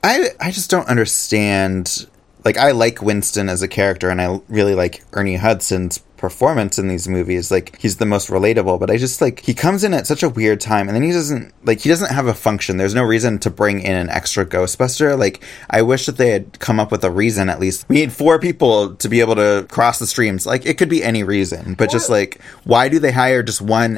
I I just don't understand. Like I like Winston as a character, and I really like Ernie Hudson's performance in these movies. Like he's the most relatable, but I just like he comes in at such a weird time, and then he doesn't like he doesn't have a function. There's no reason to bring in an extra Ghostbuster. Like I wish that they had come up with a reason at least. We need four people to be able to cross the streams. Like it could be any reason, but just like why do they hire just one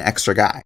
extra guy?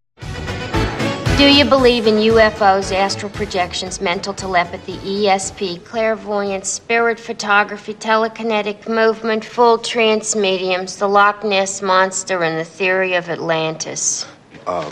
Do you believe in UFOs, astral projections, mental telepathy, ESP, clairvoyance, spirit photography, telekinetic movement, full trance mediums, the Loch Ness Monster, and the theory of Atlantis? Uh,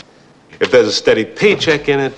if there's a steady paycheck in it,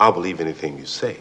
I'll believe anything you say.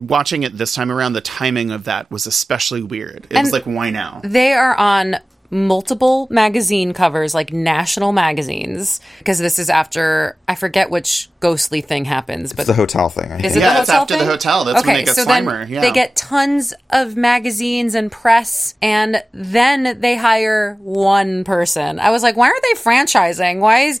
Watching it this time around, the timing of that was especially weird. It And- was like, why now? They are on multiple magazine covers, like national magazines, because this is after I forget which ghostly thing happens, but It's the hotel thing. I Is think. it Yeah, the it's hotel after the hotel. That's when they get so Slimer. then Yeah. they get tons of magazines and press, and then they hire one person. I was like, why aren't they franchising? Why is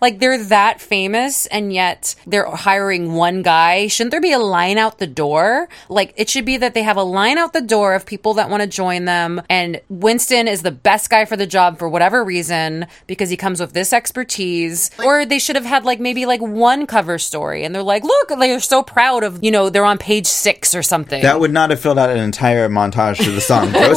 like they're that famous and yet they're hiring one guy? Shouldn't there be a line out the door? Like it should be that they have a line out the door of people that want to join them, and Winston is the best guy for the job for whatever reason because he comes with this expertise. or they should have had like maybe like one cover story, and they're like, look, they're so proud of you know they're on page six or something. That would not have filled out an entire montage to the song It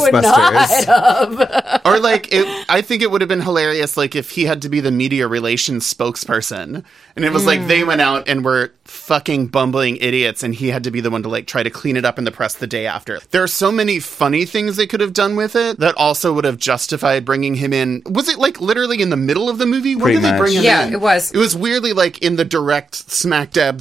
would Ghostbusters. have. or like it, I think it would have been hilarious like if he had to be the media relations spokesperson and it was like they went out and were fucking bumbling idiots and he had to be the one to like try to clean it up in the press the day after. There are so many funny things they could have done with it that also would have justified bringing him in. Was it like literally in the middle of the movie? When Pretty did they much. bring him Yeah, in? it was. It was weirdly like in the direct smack dab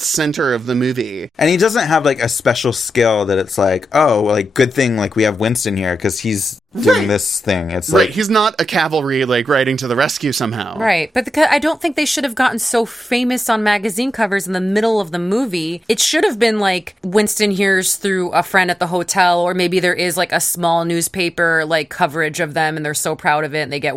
center of the movie. And he doesn't have like a special skill that it's like, oh, like good thing like we have Winston here because he's doing Right. this thing. It's right, like he's not a cavalry like riding to the rescue somehow. Right, but the, I don't think they should have gotten so famous on magazine covers in the middle of the movie. It should have been like Winston hears through a friend at the hotel, or maybe there is like a small newspaper like coverage of them, and they're so proud of it, and they get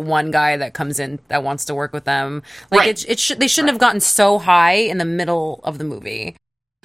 one guy that comes in that wants to work with them. Like Right. it, it should they shouldn't have gotten so high in the middle of the movie.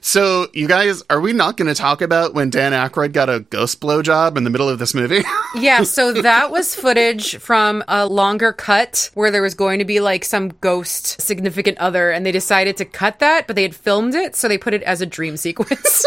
So, you guys, are we not going to talk about when Dan Aykroyd got a ghost blowjob in the middle of this movie? Yeah, so that was footage from a longer cut where there was going to be like some ghost significant other, and they decided to cut that, but they had filmed it, so they put it as a dream sequence.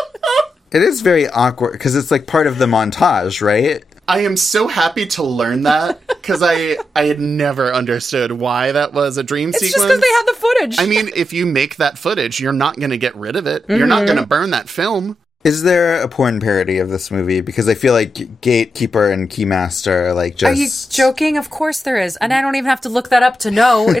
it is very awkward because it's like part of the montage, right? I am so happy to learn that because I I had never understood why that was a dream It's just because they had the footage. I mean, if you make that footage, you're not going to get rid of it. You're not Mhm. going to burn that film. Is there a porn parody of this movie? Because I feel like Gatekeeper and Keymaster are like just. Are you joking? Of course there is, and I don't even have to look that up to know.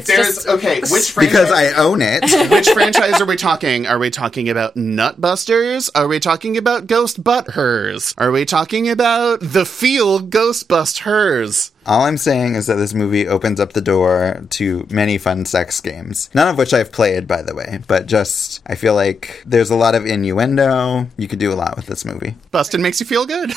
It's There's just okay. Which franchise... because? I own it. Which franchise are we talking? Are we talking about Nutbusters? Are we talking about Ghost Butt Hers? Are we talking about the Feel Ghostbusters? All I'm saying is that this movie opens up the door to many fun sex games. None of which I've played, by the way, but just I feel like there's a lot of innuendo. You could do a lot with this movie. Busted makes you feel good.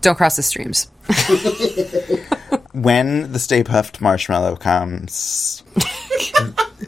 don't cross the streams. When the Stay Puft marshmallow comes,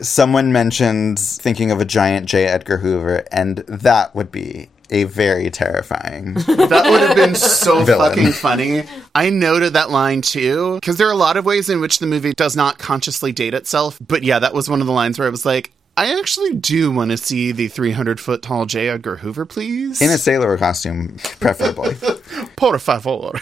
someone mentions thinking of a giant J. Edgar Hoover, and that would be a very terrifying. That would have been so Villain. fucking funny. I noted that line too, because there are a lot of ways in which the movie does not consciously date itself. But yeah, that was one of the lines where I was like, I actually do want to see the 300 foot tall J. Edgar Hoover, please. In a sailor costume, preferably. Por favor.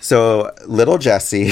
So, little Jesse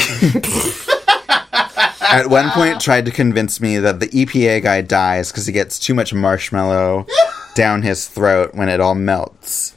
at one point tried to convince me that the EPA guy dies because he gets too much marshmallow down his throat when it all melts,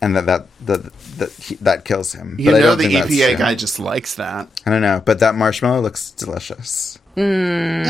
and that that that that, he, that kills him. You But I know don't the think EPA guy just likes that. I don't know, but that marshmallow looks delicious. Mm.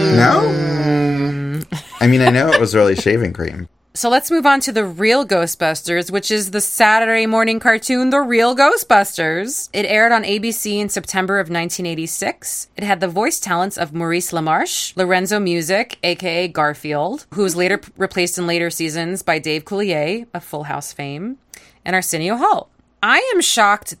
No, I mean I know it was really shaving cream. So let's move on to the real Ghostbusters, which is the Saturday morning cartoon, The Real Ghostbusters. It aired on ABC in September of 1986. It had the voice talents of Maurice LaMarche, Lorenzo Music, aka Garfield, who was later replaced in later seasons by Dave Coulier of Full House fame, and Arsenio Hall. I am shocked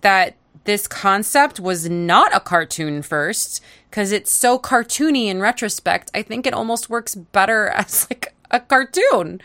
that this concept was not a cartoon first because it's so cartoony in retrospect. I think it almost works better as like a cartoon.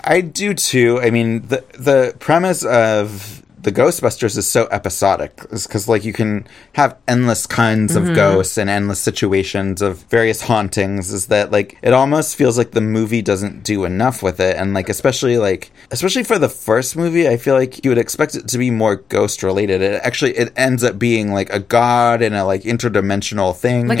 I do too. I mean, the the premise of the Ghostbusters is so episodic because like you can have endless kinds of Mhm. ghosts and endless situations of various hauntings is that like it almost feels like the movie doesn't do enough with it and like especially like especially for the first movie I feel like you would expect it to be more ghost related it actually it ends up being like a god and a like interdimensional thing Like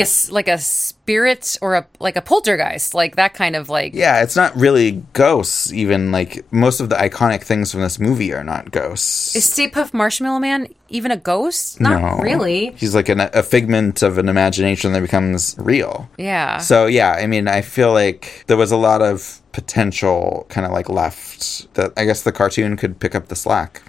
a like a spirit or a like a poltergeist, like that kind of like yeah, it's not really ghosts. Even like most of the iconic things from this movie are not ghosts. Is Stay Puft Marshmallow Man even a ghost? Not no, really. He's like an, a figment of an imagination that becomes real. Yeah. So yeah, I mean, I feel like there was a lot of potential kind of like left that I guess the cartoon could pick up the slack.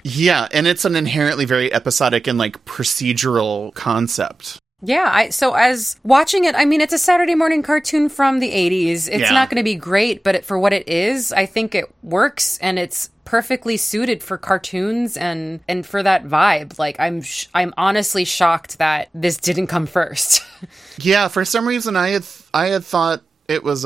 Yeah, and it's an inherently very episodic and like procedural concept. Yeah, I so as watching it, I mean, it's a Saturday morning cartoon from the 80s. It's Yeah. not going to be great, but it, for what it is, I think it works and it's perfectly suited for cartoons and and for that vibe. Like I'm sh- I'm honestly shocked that this didn't come first. Yeah, for some reason I had I had thought it was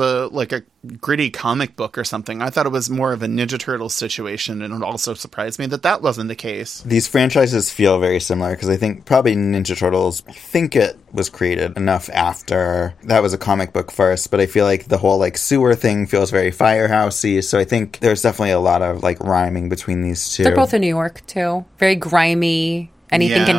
a like a gritty comic book or something. I thought it was more of a Ninja Turtles situation, and it also surprised me that that wasn't the case. These franchises feel very similar because I think probably Ninja Turtles, I think it was created enough after that was a comic book first, but I feel like the whole like sewer thing feels very firehousey. So I think there's definitely a lot of like rhyming between these 2 They're both in New York too. Very grimy. Anything Yeah. can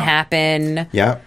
happen. Yeah.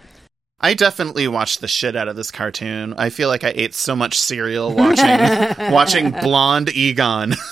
I definitely watched the shit out of this cartoon. I feel like I ate so much cereal watching watching Blonde Egon.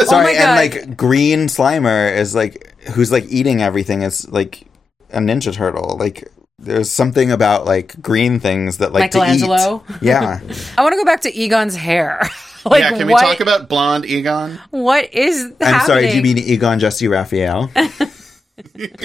Oh sorry, and like Green Slimer is like who's like eating everything is like a Ninja Turtle. Like there's something about like green things that like to eat. Michelangelo? Yeah. I want to go back to Egon's hair. like yeah, can what, we talk about Blonde Egon? what is I'm happening? sorry, do you mean Egon Jessy Raphael?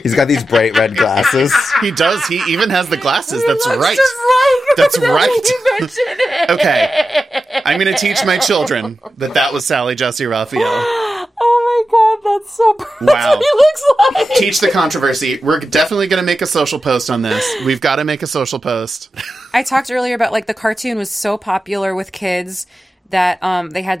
He's got these bright red glasses. He does. He even has the glasses. That's right. just like That's right. that you it. Okay. I'm going to teach my children that that was Sally Jessy Raphael. Oh my god, that's so that's Wow. what he looks like. Teach the controversy. We're definitely going to make a social post on this. We've got to make a social post. I talked earlier about like the cartoon was so popular with kids that um, they had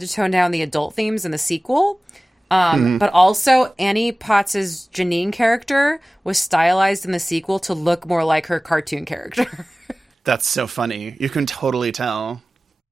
to tone down the adult themes in the sequel. Um, Mhm. But also, Annie Potts's Janine character was stylized in the sequel to look more like her cartoon character. That's so funny. You can totally tell.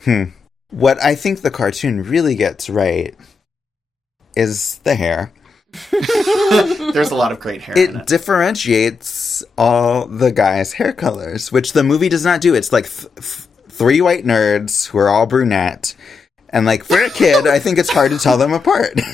Hmm. What I think the cartoon really gets right is the hair. There's a lot of great hair in It it. differentiates all the guys' hair colors, which the movie does not do. It's like th- th- three white nerds who are all brunette. And like for a kid, I think it's hard to tell them apart.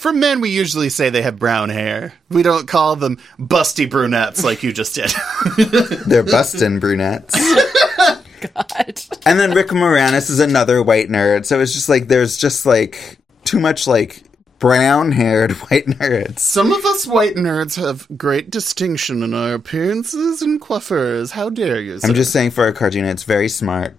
For men, we usually say they have brown hair. We don't call them busty brunettes like you just did. They're bustin' brunettes. God. And then Rick Moranis is another white nerd. So it's just like there's just like too much like brown haired white nerds. Some of us white nerds have great distinction in our appearances and coiffures. How dare you? I'm just saying for a cartoon, it's very smart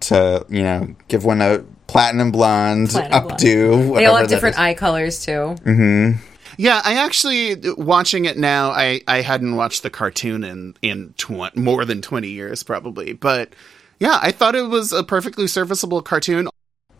to, you know, give one a platinum blonde, Platinum updo. they all have different eye colors too. hmm Yeah, I actually watching it now. I I hadn't watched the cartoon in in tw- more than twenty years probably, but yeah, I thought it was a perfectly serviceable cartoon.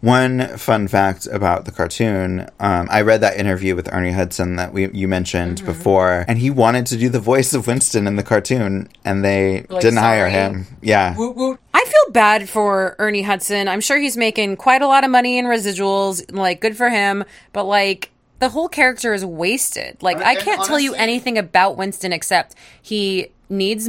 One fun fact about the cartoon, um, I read that interview with Ernie Hudson that we you mentioned Mm-hmm. before, and he wanted to do the voice of Winston in the cartoon, and they Like, didn't hire him. Yeah, I feel bad for Ernie Hudson. I'm sure he's making quite a lot of money in residuals. Like, good for him. But like, the whole character is wasted. Like, I can't tell you anything about Winston except he needs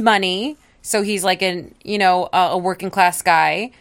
money. So he's like an you know a, a working class guy.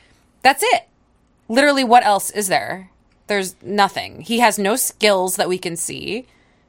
That's it. Literally, what else is there? There's nothing. He has no skills that we can see.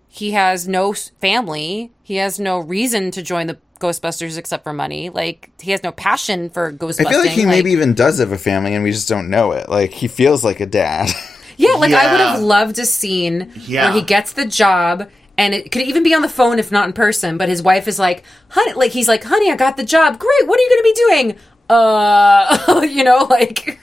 He has no family. He has no reason to join the Ghostbusters except for money. Like he has no passion for Ghostbusting. I feel like he maybe even does have a family, and we just don't know it. Like he feels like a dad. Yeah, like I would have loved a scene Yeah. where he gets the job and it could even be on the phone if not in person, but his wife is like, "Honey, like he's like, "Honey, I got the job. Great. What are you going to be doing?" Uh, you know, like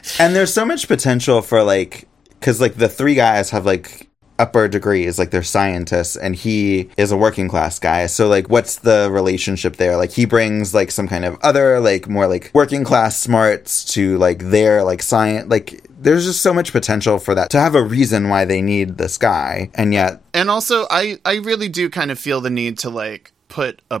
and there's so much potential for like because like the three guys have like upper degrees, like they're scientists, and he is a working class guy. So like, what's the relationship there? Like he brings like some kind of other, like more like working class smarts to like their like science, like. There's just so much potential for that to have a reason why they need this guy, and yet And also, I, I really do kind of feel the need to like put a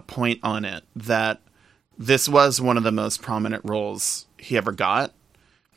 point on it that this was one of the most prominent roles he ever got.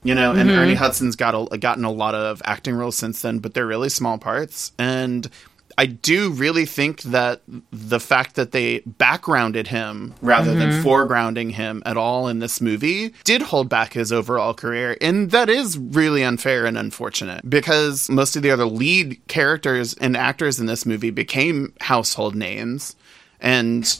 You know, and Mhm. Ernie Hudson's got a, gotten a lot of acting roles since then, but they're really small parts. And I do really think that the fact that they backgrounded him rather than Mhm. foregrounding him at all in this movie did hold back his overall career. And that is really unfair and unfortunate because most of the other lead characters and actors in this movie became household names. And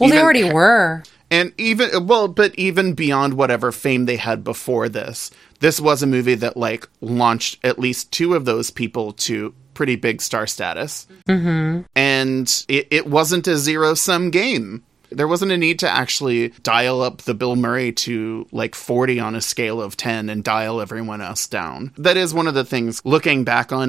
Well, they already were. And even well, but even beyond whatever fame they had before this, this was a movie that like launched at least two of those people to pretty big star status. Mm-hmm. And it, it wasn't a zero sum game. There wasn't a need to actually dial up the Bill Murray to like 40 on a scale of 10 and dial everyone else down. That is one of the things, looking back on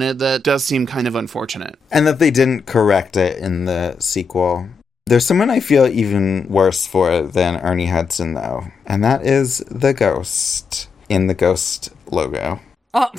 it, that does seem kind of unfortunate. and that they didn't correct it in the sequel. There's someone I feel even worse for than Ernie Hudson, though, and that is the ghost in the ghost logo. Oh.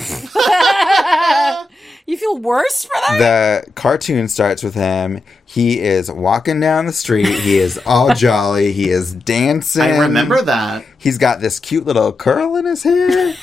you feel worse for that? The cartoon starts with him. He is walking down the street. He is all jolly. He is dancing. I remember that. He's got this cute little curl in his hair.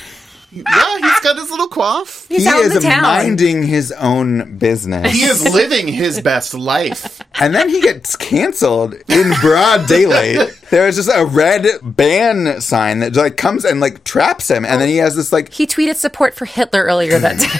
Yeah, he's got his little quaff. he is minding his own business. He is living his best life. And then he gets canceled in broad daylight. There's just a red ban sign that like comes and like traps him, and then he has this like He tweeted support for Hitler earlier that day.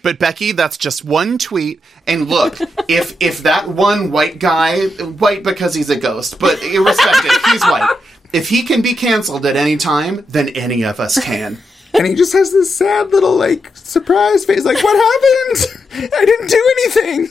But Becky, that's just one tweet. And look, if if that one white guy, white because he's a ghost, but irrespective, he's white. If he can be canceled at any time, then any of us can. And he just has this sad little like surprise face, like what happened? I didn't do anything.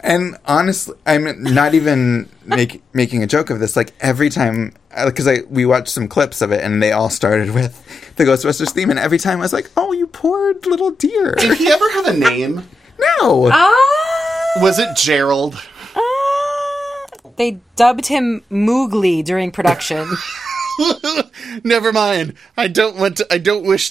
And honestly, I'm not even make, making a joke of this. Like every time, uh, because I we watched some clips of it, and they all started with the Ghostbusters theme, and every time I was like, "Oh, you poor little dear." Did he ever have a name? No. Ah. Was it Gerald? Ah. They dubbed him Moogly during production. Never mind. I don't want to, I don't wish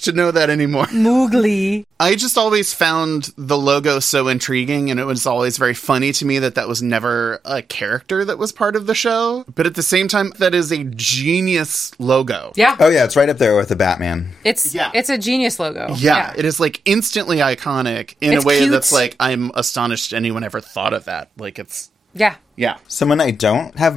to know that anymore. Moogly. I just always found the logo so intriguing and it was always very funny to me that that was never a character that was part of the show. But at the same time, that is a genius logo. Yeah. Oh yeah, it's right up there with the Batman. It's yeah. it's a genius logo. Yeah, it is like instantly iconic in It's a way cute. that's like I'm astonished anyone ever thought of that. Like it's Yeah. yeah. Someone I don't have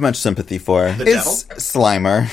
much sympathy for The is Slimer,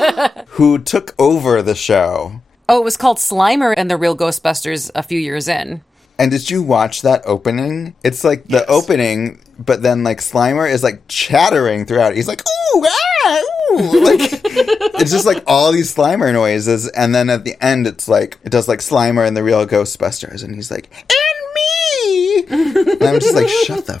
who took over the show. Oh, it was called Slimer and the Real Ghostbusters a few years in. And did you watch that opening? It's like the opening, but then like Slimer is like chattering throughout. He's like, ooh, ah, ooh. Like, it's just like all these Slimer noises. And then at the end, it's like, it does like Slimer and the real Ghostbusters. And he's like, and me. and I'm just like, shut the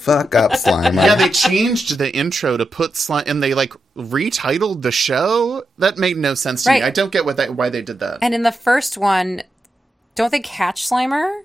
fuck up, Slimer. Yeah, they changed the intro to put slime, and they like retitled the show. That made no sense to me. I don't get what that, why they did that. And in the first one, don't they catch Slimer?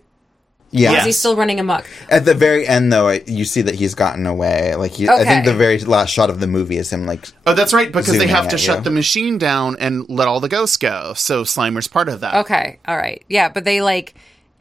Yeah. Or is he still running amok? At the very end, though, I- you see that he's gotten away. Like, he, I think the very last shot of the movie is him, like, Oh, that's right, because they have to shut you. the machine down and let all the ghosts go. So Slimer's part of that. Okay, all right. Yeah, but they like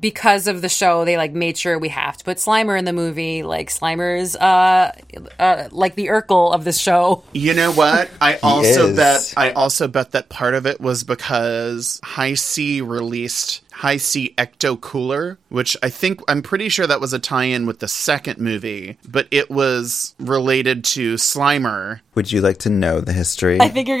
because of the show, they like made sure we have to put Slimer in the movie. Like Slimer's uh uh like the Urkel of the show. You know what? I also bet I also bet that part of it was because Hi-C released Hi-C Ecto Cooler, which I think I'm pretty sure that was a tie-in with the second movie, but it was related to Slimer. would you like to know the history? I think you're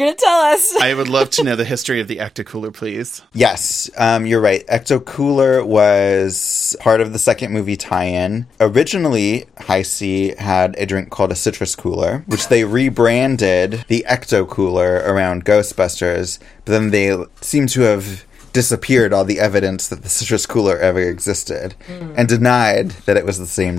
gonna tell us. I would love to know the history of the Ecto Cooler, please. Yes, um, you're right. Ecto Cooler was part of the second movie tie-in. Originally, Hi-C had a drink called a citrus cooler, which they rebranded the Ecto Cooler around Ghostbusters, but then they seem to have disappeared all the evidence that the citrus cooler ever existed and denied that it was the same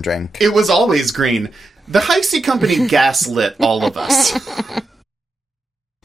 drink. It was always green. The Hi-C Company gaslit all of us.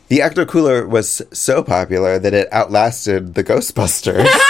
The Ecto Cooler was so popular that it outlasted the Ghostbusters.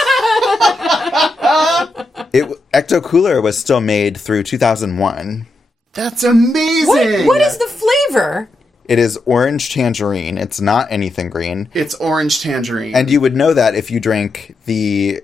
It Ecto Cooler was still made through 2001. That's amazing. What, what is the flavor? It is orange tangerine. It's not anything green. It's orange tangerine. And you would know that if you drank the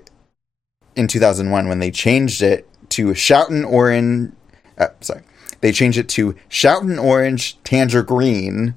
in 2001 when they changed it to Shoutin' Orange. Uh, sorry, they changed it to Shoutin' Orange Tangerine.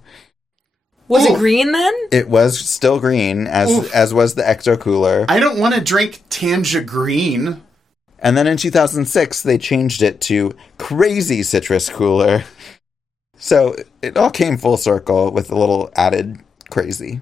Was it green then? It was still green as Oof. as was the Ecto Cooler. I don't want to drink tangerine. And then in 2006 they changed it to Crazy Citrus Cooler. So it all came full circle with a little added crazy.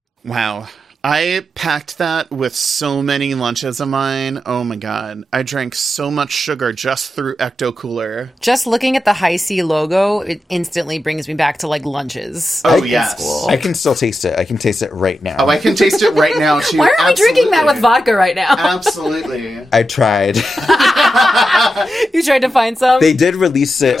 Wow. I packed that with so many lunches of mine. Oh my god. I drank so much sugar just through Ecto Cooler. Just looking at the Hi-C logo, it instantly brings me back to like lunches. Oh, in yes. school. I can still taste it. I can taste it right now. Oh, I can taste it right now too. Why are we drinking that with vodka right now? Absolutely. I tried. you tried to find some? They did release it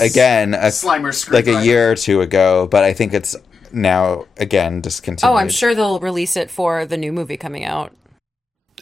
again a, Slimer like a year or two ago, but I think it's now again discontinued. oh, I'm sure they'll release it for the new movie coming out.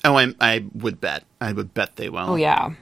Oh, I, I would bet. I would bet they will. Oh, yeah.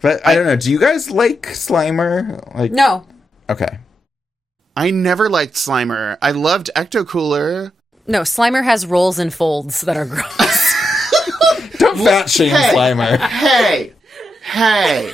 But I don't know. Do you guys like Slimer? Like No. Okay. I never liked Slimer. I loved Ecto Cooler. No, Slimer has rolls and folds that are gross. Don't fat shame Hey. Slimer. Hey, hey.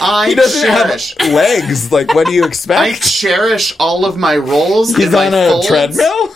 I He doesn't cherish. have legs. Like, what do you expect? I cherish all of my rolls. He's and my on a folds. treadmill.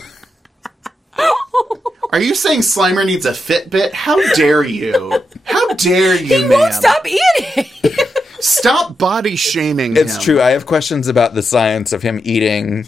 Are you saying Slimer needs a Fitbit? How dare you? How dare you, he ma'am? won't stop eating. Stop body shaming It's him. true. I have questions about the science of him eating.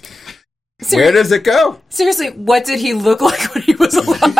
Where does it go? Seriously, what did he look like when he was alive?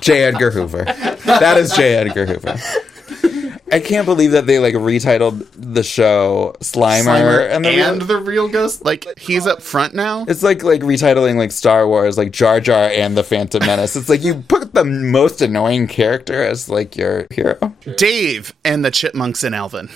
J. Edgar Hoover. That is J. Edgar Hoover. I can't believe that they like retitled the show Slimer, Slimer and and, the the, real ghost. Like he's up front now. It's like like retitling like Star Wars, like Jar Jar and the Phantom Menace. It's like you put the most annoying character as like your hero. Dave and the Chipmunks and Alvin.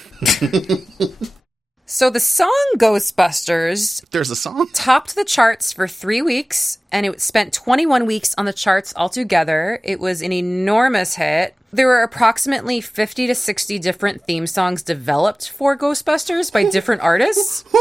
so the song Ghostbusters There's a song. topped the charts for three weeks and it spent 21 weeks on the charts altogether. It was an enormous hit. There were approximately 50 to 60 different theme songs developed for Ghostbusters by different artists.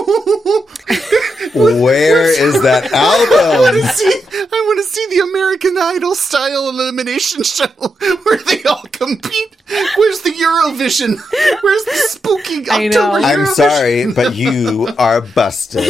Where is that I want album? to see. I want to see the American Idol style elimination show where they all compete. Where's the Eurovision? Where's the spooky I October know. I'm Eurovision? sorry, but you are busted.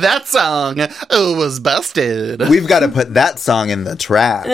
that song oh, was busted. We've got to put that song in the trap.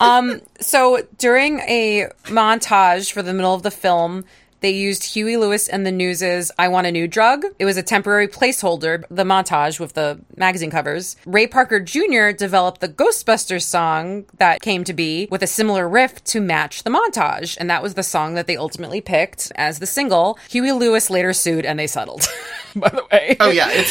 Um, so during a montage for the middle of the film, they used Huey Lewis and the News's I Want a New Drug. It was a temporary placeholder, the montage with the magazine covers. Ray Parker Jr. developed the Ghostbusters song that came to be with a similar riff to match the montage. And that was the song that they ultimately picked as the single. Huey Lewis later sued and they settled, by the way. Oh yeah, it's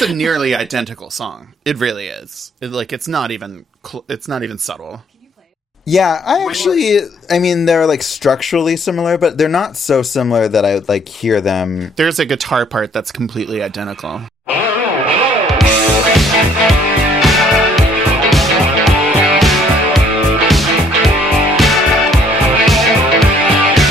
a nearly identical song. It really is. It, like it's not even. It's not even subtle. Yeah, I actually, I mean, they're like structurally similar, but they're not so similar that I would like hear them. There's a guitar part that's completely identical.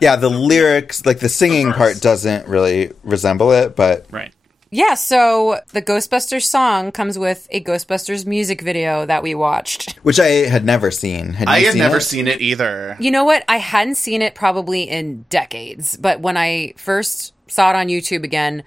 Yeah, the lyrics, like the singing part, doesn't really resemble it, but Right. Yeah, so the Ghostbusters song comes with a Ghostbusters music video that we watched. which I had never seen. Had I had seen never it? seen it either. You know what? I hadn't seen it probably in decades, but when I first saw it on YouTube again,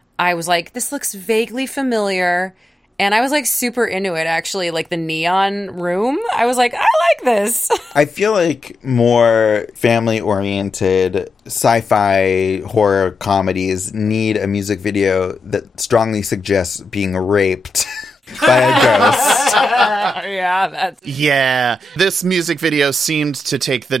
I was like, this looks vaguely familiar. And I was like super into it actually, like the neon room. I was like, I like this. I feel like more family oriented sci fi horror comedies need a music video that strongly suggests being raped by a ghost. yeah, that's Yeah, this music video seemed to take the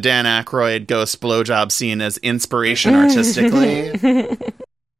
Dan Aykroyd ghost blowjob scene as inspiration artistically.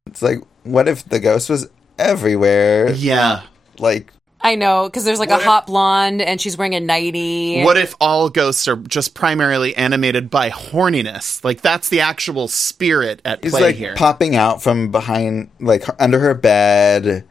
It's like, what if the ghost was everywhere? yeah, Like I know, because there's like a hot blonde and she's wearing a nightie. What if all ghosts are just primarily animated by horniness? Like that's the actual spirit at He's play like here. popping out from behind, like under her bed.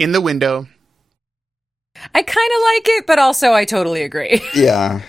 In the window. I kind of like it, but also I totally agree. Yeah.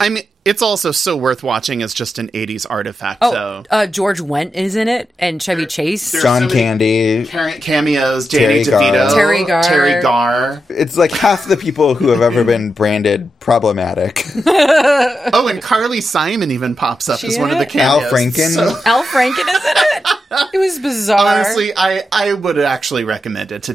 I mean, it's also so worth watching as just an 80s artifact, Oh, though. uh, George Wendt is in it, and Chevy Chase. John Candy. Cameos, Danny Teri DeVito, Garr. Teri Garr. Teri Garr. It's like half the people who have ever been branded problematic. oh, and Carly Simon even pops up She as one of the is? cameos. Al Franken? So- Al Franken is in it. It was bizarre. honestly, I, I would actually recommend it to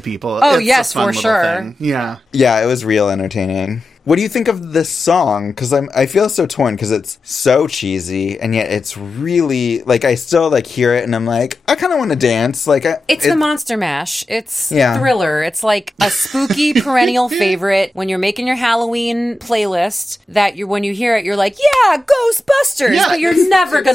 people. Oh, It's a yes, fun for sure. thing. Yeah. yeah, it was real entertaining. What do you think of this song? Because I'm I feel so torn because it's so cheesy and yet it's really like I still like hear it and I'm like I kind of want to dance. Like I, It's it- the Monster Mash. It's Yeah. thriller. It's like a spooky perennial favorite when you're making your Halloween playlist. That you're when you hear it, you're like, yeah, Ghostbusters, Yeah, but you're never going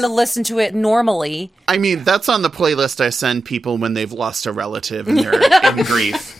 to listen to it normally. I mean, that's on the playlist I send people when they've lost a relative and they're in grief.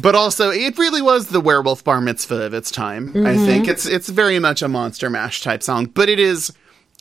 But also, it really was the werewolf bar mitzvah of its time. I Mhm. think it's it's very much a monster mash type song, but it is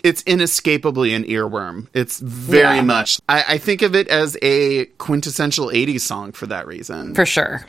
it's inescapably an earworm. It's very Yeah. much. I, I think of it as a quintessential '80s song for that reason. For sure.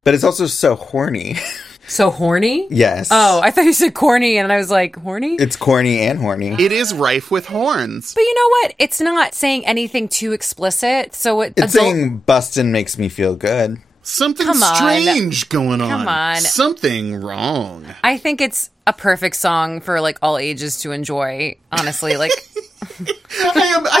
but it's also so horny. So horny? yes. Oh, I thought you said corny, and I was like, horny? It's corny and horny. It is rife with horns. But you know what? It's not saying anything too explicit. So it, It's adult- saying Bustin makes me feel good. Something Come on. strange going on. Come on. Something wrong. I think it's a perfect song for like all ages to enjoy. Honestly, like I, am, I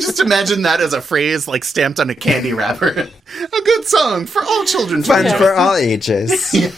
just imagine that as a phrase like stamped on a candy wrapper. a good song for all children to Fun enjoy. for all ages.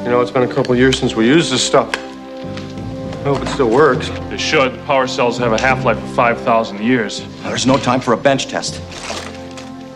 You know, it's been a couple years since we used this stuff. I hope it still works. It should. Power cells have a half life of 5,000 years. There's no time for a bench test.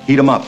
Heat them up.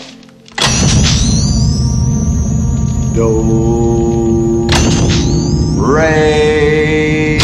Do. Ray.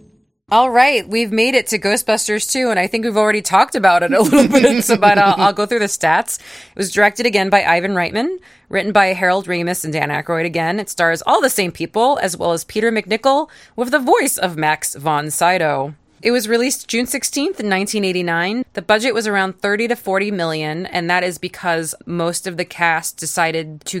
All right, we've made it to Ghostbusters 2, and I think we've already talked about it a little bit, so, but I'll, I'll go through the stats. It was directed again by Ivan Reitman, written by Harold Ramis and Dan Aykroyd again. It stars all the same people, as well as Peter MacNicol, with the voice of Max von Sydow. It was released June 16th, 1989. The budget was around 30 to 40 million, and that is because most of the cast decided to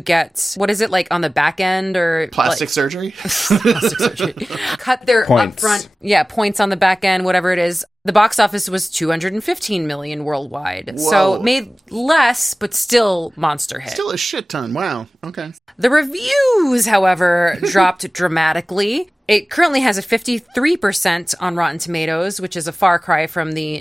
get, what is it, like on the back end or Plastic like- surgery? plastic surgery. Cut their Points. upfront, yeah, points on the back end, whatever it is. The box office was 215 million worldwide, so Whoa. it made less, but still monster hit. Still a shit ton. Wow. Okay. The reviews, however, dropped dramatically. It currently has a 53% on Rotten Tomatoes, which is a far cry from the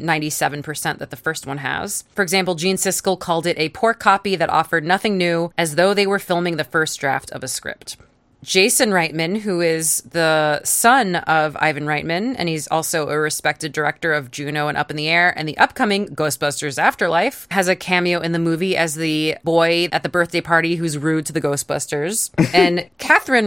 97% that the first one has. For example, Gene Siskel called it a poor copy that offered nothing new, as though they were filming the first draft of a script. Jason Reitman, who is the son of Ivan Reitman, and he's also a respected director of Juno and Up in the Air and the upcoming Ghostbusters Afterlife, has a cameo in the movie as the boy at the birthday party who's rude to the Ghostbusters. and Catherine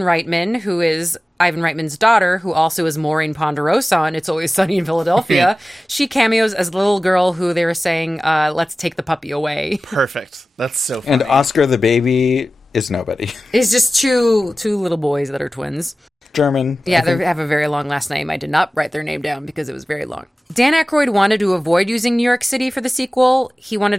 Reitman, who is Ivan Reitman's daughter, who also is Maureen Ponderosa on It's Always Sunny in Philadelphia, she cameos as the little girl who they were saying, uh, let's take the puppy away. Perfect. That's so funny. and Oscar the baby is nobody. It's just two two little boys that are twins. German. Yeah, they have a very long last name. I did not write their name down because it was very long. Dan Aykroyd wanted to avoid using New York City for the sequel. He wanted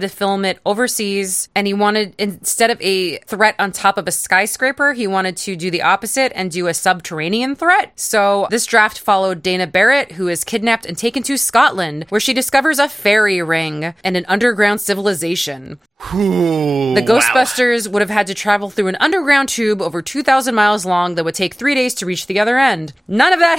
to film it overseas, and he wanted, instead of a threat on top of a skyscraper, he wanted to do the opposite and do a subterranean threat. So this draft followed Dana Barrett, who is kidnapped and taken to Scotland, where she discovers a fairy ring and an underground civilization. The Ghostbusters would have had to travel through an underground tube over 2,000 miles long that would take three days to reach the other end. None of that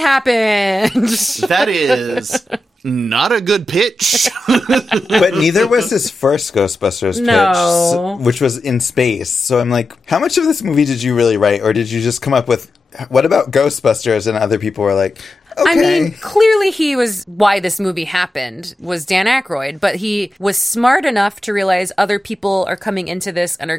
happened. That is not a good pitch. but neither was his first Ghostbusters pitch, No. s- which was in space. So I'm like, how much of this movie did you really write, or did you just come up with? What about Ghostbusters? And other people were like, okay, I mean, clearly he was why this movie happened was Dan Aykroyd, but he was smart enough to realize other people are coming into this and are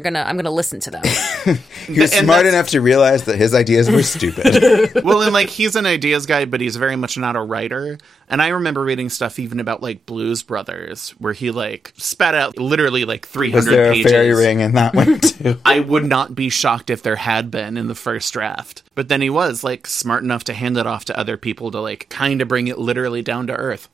gonna I'm gonna listen to them. he was and smart enough to realize that his ideas were stupid. well, and like he's an ideas guy, but he's very much not a writer. And I remember reading stuff even about like Blues Brothers, where he like spat out literally like 300 Was there pages. a fairy ring in that one too? I would not be shocked if there had been in the first draft. But then he was like smart enough to hand it off to other people to like kind of bring it literally down to earth.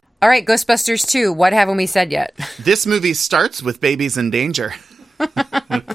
All right, Ghostbusters 2. What haven't we said yet? This movie starts with babies in danger.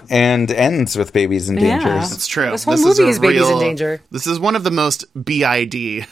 and ends with babies in Yeah. danger. That's true. This whole movie a is babies in danger. This is one of the most BID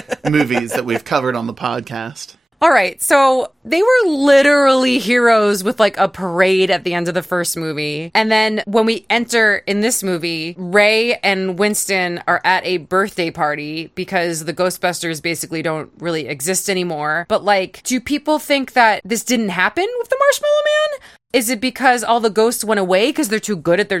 movies that we've covered on the podcast. All right, so they were literally heroes with like a parade at the end of the first movie. And then when we enter in this movie, Ray and Winston are at a birthday party because the Ghostbusters basically don't really exist anymore. But like, do people think that this didn't happen with the Marshmallow Man? Is it because all the ghosts went away because they're too good at their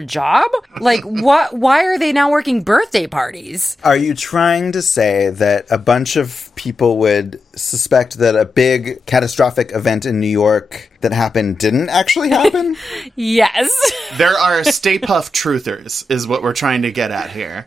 job? Like, what? Why are they now working birthday parties? Are you trying to say that a bunch of people would suspect that a big catastrophic event in New York that happened didn't actually happen? Yes. There are Stay Puft truthers, is what we're trying to get at here.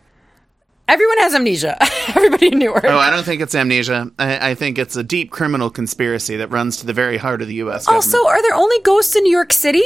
Everyone has amnesia. Everybody in Newark. Oh, I don't think it's amnesia. I, I think it's a deep criminal conspiracy that runs to the very heart of the U.S. government. Also, are there only ghosts in New York City?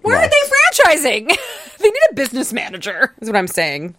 Where are they franchising? they need a business manager, is what I'm saying.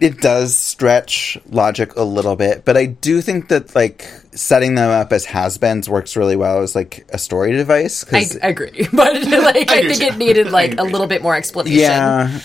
it does stretch logic a little bit, but I do think that like setting them up as has-beens works really well as like a story device. I agree. But like, I, think it needed like a little bit more explanation. yeah,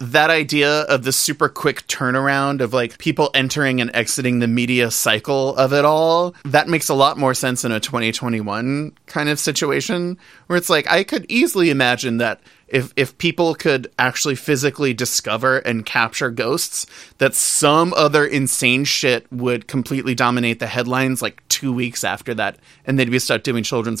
that idea of the super quick turnaround of like people entering and exiting the media cycle of it all that makes a lot more sense in a 2021 kind of situation where it's like i could easily imagine that if if people could actually physically discover and capture ghosts that some other insane shit would completely dominate the headlines like 2 weeks after that and they'd be stuck doing children's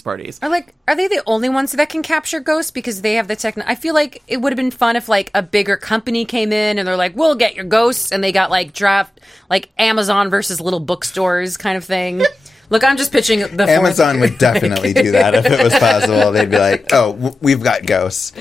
parties Are like, are they the only ones that can capture ghosts because they have the techno? I feel like it would have been fun if like a bigger company came in and they're like, "We'll get your ghosts," and they got like draft like Amazon versus little bookstores kind of thing. Look, I'm just pitching the Amazon would definitely do that if it was possible. They'd be like, "Oh, w- we've got ghosts."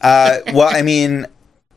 Uh, well, I mean,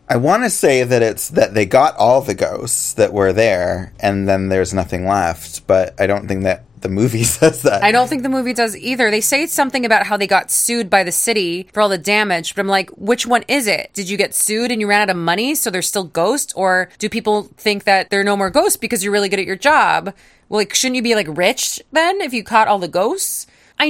I want to say that it's that they got all the ghosts that were there, and then there's nothing left. But I don't think that the movie says that. I don't think the movie does either. They say something about how they got sued by the city for all the damage, but I'm like, which one is it? Did you get sued and you ran out of money, so there's still ghosts, or do people think that there are no more ghosts because you're really good at your job? Well, like, shouldn't you be like rich then if you caught all the ghosts? I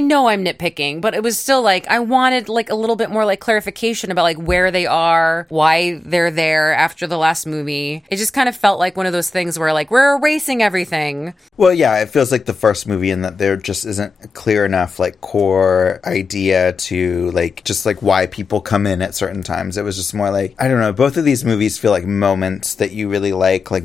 know I'm nitpicking, but it was still like I wanted like a little bit more like clarification about like where they are, why they're there after the last movie. It just kind of felt like one of those things where like we're erasing everything. Well, yeah, it feels like the first movie in that there just isn't clear enough like core idea to like just like why people come in at certain times. It was just more like I don't know. Both of these movies feel like moments that you really like, like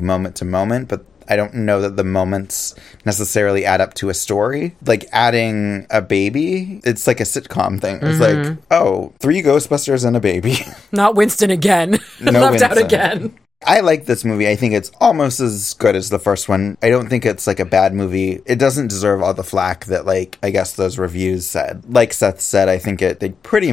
moment to moment, but. I don't know that the moments necessarily add up to a story. Like adding a baby, it's like a sitcom thing. It's Mhm. like, oh, three Ghostbusters and a baby. Not Winston again. No Left out Winston. again. I like this movie. I think it's almost as good as the first one. I don't think it's like a bad movie. It doesn't deserve all the flack that like I guess those reviews said. Like Seth said, I think it, it pretty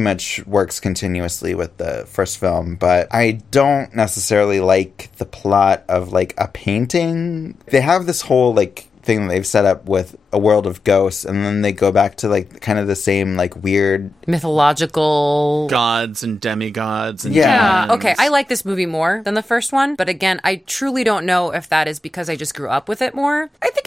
much works continuously with the first film, but I don't necessarily like the plot of like a painting. They have this whole like thing that they've set up with a world of ghosts and then they go back to like kind of the same like weird Mythological. gods and demigods and Yeah. demons. Okay. I like this movie more than the first one, but again, I truly don't know if that is because I just grew up with it more. I think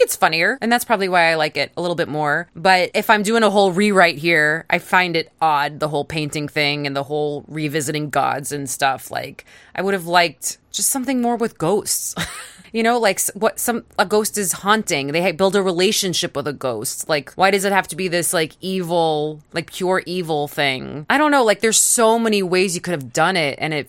it's funnier, and that's probably why I like it a little bit more. But if I'm doing a whole rewrite here, I find it odd the whole painting thing and the whole revisiting gods and stuff. Like, I would have liked just something more with ghosts. You know, like what some a ghost is haunting. They build a relationship with a ghost. Like, why does it have to be this like evil, like pure evil thing? I don't know. Like, there's so many ways you could have done it, and it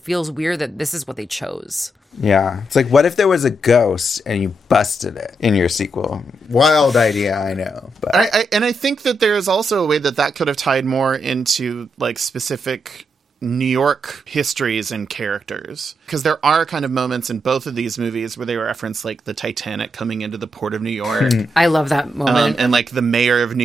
feels weird that this is what they chose. Yeah. It's like what if there was a ghost and you busted it in your sequel? Wild idea, I know. But I, I and I think that there is also a way that that could have tied more into like specific New York histories and characters because there are kind of moments in both of these movies where they reference like the Titanic coming into the port of New York. I love that moment. Um, and like the mayor of New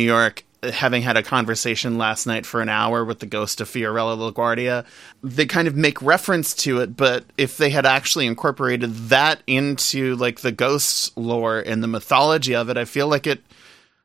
York uh, having had a conversation last night for an hour with the ghost of Fiorello LaGuardia, they kind of make reference to it, but if they had actually incorporated that into like the ghost lore and the mythology of it, I feel like it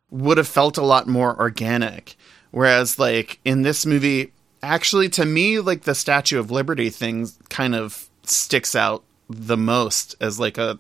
would have felt a lot more organic. Whereas, like, in this movie, actually, to me, like, the Statue of Liberty thing kind of sticks out the most as, like, a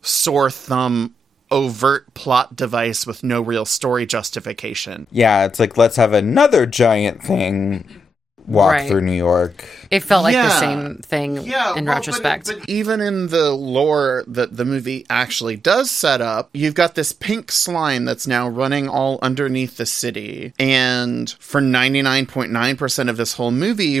sore thumb, overt plot device with no real story justification. Yeah, it's like let's have another giant thing walk Right. through New York. It felt like the same thing in retrospect. But even in the lore that the movie actually does set up, you've got this pink slime that's now running all underneath the city. And for 99.9% of this whole movie,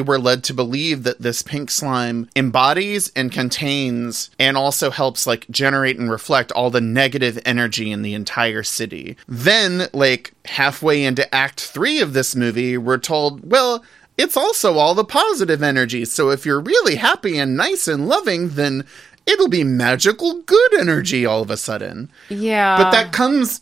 we're led to believe that this pink slime embodies and contains and also helps like generate and reflect all the negative energy in the entire city. Then, like halfway into act three of this movie, we're told, well, it's also all the positive energy. So if you're really happy and nice and loving, then it'll be magical good energy all of a sudden. Yeah. But that comes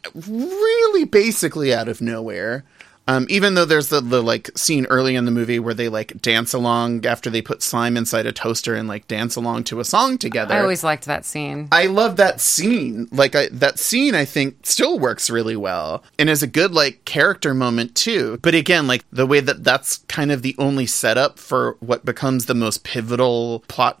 really basically out of nowhere. Um, even though there's the, the like scene early in the movie where they like dance along after they put slime inside a toaster and like dance along to a song together. I always liked that scene. I love that scene. Like I, that scene, I think still works really well and is a good like character moment too. But again, like the way that that's kind of the only setup for what becomes the most pivotal plot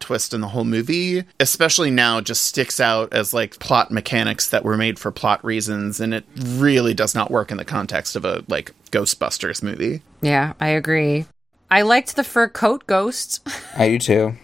twist in the whole movie, especially now, just sticks out as like plot mechanics that were made for plot reasons, and it really does not work in the context of a like Ghostbusters movie. Yeah, I agree. I liked the fur coat ghost. I do too.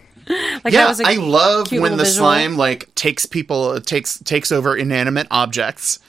like yeah, that was a I love cute when the visual. slime like takes people takes takes over inanimate objects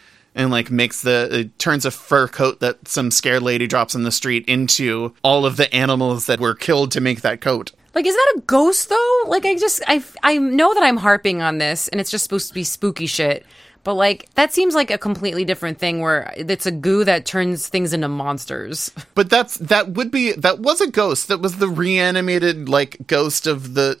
and like makes the it turns a fur coat that some scared lady drops in the street into all of the animals that were killed to make that coat. Like, is that a ghost though? Like, I just, I, I know that I'm harping on this, and it's just supposed to be spooky shit. But like, that seems like a completely different thing where it's a goo that turns things into monsters. But that's that would be that was a ghost. That was the reanimated like ghost of the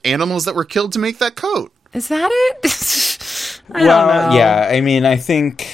animals that were killed to make that coat. Is that it? I well, don't know. yeah. I mean, I think.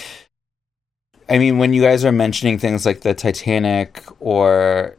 I mean, when you guys are mentioning things like the Titanic or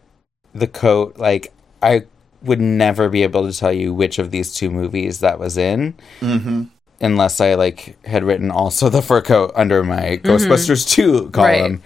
the coat, like I would never be able to tell you which of these two movies that was in. Mm-hmm. Unless I like had written also the fur coat under my Ghostbusters 2 column. Right.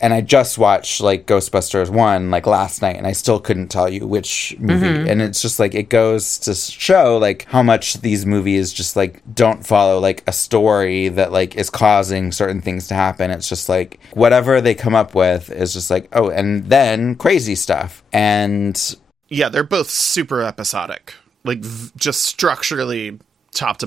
And I just watched like Ghostbusters 1 like last night and I still couldn't tell you which movie. Mhm. And it's just like it goes to show like how much these movies just like don't follow like a story that like is causing certain things to happen. It's just like whatever they come up with is just like oh and then crazy stuff. And Yeah, they're both super episodic. Like v- just structurally top to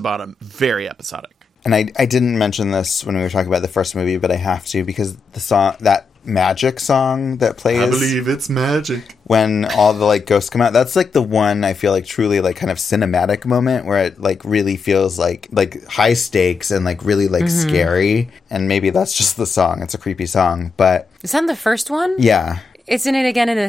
bottom, very episodic. and I, I didn't mention this when we were talking about the first movie, but I have to because the song that magic song that plays I believe it's magic. when all the like ghosts come out that's like the one i feel like truly like kind of cinematic moment where it like really feels like like high stakes and like really like Mhm. scary and maybe that's just the song it's a creepy song but Is that in the first one? yeah Isn't it again in the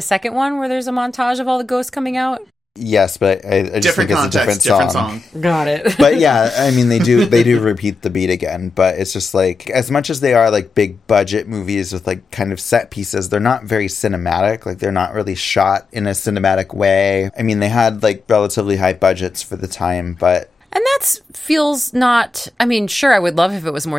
second one where there's a montage of all the ghosts coming out? Yes but i, I just Different think it's a different context, different song. song. Got it. but yeah, I mean they do they do repeat the beat again, but it's just like as much as they are like big budget movies with like kind of set pieces, they're not very cinematic. Like they're not really shot in a cinematic way. I mean, they had like relatively high budgets for the time, but And that feels not. I mean, sure, I would love if it was more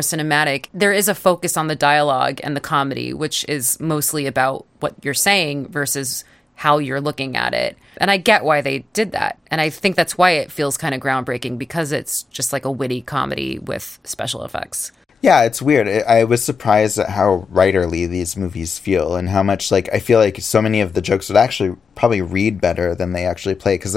cinematic. There is a focus on the dialogue and the comedy, which is mostly about what you're saying versus how you're looking at it. And I get why they did that. And I think that's why it feels kind of groundbreaking because it's just like a witty comedy with special effects. Yeah, it's weird. I was surprised at how writerly these movies feel and how much like I feel like so many of the jokes would actually probably read better than they actually play because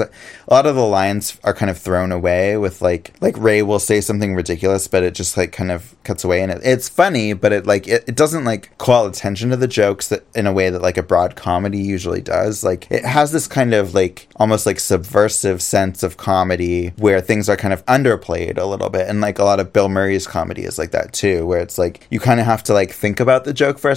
a lot of the lines are kind of thrown away with like like Ray will say something ridiculous but it just like kind of cuts away and it, it's funny but it like it, it doesn't like call attention to the jokes that in a way that like a broad comedy usually does like it has this kind of like almost like subversive sense of comedy where things are kind of underplayed a little bit and like a lot of Bill Murray's comedy is like that too where it's like you kind of have to like think about the joke for a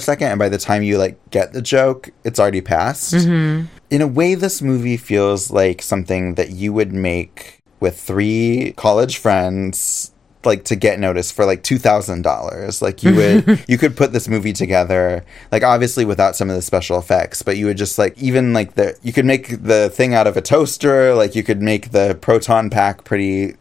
second and by the time you like get the joke it's already passed Mm-hmm. in a way this movie feels like something that you would make with three college friends like to get noticed for like two thousand dollars. Like you would you could put this movie together, like obviously without some of the special effects, but you would just like even like the you could make the thing out of a toaster, like you could make the proton pack pretty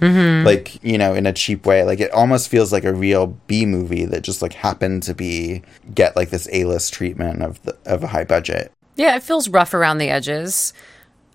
Mhm. like, you know, in a cheap way. Like it almost feels like a real B movie that just like happened to be get like this A list treatment of the of a high budget. Yeah, it feels rough around the edges.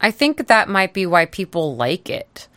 I think that might be why people like it.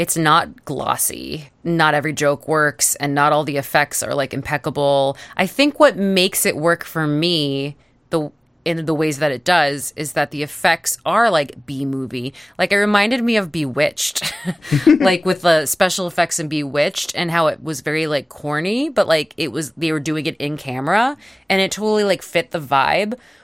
It's not glossy. Not every joke works, and not all the effects are like impeccable. I think what makes it work for me, the in the ways that it does, is that the effects are like B movie. Like it reminded me of Bewitched, like with the special effects in Bewitched, and how it was very like corny, but like it was they were doing it in camera, and it totally like fit the vibe.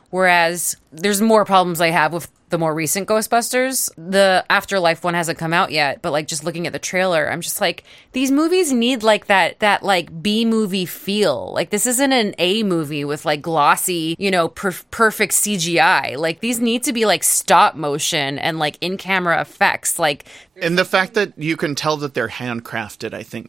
Whereas there's more problems I have with the more recent Ghostbusters. The Afterlife one hasn't come out yet, but like just looking at the trailer, I'm just like these movies need like that that like B movie feel. Like this isn't an A movie with like glossy, you know, per- perfect CGI. Like these need to be like stop motion and like in camera effects. Like And the fact that you can tell that they're handcrafted, I think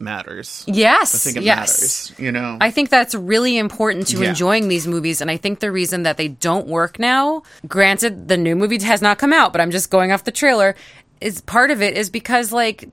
matters. Yes, I think it yes. matters. You know, I think that's really important to Yeah. enjoying these movies. And I think the reason that they don't work now, granted, the new movie has not come out, but I'm just going off the trailer, is part of it is because, like,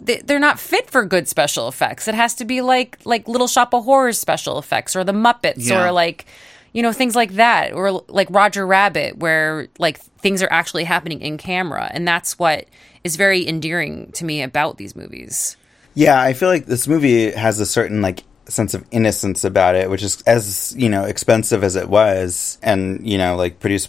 they- they're not fit for good special effects. It has to be like like Little Shop of Horrors special effects or the Muppets Yeah. or like you know things like that or like Roger Rabbit where like things are actually happening in camera and that's what is very endearing to me about these movies. Yeah, I feel like this movie has a certain like sense of innocence about it, which is as you know expensive as it was, and you know like produced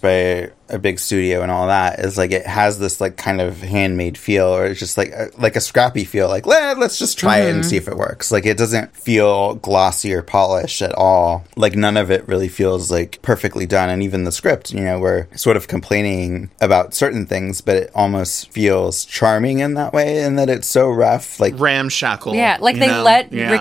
by a big studio and all that. Is like it has this like kind of handmade feel, or it's just like a, like a scrappy feel. Like Let, let's just try it and Mhm. see if it works. Like it doesn't feel glossy or polished at all. Like none of it really feels like perfectly done. And even the script, you know, we're sort of complaining about certain things, but it almost feels charming in that way, in that it's so rough. Like ramshackle. Yeah, like they know? let Yeah. Rick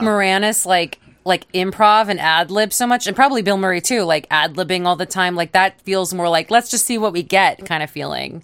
Moranis like like improv and ad lib so much, and probably Bill Murray too, like ad libbing all the time. Like that feels more like let's just see what we get kind of feeling.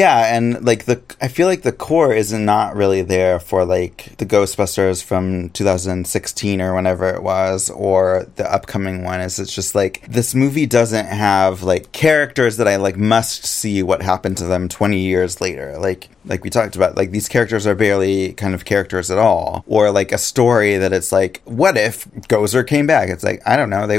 Yeah, and like the I feel like the core is not really there for like the Ghostbusters from 2016 or whenever it was or the upcoming one is it's just like this movie doesn't have like characters that I like must see what happened to them 20 years later. Like like we talked about like these characters are barely kind of characters at all or like a story that it's like what if Gozer came back? It's like I don't know, they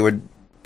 would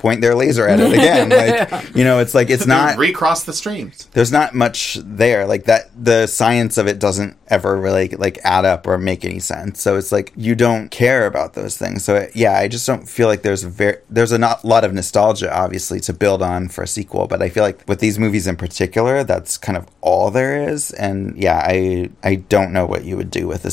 point their laser at it again. like you know, it's like it's not recross the streams. there's not much there. Like that the science of it doesn't ever really like add up or make any sense. So it's like you don't care about those things. So yeah i just don't feel like there's very there's a not, lot of nostalgia obviously to build on for a sequel. But i feel like with these movies in particular that's kind of all there is. And yeah i i don't know what you would do with a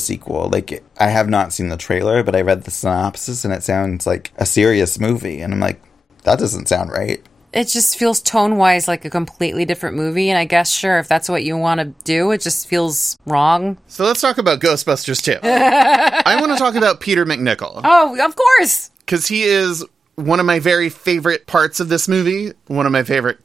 sequel. Like i have not seen the trailer but i read the synopsis and it sounds like a serious movie. And i'm like that doesn't sound right It just feels tone wise like a completely different movie, and I guess sure if that's what you want to do, it just feels wrong. So let's talk about Ghostbusters 2. I want to talk about Peter MacNicol. Oh, of course. Because he is one of my very favorite parts of this movie, one of my favorite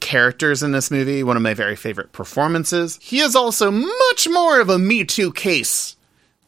characters in this movie, one of my very favorite performances. He is also much more of a Me Too case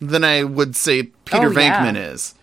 than I would say Peter Oh, yeah. Venkman is.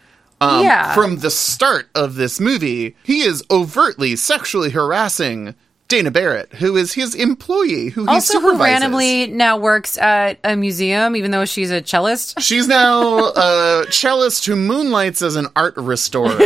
Um, Yeah. From the start of this movie, he is overtly sexually harassing Dana Barrett, who is his employee, who he Also, who randomly now works at a museum, even though she's a cellist. She's now a cellist who moonlights as an art restorer.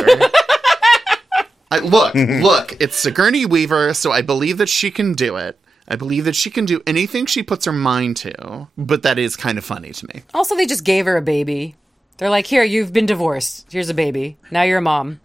I, look, look, it's Sigourney Weaver, so I believe that she can do it. I believe that she can do anything she puts her mind to, but that is kind of funny to me. Also, they just gave her a baby. They're like, here, you've been divorced. Here's a baby. Now you're a mom.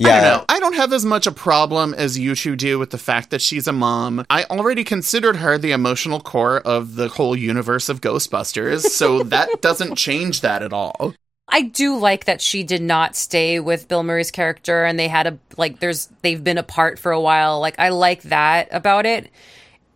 I don't know. I don't have as much a problem as you two do with the fact that she's a mom. I already considered her the emotional core of the whole universe of Ghostbusters, so that doesn't change that at all. I do like that she did not stay with Bill Murray's character and they had a like there's they've been apart for a while. Like I like that about it.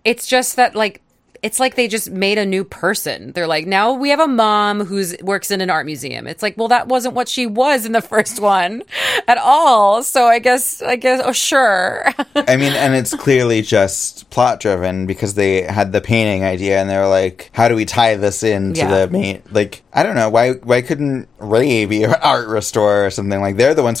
It's just that like it's like they just made a new person. They're like, now we have a mom who's works in an art museum. It's like, well, that wasn't what she was in the first one at all. So I guess, I guess, oh, sure. I mean, and it's clearly just plot driven because they had the painting idea and they were like, how do we tie this into Yeah. the main? Like, I don't know. Why, why couldn't Ray be an art restorer or something. Like they're the ones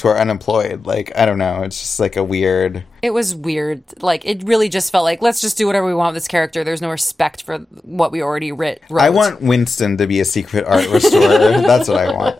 who are unemployed. Like I don't know. It's just like a weird. It was weird. Like it really just felt like let's just do whatever we want with this character. There's no respect for what we already writ. Wrote. I want Winston to be a secret art restorer. That's what I want.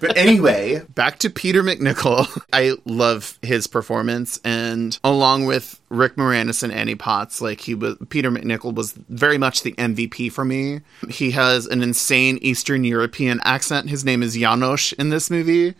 But anyway, back to Peter MacNicol. I love his performance, and along with Rick Moranis and Annie Potts, like he was, Peter MacNicol was very much the MVP for me. He has an insane Eastern European accent. His name is Janos in this movie.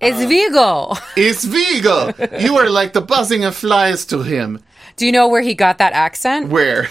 It's Vigo. It's Vigo. You are like the buzzing of flies to him. Do you know where he got that accent? Where?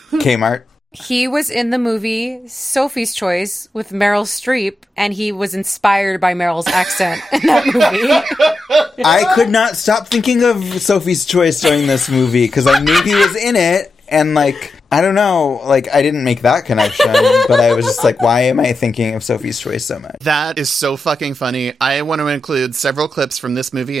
Kmart. He was in the movie Sophie's Choice with Meryl Streep, and he was inspired by Meryl's accent in that movie. I could not stop thinking of Sophie's Choice during this movie because I knew he was in it, and like I don't know, like I didn't make that connection, but I was just like, why am I thinking of Sophie's Choice so much? That is so fucking funny. I want to include several clips from this movie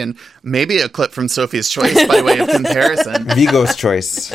and maybe a clip from Sophie's Choice by way of comparison. Vigo's Choice.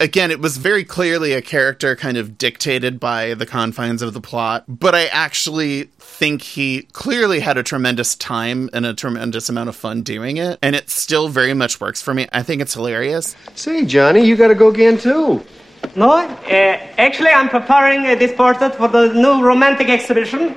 Again, it was very clearly a character kind of dictated by the confines of the plot, but I actually think he clearly had a tremendous time and a tremendous amount of fun doing it, and it still very much works for me. I think it's hilarious. Say, Johnny, you got to go again too. No, uh, actually, I'm preparing uh, this portrait for the new romantic exhibition.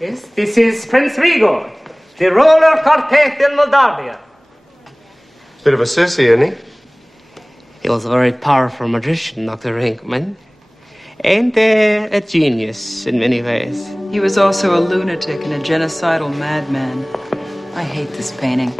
Yes, this is Prince Vigo, the ruler roller Carpathian Moldavia. Bit of a sissy, isn't he? He was a very powerful magician, Dr. Hinkman, and uh, a genius in many ways. He was also a lunatic and a genocidal madman. I hate this painting.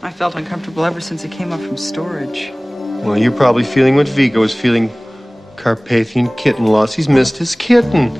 I felt uncomfortable ever since it came up from storage. Well, you're probably feeling what Vigo is feeling. Carpathian kitten loss. He's missed his kitten.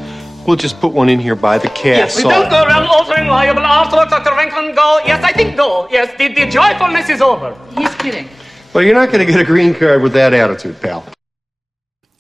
We'll just put one in here by the Yes, we don't go around altering liable artwork, Dr. Venkman. Go. Yes, I think go. Yes, the, the joyfulness is over. He's kidding. Well, you're not going to get a green card with that attitude, pal.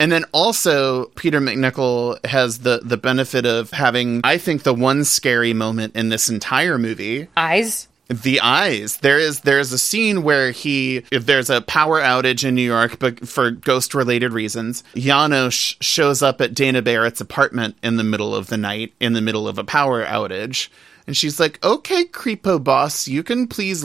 And then also Peter MacNicol has the the benefit of having I think the one scary moment in this entire movie. Eyes. The eyes. There is there is a scene where he if there's a power outage in New York but for ghost related reasons, Janos shows up at Dana Barrett's apartment in the middle of the night in the middle of a power outage. And she's like, "Okay, creepo boss, you can please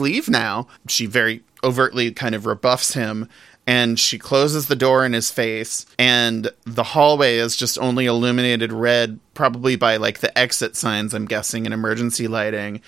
leave now." She very overtly kind of rebuffs him and she closes the door in his face and the hallway is just only illuminated red probably by like the exit signs i'm guessing and emergency lighting.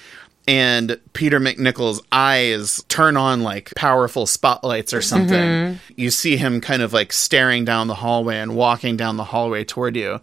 And peter macnicol's eyes turn on like powerful spotlights or something. Mhm. you see him kind of like staring down the hallway and walking down the hallway toward you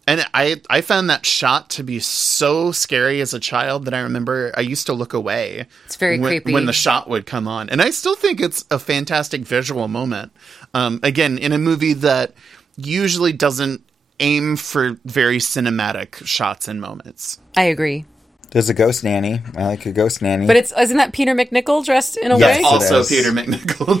and I, I found that shot to be so scary as a child that I remember I used to look away. It's very when, creepy. when the shot would come on, and I still think it's a fantastic visual moment. Um, again, in a movie that usually doesn't aim for very cinematic shots and moments. I agree. There's a ghost nanny. I like a ghost nanny. But it's isn't that Peter MacNicol dressed in a Yes, way? it Also, is. Peter MacNicol.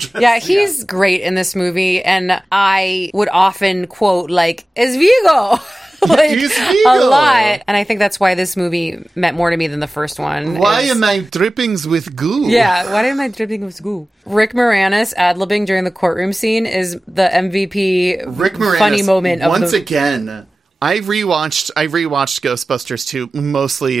dressed- Yeah, he's great in this movie, and I would often quote like "Es Vigo." like a lot, and I think that's why this movie meant more to me than the first one. Why It's- am I drippings with goo? Yeah, why am I dripping with goo? Rick Moranis ad libbing during the courtroom scene is the MVP Rick Moranis, funny moment of once the again. I rewatched I rewatched Ghostbusters 2 mostly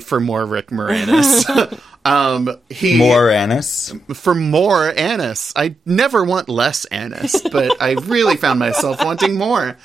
for more Rick Moranis. um he More Annis. for more Annis. I never want less Annis, but I really found myself wanting more.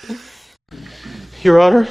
Your Honor,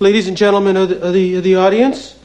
ladies and gentlemen of the, of the, of the audience,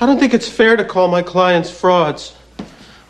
I don't think it's fair to call my clients frauds.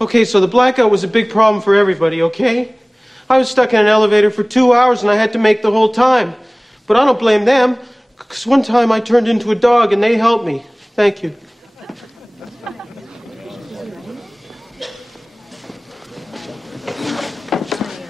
Okay, so the blackout was a big problem for everybody, okay? I was stuck in an elevator for two hours and I had to make the whole time. But I don't blame them, because one time I turned into a dog and they helped me. Thank you.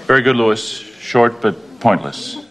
Very good, Louis. Short but pointless.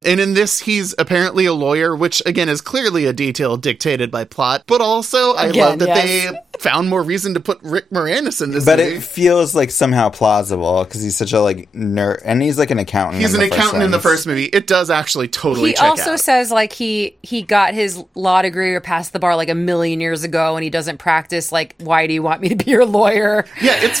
And in this, he's apparently a lawyer, which again is clearly a detail dictated by plot. But also, I Again, love that yes. they found more reason to put Rick Moranis in this movie. But movie. it feels like somehow plausible because he's such a like nerd, and he's like an accountant. He's in an the first accountant in the first movie. It does actually totally he check also out. says like he he got his law degree or passed the bar like a million years ago and he doesn't practice like why do you want me to be your lawyer Yeah, it's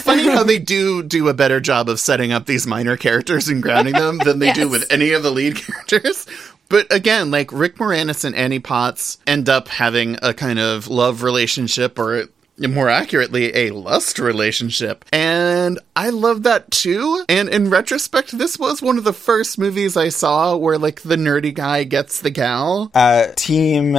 funny how they do do a better job of setting up these minor characters and grounding them than they do with any of the lead characters. But again, like Rick Moranis and Annie Potts end up having a kind of love relationship or more accurately, a lust relationship. And I love that too. And in retrospect, this was one of the first movies I saw where like the nerdy guy gets the gal. Uh, Team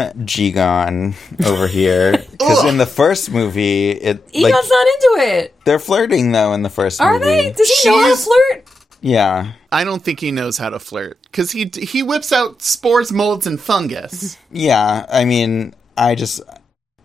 G-Gon over here. Because in the first movie, it Egon's like not into it. they're flirting though in the first Are movie. Are they? Does he know how to flirt? Yeah. I don't think he knows how to flirt because he he whips out spores, molds, and fungus. Yeah. I mean, I just,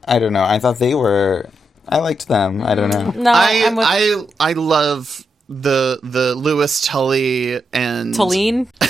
I don't know. I thought they were. I liked them. I don't know. No, I I'm with I I love the the Louis Tully and Tulleen.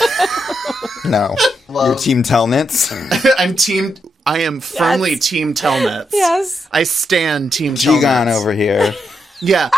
No. Your team Telnitz. I'm team. I am firmly team Telnets. Yes. I stand team G-Gon Telnets. over here. Yeah.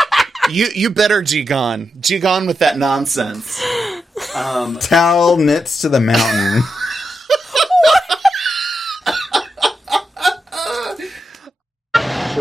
you you better G Gon. G Gon with that nonsense. Um, Tell to the mountain.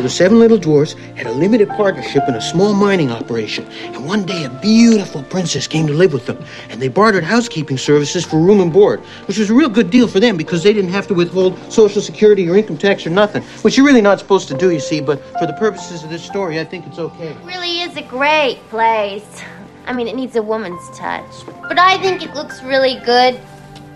So the seven little dwarfs had a limited partnership in a small mining operation. And one day a beautiful princess came to live with them. And they bartered housekeeping services for room and board, which was a real good deal for them because they didn't have to withhold social security or income tax or nothing. Which you're really not supposed to do, you see, but for the purposes of this story, I think it's okay. really is a great place. I mean, it needs a woman's touch. But I think it looks really good.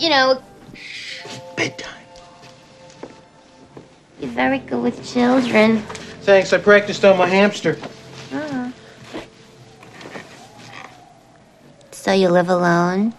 You know. Bedtime. You're very good with children. Thanks, I practiced on my hamster. Oh. So you live alone?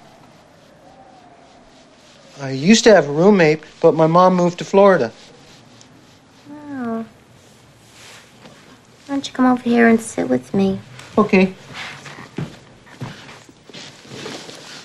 I used to have a roommate, but my mom moved to Florida. Oh. Why don't you come over here and sit with me? Okay.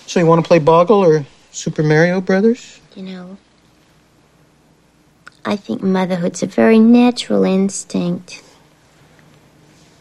So you want to play Boggle or Super Mario Brothers? You know, I think motherhood's a very natural instinct.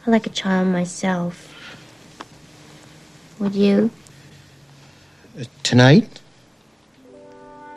I like a child myself. Would you? Uh, tonight?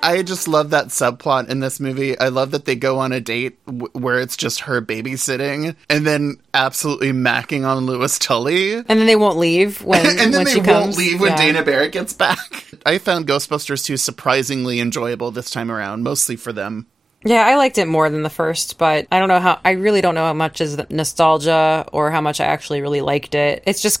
I just love that subplot in this movie. I love that they go on a date w- where it's just her babysitting and then absolutely macking on Louis Tully. And then they won't leave when, and then when they she won't comes. leave when Yeah. Dana Barrett gets back. I found Ghostbusters 2 surprisingly enjoyable this time around, mostly for them. Yeah, I liked it more than the first, but I don't know how. I really don't know how much is nostalgia or how much I actually really liked it. It's just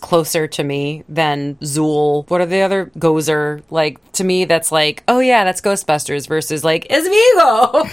closer to me than Zuul. What are the other Gozer? Like to me, that's like, oh yeah, that's Ghostbusters versus like it's Vigo.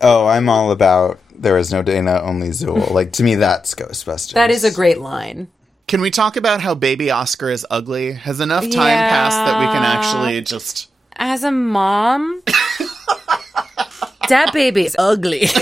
Oh, I'm all about there is no Dana, only Zuul. Like to me, that's Ghostbusters. that is a great line. Can we talk about how baby Oscar is ugly? Has enough time Yeah. passed that we can actually just. As a mom, that baby is ugly.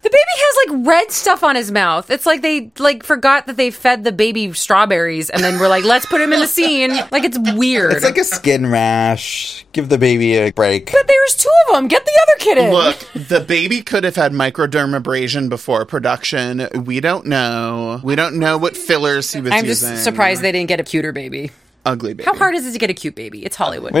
The baby has like red stuff on his mouth. It's like they like forgot that they fed the baby strawberries and then we're like, let's put him in the scene. Like it's weird. It's like a skin rash. Give the baby a break. but there's two of them. Get the other kid in. Look, the baby could have had microdermabrasion before production. We don't know. We don't know what fillers he was using. I'm just surprised they didn't get a cuter baby. Ugly baby. How hard is it to get a cute baby? It's Hollywood. Why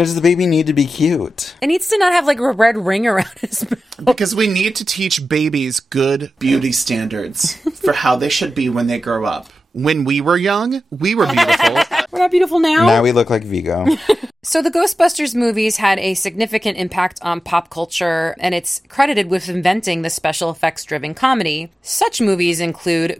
does the baby need to be cute? It needs to not have like a red ring around his mouth. Because we need to teach babies good beauty standards for how they should be when they grow up. When we were young, we were beautiful. We're not beautiful now. Now we look like Vigo. So the Ghostbusters movies had a significant impact on pop culture, and it's credited with inventing the special effects driven comedy. Such movies include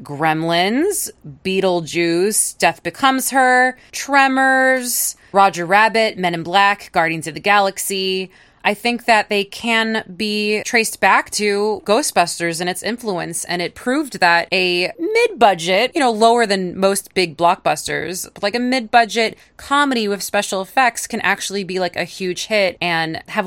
Gremlins, Beetlejuice, Death Becomes Her, Tremors, Roger Rabbit, Men in Black, Guardians of the Galaxy. I think that they can be traced back to Ghostbusters and its influence, and it proved that a mid budget, you know, lower than most big blockbusters, like a mid budget comedy with special effects can actually be like a huge hit and have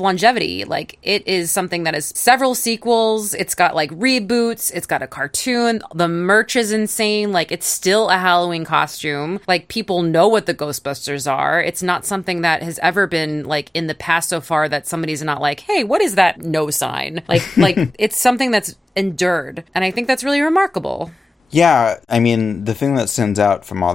longevity. Like, it is something that has several sequels, it's got like reboots, it's got a cartoon, the merch is insane. Like, it's still a Halloween costume. Like, people know what the Ghostbusters are. It's not something that has ever been like in the past so far that somebody's not like, hey, what is that no sign? Like, like it's something that's endured. And I think that's really remarkable. Yeah, I mean, the thing that stands out from all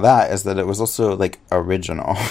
that is that it was also like original.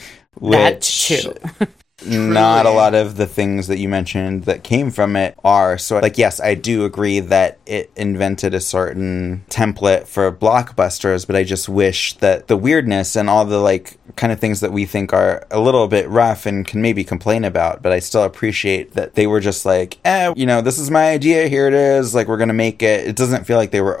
That which- too. not a lot of the things that you mentioned that came from it are. So, like, yes, I do agree that it invented a certain template for blockbusters, but I just wish that the weirdness and all the like kind of things that we think are a little bit rough and can maybe complain about, but I still appreciate that they were just like, eh, you know, this is my idea, here it is, like we're gonna make it. It doesn't feel like they were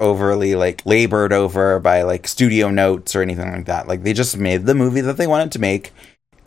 overly like labored over by like studio notes or anything like that. Like they just made the movie that they wanted to make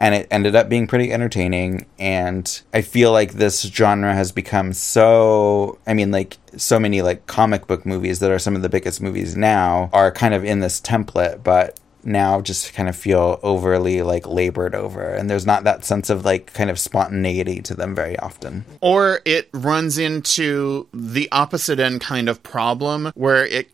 and it ended up being pretty entertaining and i feel like this genre has become so i mean like so many like comic book movies that are some of the biggest movies now are kind of in this template but now just kind of feel overly like labored over and there's not that sense of like kind of spontaneity to them very often Or it runs into the opposite end kind of problem where it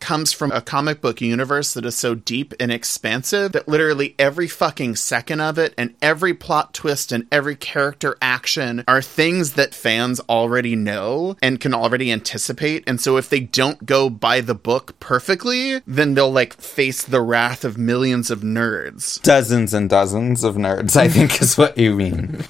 comes from a comic book universe that is so deep and expansive that literally every fucking second of it and every plot twist and every character action are things that fans already know and can already anticipate. And so if they don't go by the book perfectly, then they'll like face the wrath of millions of nerds. dozens and dozens of nerds i think is what you mean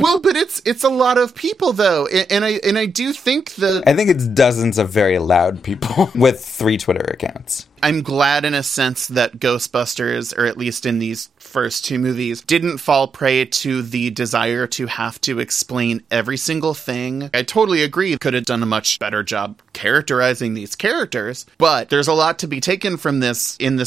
well, but it's it's a lot of people though, and, and I and I do think that i think it's dozens of very loud people with three twitter accounts I'm glad in a sense that Ghostbusters, or at least in these first two movies, didn't fall prey to the desire to have to explain every single thing. I totally agree, could have done a much better job characterizing these characters, but there's a lot to be taken from this in the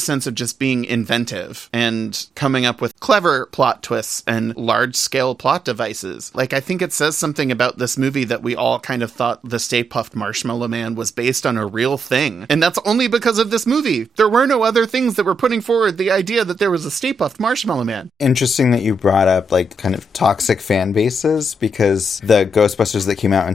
sense of just being inventive and coming up with clever plot twists and large scale plot devices. Like, I think it says something about this movie that we all kind of thought the Stay Puft Marshmallow Man was based on a real thing. And that's only because of this movie. There were no other things that were putting forward the idea that there was a Stay Puft Marshmallow Man. interesting that you brought up like kind of toxic fan bases because the Ghostbusters that came out in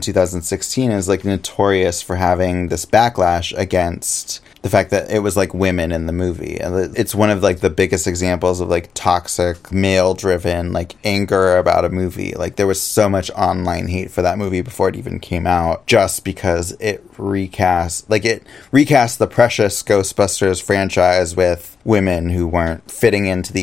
2016 is like notorious for having this backlash against the fact that it was like women in the movie. And it's one of like the biggest examples of like toxic male driven like anger about a movie. Like there was so much online hate for that movie before it even came out just because it recast like it recast the precious ghostbusters franchise with women who weren't fitting into the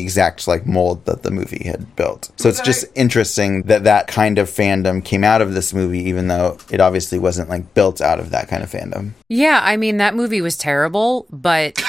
exact like mold that the movie had built so it's just interesting that that kind of fandom came out of this movie even though it obviously wasn't like built out of that kind of fandom Yeah, I mean that movie was terrible, but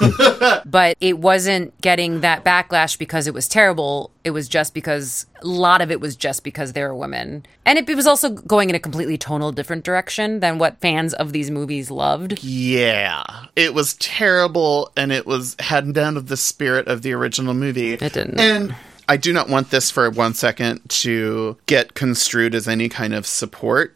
but it wasn't getting that backlash because it was terrible. It was just because a lot of it was just because they were women. And it, it was also going in a completely tonal different direction than what fans of these movies loved. Yeah. It was terrible and it was had none of the spirit of the original movie. It didn't. And I do not want this for one second to get construed as any kind of support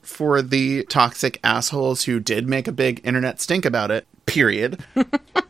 for the toxic assholes who did make a big internet stink about it. Period.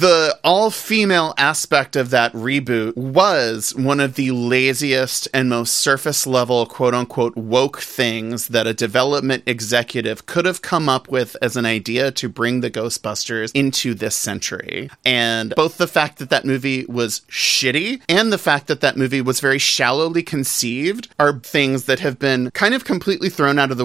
the all female aspect of that reboot was one of the laziest and most surface level quote unquote woke things that a development executive could have come up with as an idea to bring the Ghostbusters into this century. And both the fact that that movie was shitty and the fact that that movie was very shallowly conceived are things that have been kind of completely thrown out of the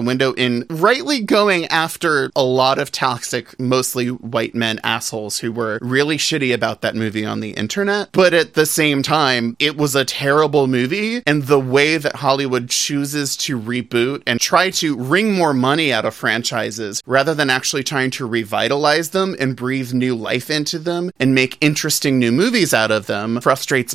window in rightly going after a lot of toxic, mostly white men assholes who were really shitty about that movie on the internet. But at the same time, it was a terrible movie. And the way that Hollywood chooses to reboot and try to wring more money out of franchises rather than actually trying to revitalize them and breathe new life into them and make interesting new movies out of them frustrates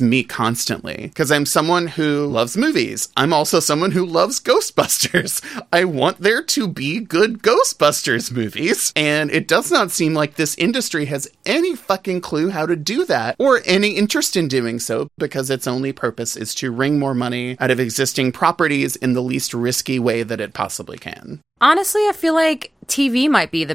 me constantly. Because I'm someone who loves movies. I'm also someone who loves Ghostbusters. I want there to be good Ghostbusters movies. And it does not seem like this industry has any fucking clue how to do that or any interest in doing so because its only purpose is to wring more money out of existing properties in the least risky way that it possibly can. Honestly, I feel like TV might be the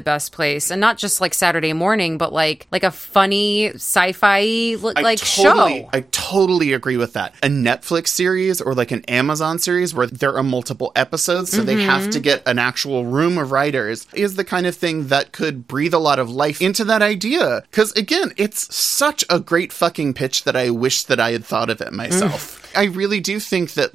best place, and not just like Saturday morning, but like like a funny sci-fi li- I like totally, show. I totally agree with that. A Netflix series or like an Amazon series where there are multiple episodes, so they have to mm-hmm. get an actual room of writers, is the kind of thing that could breathe a lot of life into that idea. Because again, it's such a great fucking pitch that I wish that I had thought of it myself. Mm. I really do think that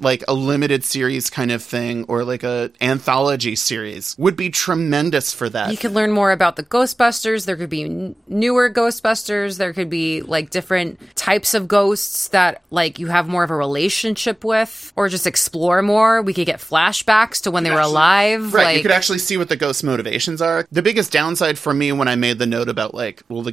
like a limited series kind of thing or like a anthology series would be tremendous for that. You could learn more about the Ghostbusters. There could be n- newer Ghostbusters. There could be like different types of ghosts that like you have more of a relationship with, or just explore more. We could get flashbacks to when they were alive. Right, like, you could actually see what the ghost motivations are. The biggest downside for me when I made the note about like, well, the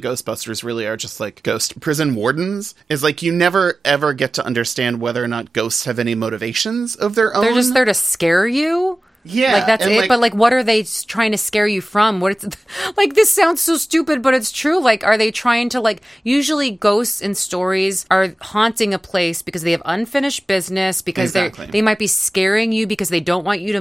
Ghostbusters really are just like ghost prison wardens is like you never ever get to understand whether or not ghosts have any motivations of their own. they're just there to scare you. Yeah, like that's it. like- but like, what are they trying to scare you from? What it's like? This sounds so stupid, but it's true. Like, are they trying to like? Usually, ghosts in stories are haunting a place because they have unfinished business. Because Exactly. they they might be scaring you because they don't want you to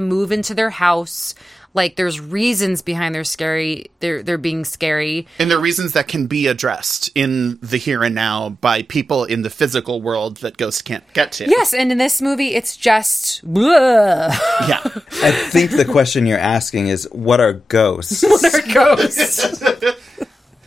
move into their house. Like, there's reasons behind their scary. They're they're being scary. And there are reasons that can be addressed in the here and now by people in the physical world that ghosts can't get to. Yes, and in this movie, it's just. Blah. Yeah. I think the question you're asking is what are ghosts? what are ghosts?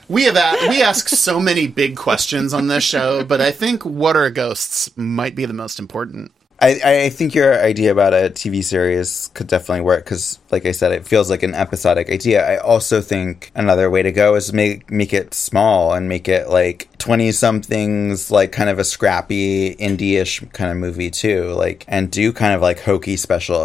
We have a- we ask so many big questions on this show, but I think what are ghosts might be the most important. I, I think your idea about a TV series could definitely work because, like I said, it feels like an episodic idea. I also think another way to go is make make it small and make it like twenty somethings, like kind of a scrappy indie-ish kind of movie too, like and do kind of like hokey special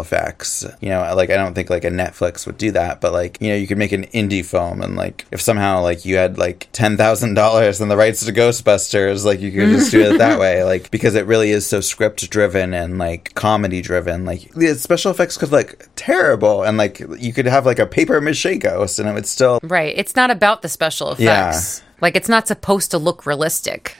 effects. You know, like I don't think like a Netflix would do that, but like you know, you could make an indie film and like if somehow like you had like ten thousand dollars and the rights to Ghostbusters, like you could just do it that way, like because it really is so script driven and like comedy driven. Like the special effects could look terrible, and like you could have like a paper mache ghost, and it would still Right. It's not about the special effects. Yeah. effects. Like it's not supposed to look realistic.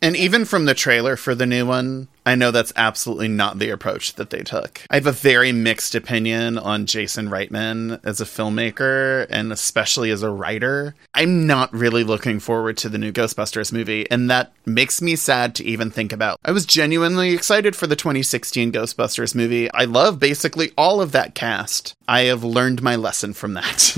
And even from the trailer for the new one, I know that's absolutely not the approach that they took. I have a very mixed opinion on Jason Reitman as a filmmaker and especially as a writer. I'm not really looking forward to the new Ghostbusters movie, and that makes me sad to even think about. I was genuinely excited for the 2016 Ghostbusters movie. I love basically all of that cast. I have learned my lesson from that.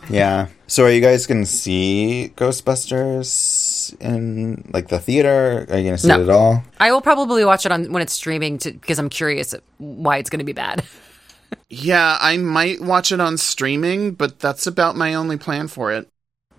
yeah. So are you guys gonna see Ghostbusters in like the theater? Are you gonna see No. it at all? I will probably watch it on when it's streaming to because I'm curious why it's going to be bad. yeah, I might watch it on streaming, but that's about my only plan for it.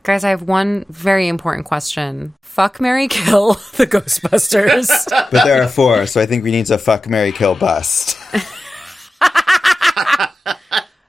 Guys, I have one very important question. Fuck Mary Kill the Ghostbusters. But there are four, so I think we need to fuck Mary Kill Bust.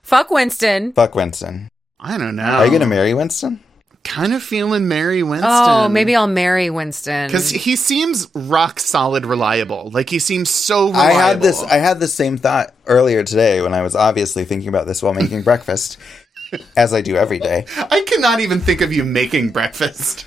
Fuck Winston. Fuck Winston. I don't know. Are you gonna marry Winston? Kind of feeling Mary oh, Winston. Oh, maybe I'll marry Winston. Because he seems rock solid reliable. Like he seems so reliable. I had this. I had the same thought earlier today when I was obviously thinking about this while making breakfast, as I do every day. I cannot even think of you making breakfast.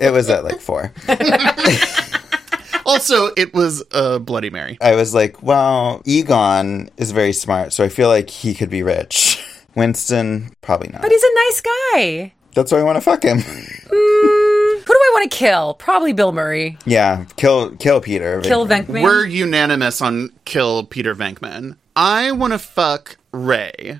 It was at like four. also, it was a Bloody Mary. I was like, well, Egon is very smart, so I feel like he could be rich. Winston, probably not. But he's a nice guy. That's why I want to fuck him. Mm, who do I want to kill? Probably Bill Murray. yeah, kill kill Peter. Kill Venkman. We're unanimous on kill Peter Venkman. I want to fuck Ray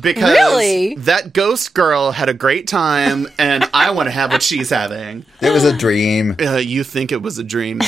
because Really? that ghost girl had a great time, and I want to have what she's having. It was a dream. Uh, you think it was a dream?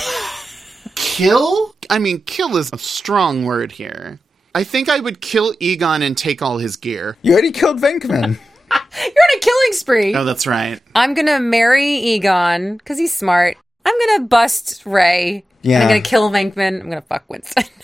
kill? I mean, kill is a strong word here. I think I would kill Egon and take all his gear. You already killed Venkman. You're on a killing spree. Oh, that's right. I'm gonna marry Egon because he's smart. I'm gonna bust Ray. Yeah. And I'm gonna kill Venkman. I'm gonna fuck Winston.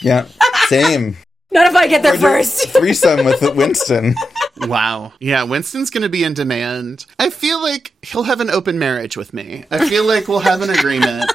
Yeah, same. Not if I get there first. Threesome with Winston. Wow. Yeah, Winston's going to be in demand. I feel like he'll have an open marriage with me. I feel like we'll have an agreement.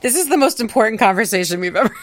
this is the most important conversation we've ever.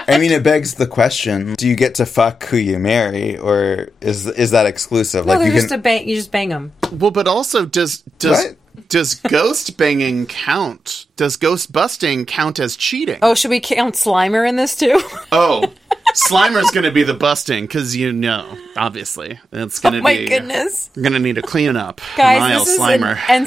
I mean, it begs the question: Do you get to fuck who you marry, or is is that exclusive? No, like they're you just a bang. You just bang them. Well, but also does does What? Does ghost banging count? Does ghost busting count as cheating? Oh, should we count Slimer in this too? Oh, Slimer's going to be the busting because you know, obviously, it's going to Oh my be. goodness. We're going to need a clean up. Guys, Niall this is Slimer. an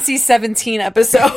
NC-17 episode.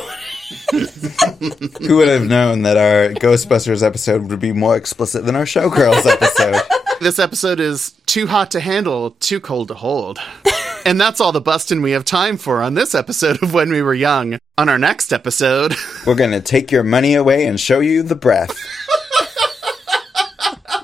Who would have known that our Ghostbusters episode would be more explicit than our Showgirls episode? This episode is too hot to handle, too cold to hold. and that's all the busting we have time for on this episode of When We Were Young. On our next episode, We're gonna take your money away and show you the breath.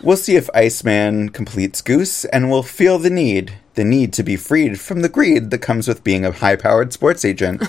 We'll see if Iceman completes Goose, and we'll feel the need the need to be freed from the greed that comes with being a high powered sports agent.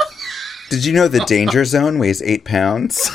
Did you know the danger zone weighs eight pounds?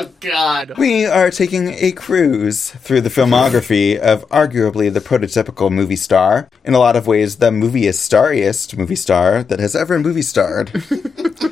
Oh, God. We are taking a cruise through the filmography of arguably the prototypical movie star. In a lot of ways, the moviest starriest movie star that has ever movie starred.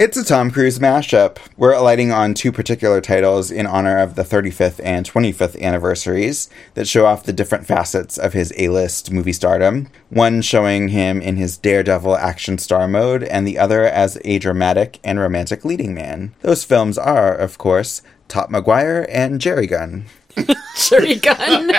It's a Tom Cruise mashup. We're alighting on two particular titles in honor of the 35th and 25th anniversaries that show off the different facets of his A list movie stardom. One showing him in his daredevil action star mode, and the other as a dramatic and romantic leading man. Those films are, of course, Top Maguire and Jerry Gun. Jerry Gun.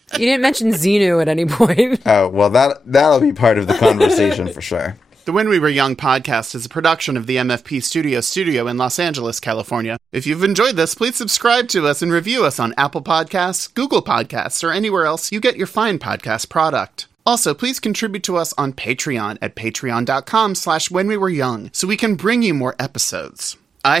you didn't mention Xenu at any point. Oh, well, that, that'll be part of the conversation for sure. The When We Were Young podcast is a production of the MFP Studio Studio in Los Angeles, California. If you've enjoyed this, please subscribe to us and review us on Apple Podcasts, Google Podcasts, or anywhere else you get your fine podcast product. Also, please contribute to us on Patreon at patreon.com slash when we were young so we can bring you more episodes. I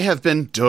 have been Do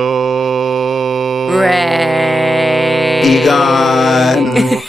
Egon.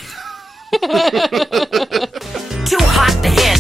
Too hot to handle, too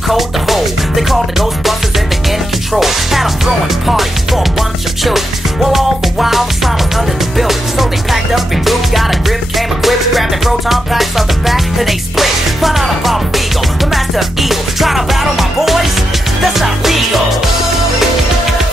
cold to hold. They called the Ghostbusters and the in control. Had a throwing party for a bunch of children. Well, all the while the slime was under the building. So they packed up and moved, got a grip, came equipped, grabbed their proton packs off the back, and they split. But out about Vigo, the master of evil. Try to battle my boys? That's not legal.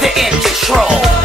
They're in control.